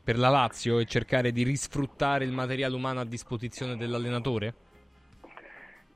per la Lazio e cercare di risfruttare il materiale umano a disposizione dell'allenatore?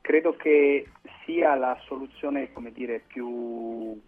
Credo che sia la soluzione, dire, più,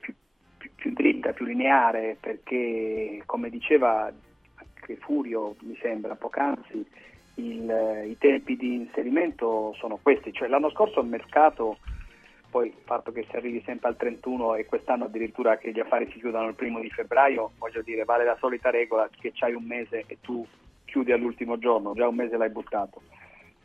più, più, più dritta, più lineare, perché come diceva anche Furio, mi sembra, poc'anzi, il- i tempi di inserimento sono questi, cioè l'anno scorso il mercato, poi il fatto che si arrivi sempre al 31 e quest'anno addirittura che gli affari si chiudano il primo di febbraio, voglio dire, vale la solita regola che c'hai un mese e tu chiudi all'ultimo giorno, già un mese l'hai buttato.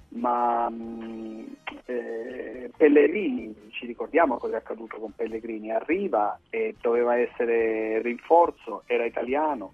Ma mh, eh, Pellegrini, ci ricordiamo cosa è accaduto con Pellegrini, arriva e doveva essere rinforzo, era italiano,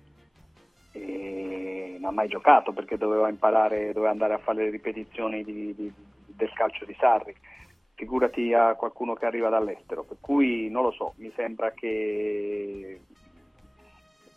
non ha mai giocato perché doveva imparare, doveva andare a fare le ripetizioni di- di- del calcio di Sarri. Figurati a qualcuno che arriva dall'estero, per cui non lo so, mi sembra che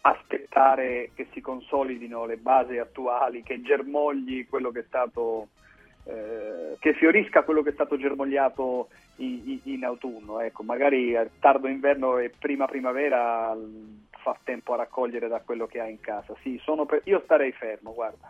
aspettare che si consolidino le basi attuali, che germogli quello che è stato, eh, che fiorisca quello che è stato germogliato in, in- autunno. Ecco, magari tardo inverno e prima primavera mh, fa tempo a raccogliere da quello che ha in casa. Sì, per- io starei fermo, guarda.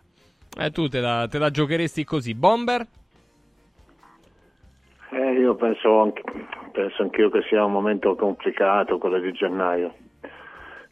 Eh, tu te la, te la giocheresti così. Bomber? Eh, io penso, anche, penso anch'io che sia un momento complicato quello di gennaio.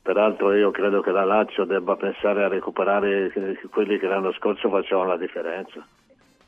Peraltro io credo che la Lazio debba pensare a recuperare quelli che l'anno scorso facevano la differenza.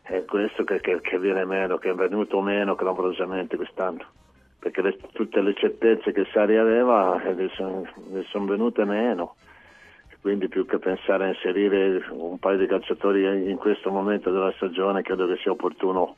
È questo che, che- che viene meno, che è venuto meno clamorosamente quest'anno. Perché le- tutte le certezze che Sari aveva eh, ne sono, ne sono venute meno. Quindi più che pensare a inserire un paio di calciatori in questo momento della stagione, credo che sia opportuno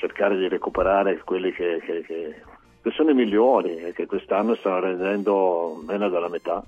cercare di recuperare quelli che, che- che- che sono i migliori e che quest'anno stanno rendendo meno della metà.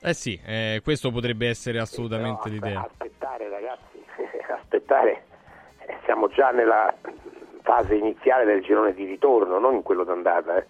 Eh sì, eh, questo potrebbe essere assolutamente l'idea. Aspettare ragazzi, aspettare, Eh, siamo già nella fase iniziale del girone di ritorno, non in quello d'andata. eh.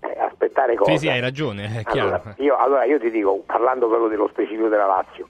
Eh, aspettare cosa? Sì, sì, hai ragione, è chiaro. Allora io, allora io ti dico, parlando proprio dello specifico della Lazio,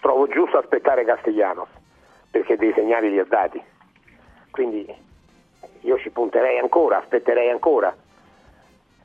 trovo giusto aspettare Castellanos, perché dei segnali li ha dati. Quindi io ci punterei ancora, aspetterei ancora,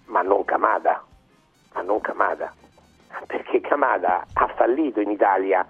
ma non Camada, ma non Camada, perché Camada ha fallito in Italia.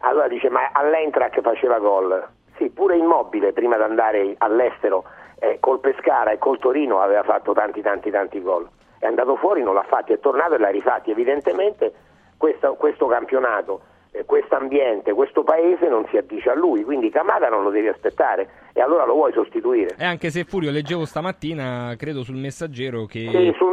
Allora dice, ma all'Eintracht faceva gol. Sì, pure Immobile prima di andare all'estero eh, col Pescara e col Torino aveva fatto tanti tanti tanti gol. È andato fuori, non l'ha fatti, è tornato e l'ha rifatti. Evidentemente questo, questo campionato, questo ambiente, questo paese non si addice a lui, quindi Camada non lo devi aspettare e allora lo vuoi sostituire. E anche se Furio leggevo stamattina, credo sul messaggero che... Sì, sul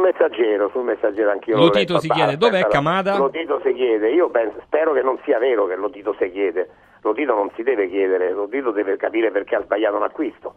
messaggero, sul messaggero anch'io. Lotito si chiede, dov'è allora, Camada? Lotito si chiede, io penso, spero che non sia vero che Lotito si chiede. Lotito non si deve chiedere, Lotito deve capire perché ha sbagliato un acquisto.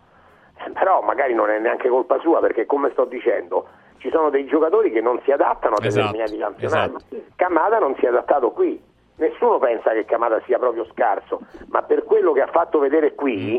Eh, Però magari non è neanche colpa sua, perché come sto dicendo, ci sono dei giocatori che non si adattano a Esatto, determinati campionati. Camada non si è adattato qui. Nessuno pensa che Camada sia proprio scarso, ma per quello che ha fatto vedere qui,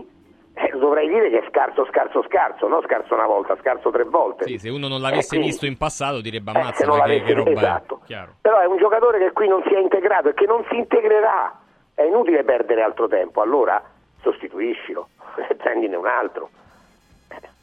eh, dovrei dire che è scarso, scarso, scarso, non scarso una volta, scarso tre volte. Sì, se uno non l'avesse Eh, quindi- visto in passato direbbe Eh, ammazza, se non che, che roba esatto. è. Però è un giocatore che qui non si è integrato e che non si integrerà. È inutile perdere altro tempo, allora sostituiscilo, prendine un altro.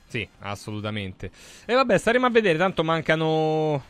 Sì, assolutamente. E vabbè, staremo a vedere, tanto mancano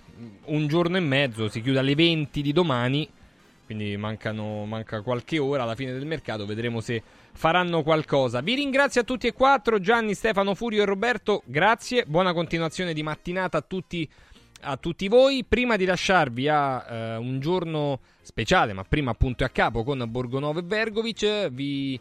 un giorno e mezzo, si chiude alle 20 di domani, quindi mancano, manca qualche ora alla fine del mercato, vedremo se faranno qualcosa. Vi ringrazio a tutti e quattro, Gianni, Stefano, Furio e Roberto, grazie, buona continuazione di mattinata a tutti, a tutti voi. Prima di lasciarvi a eh, un giorno speciale, ma prima appunto a capo con Borgonovo e Vergovic, vi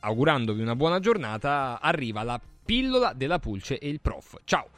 augurandovi una buona giornata, arriva la pillola della pulce e il prof. Ciao!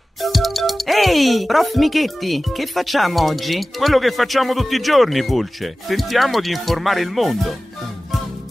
Ehi, prof Michetti, che facciamo oggi? Quello che facciamo tutti i giorni, Pulce. Tentiamo di informare il mondo.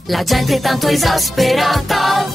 La gente è tanto esasperata,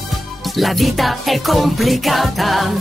la vita è complicata.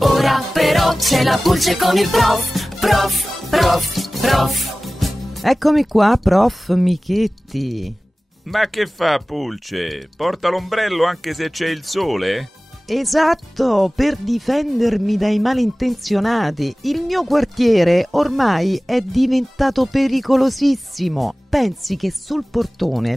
Ora però c'è la pulce con il prof, prof, prof, prof. Eccomi qua, prof Michetti. Ma che fa, Pulce? Porta l'ombrello anche se c'è il sole? Esatto, per difendermi dai malintenzionati. Il mio quartiere ormai è diventato pericolosissimo. Pensi che sul portone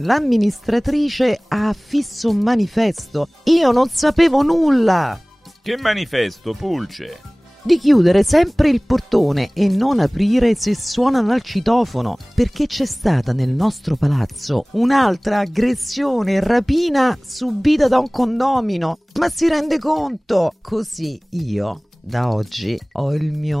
l'amministratrice ha affisso un manifesto. Io non sapevo nulla. Che manifesto, Pulce? Di chiudere sempre il portone e non aprire se suonano al citofono, perché c'è stata nel nostro palazzo un'altra aggressione rapina subita da un condomino. Ma si rende conto? Così io, da oggi, ho il mio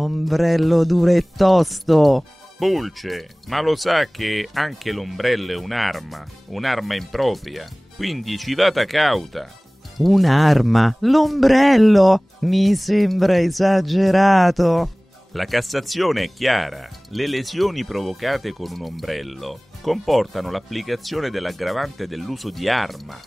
ombrello duro e tosto. Pulce, ma lo sa che anche l'ombrello è un'arma, un'arma impropria. Quindi ci vada cauta. Un'arma, l'ombrello, mi sembra esagerato. La Cassazione è chiara. Le lesioni provocate con un ombrello comportano l'applicazione dell'aggravante dell'uso di arma.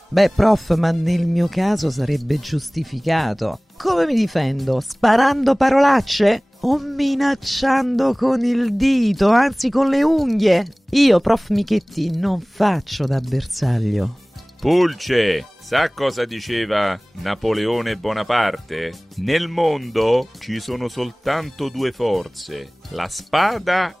Beh, prof, ma nel mio caso sarebbe giustificato. Come mi difendo? Sparando parolacce? O minacciando con il dito, anzi con le unghie? Io, prof Michetti, non faccio da bersaglio. Pulce, sa cosa diceva Napoleone Bonaparte? Nel mondo ci sono soltanto due forze, la spada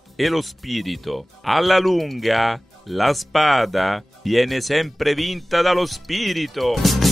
e lo spirito. Alla lunga, la spada viene sempre vinta dallo spirito.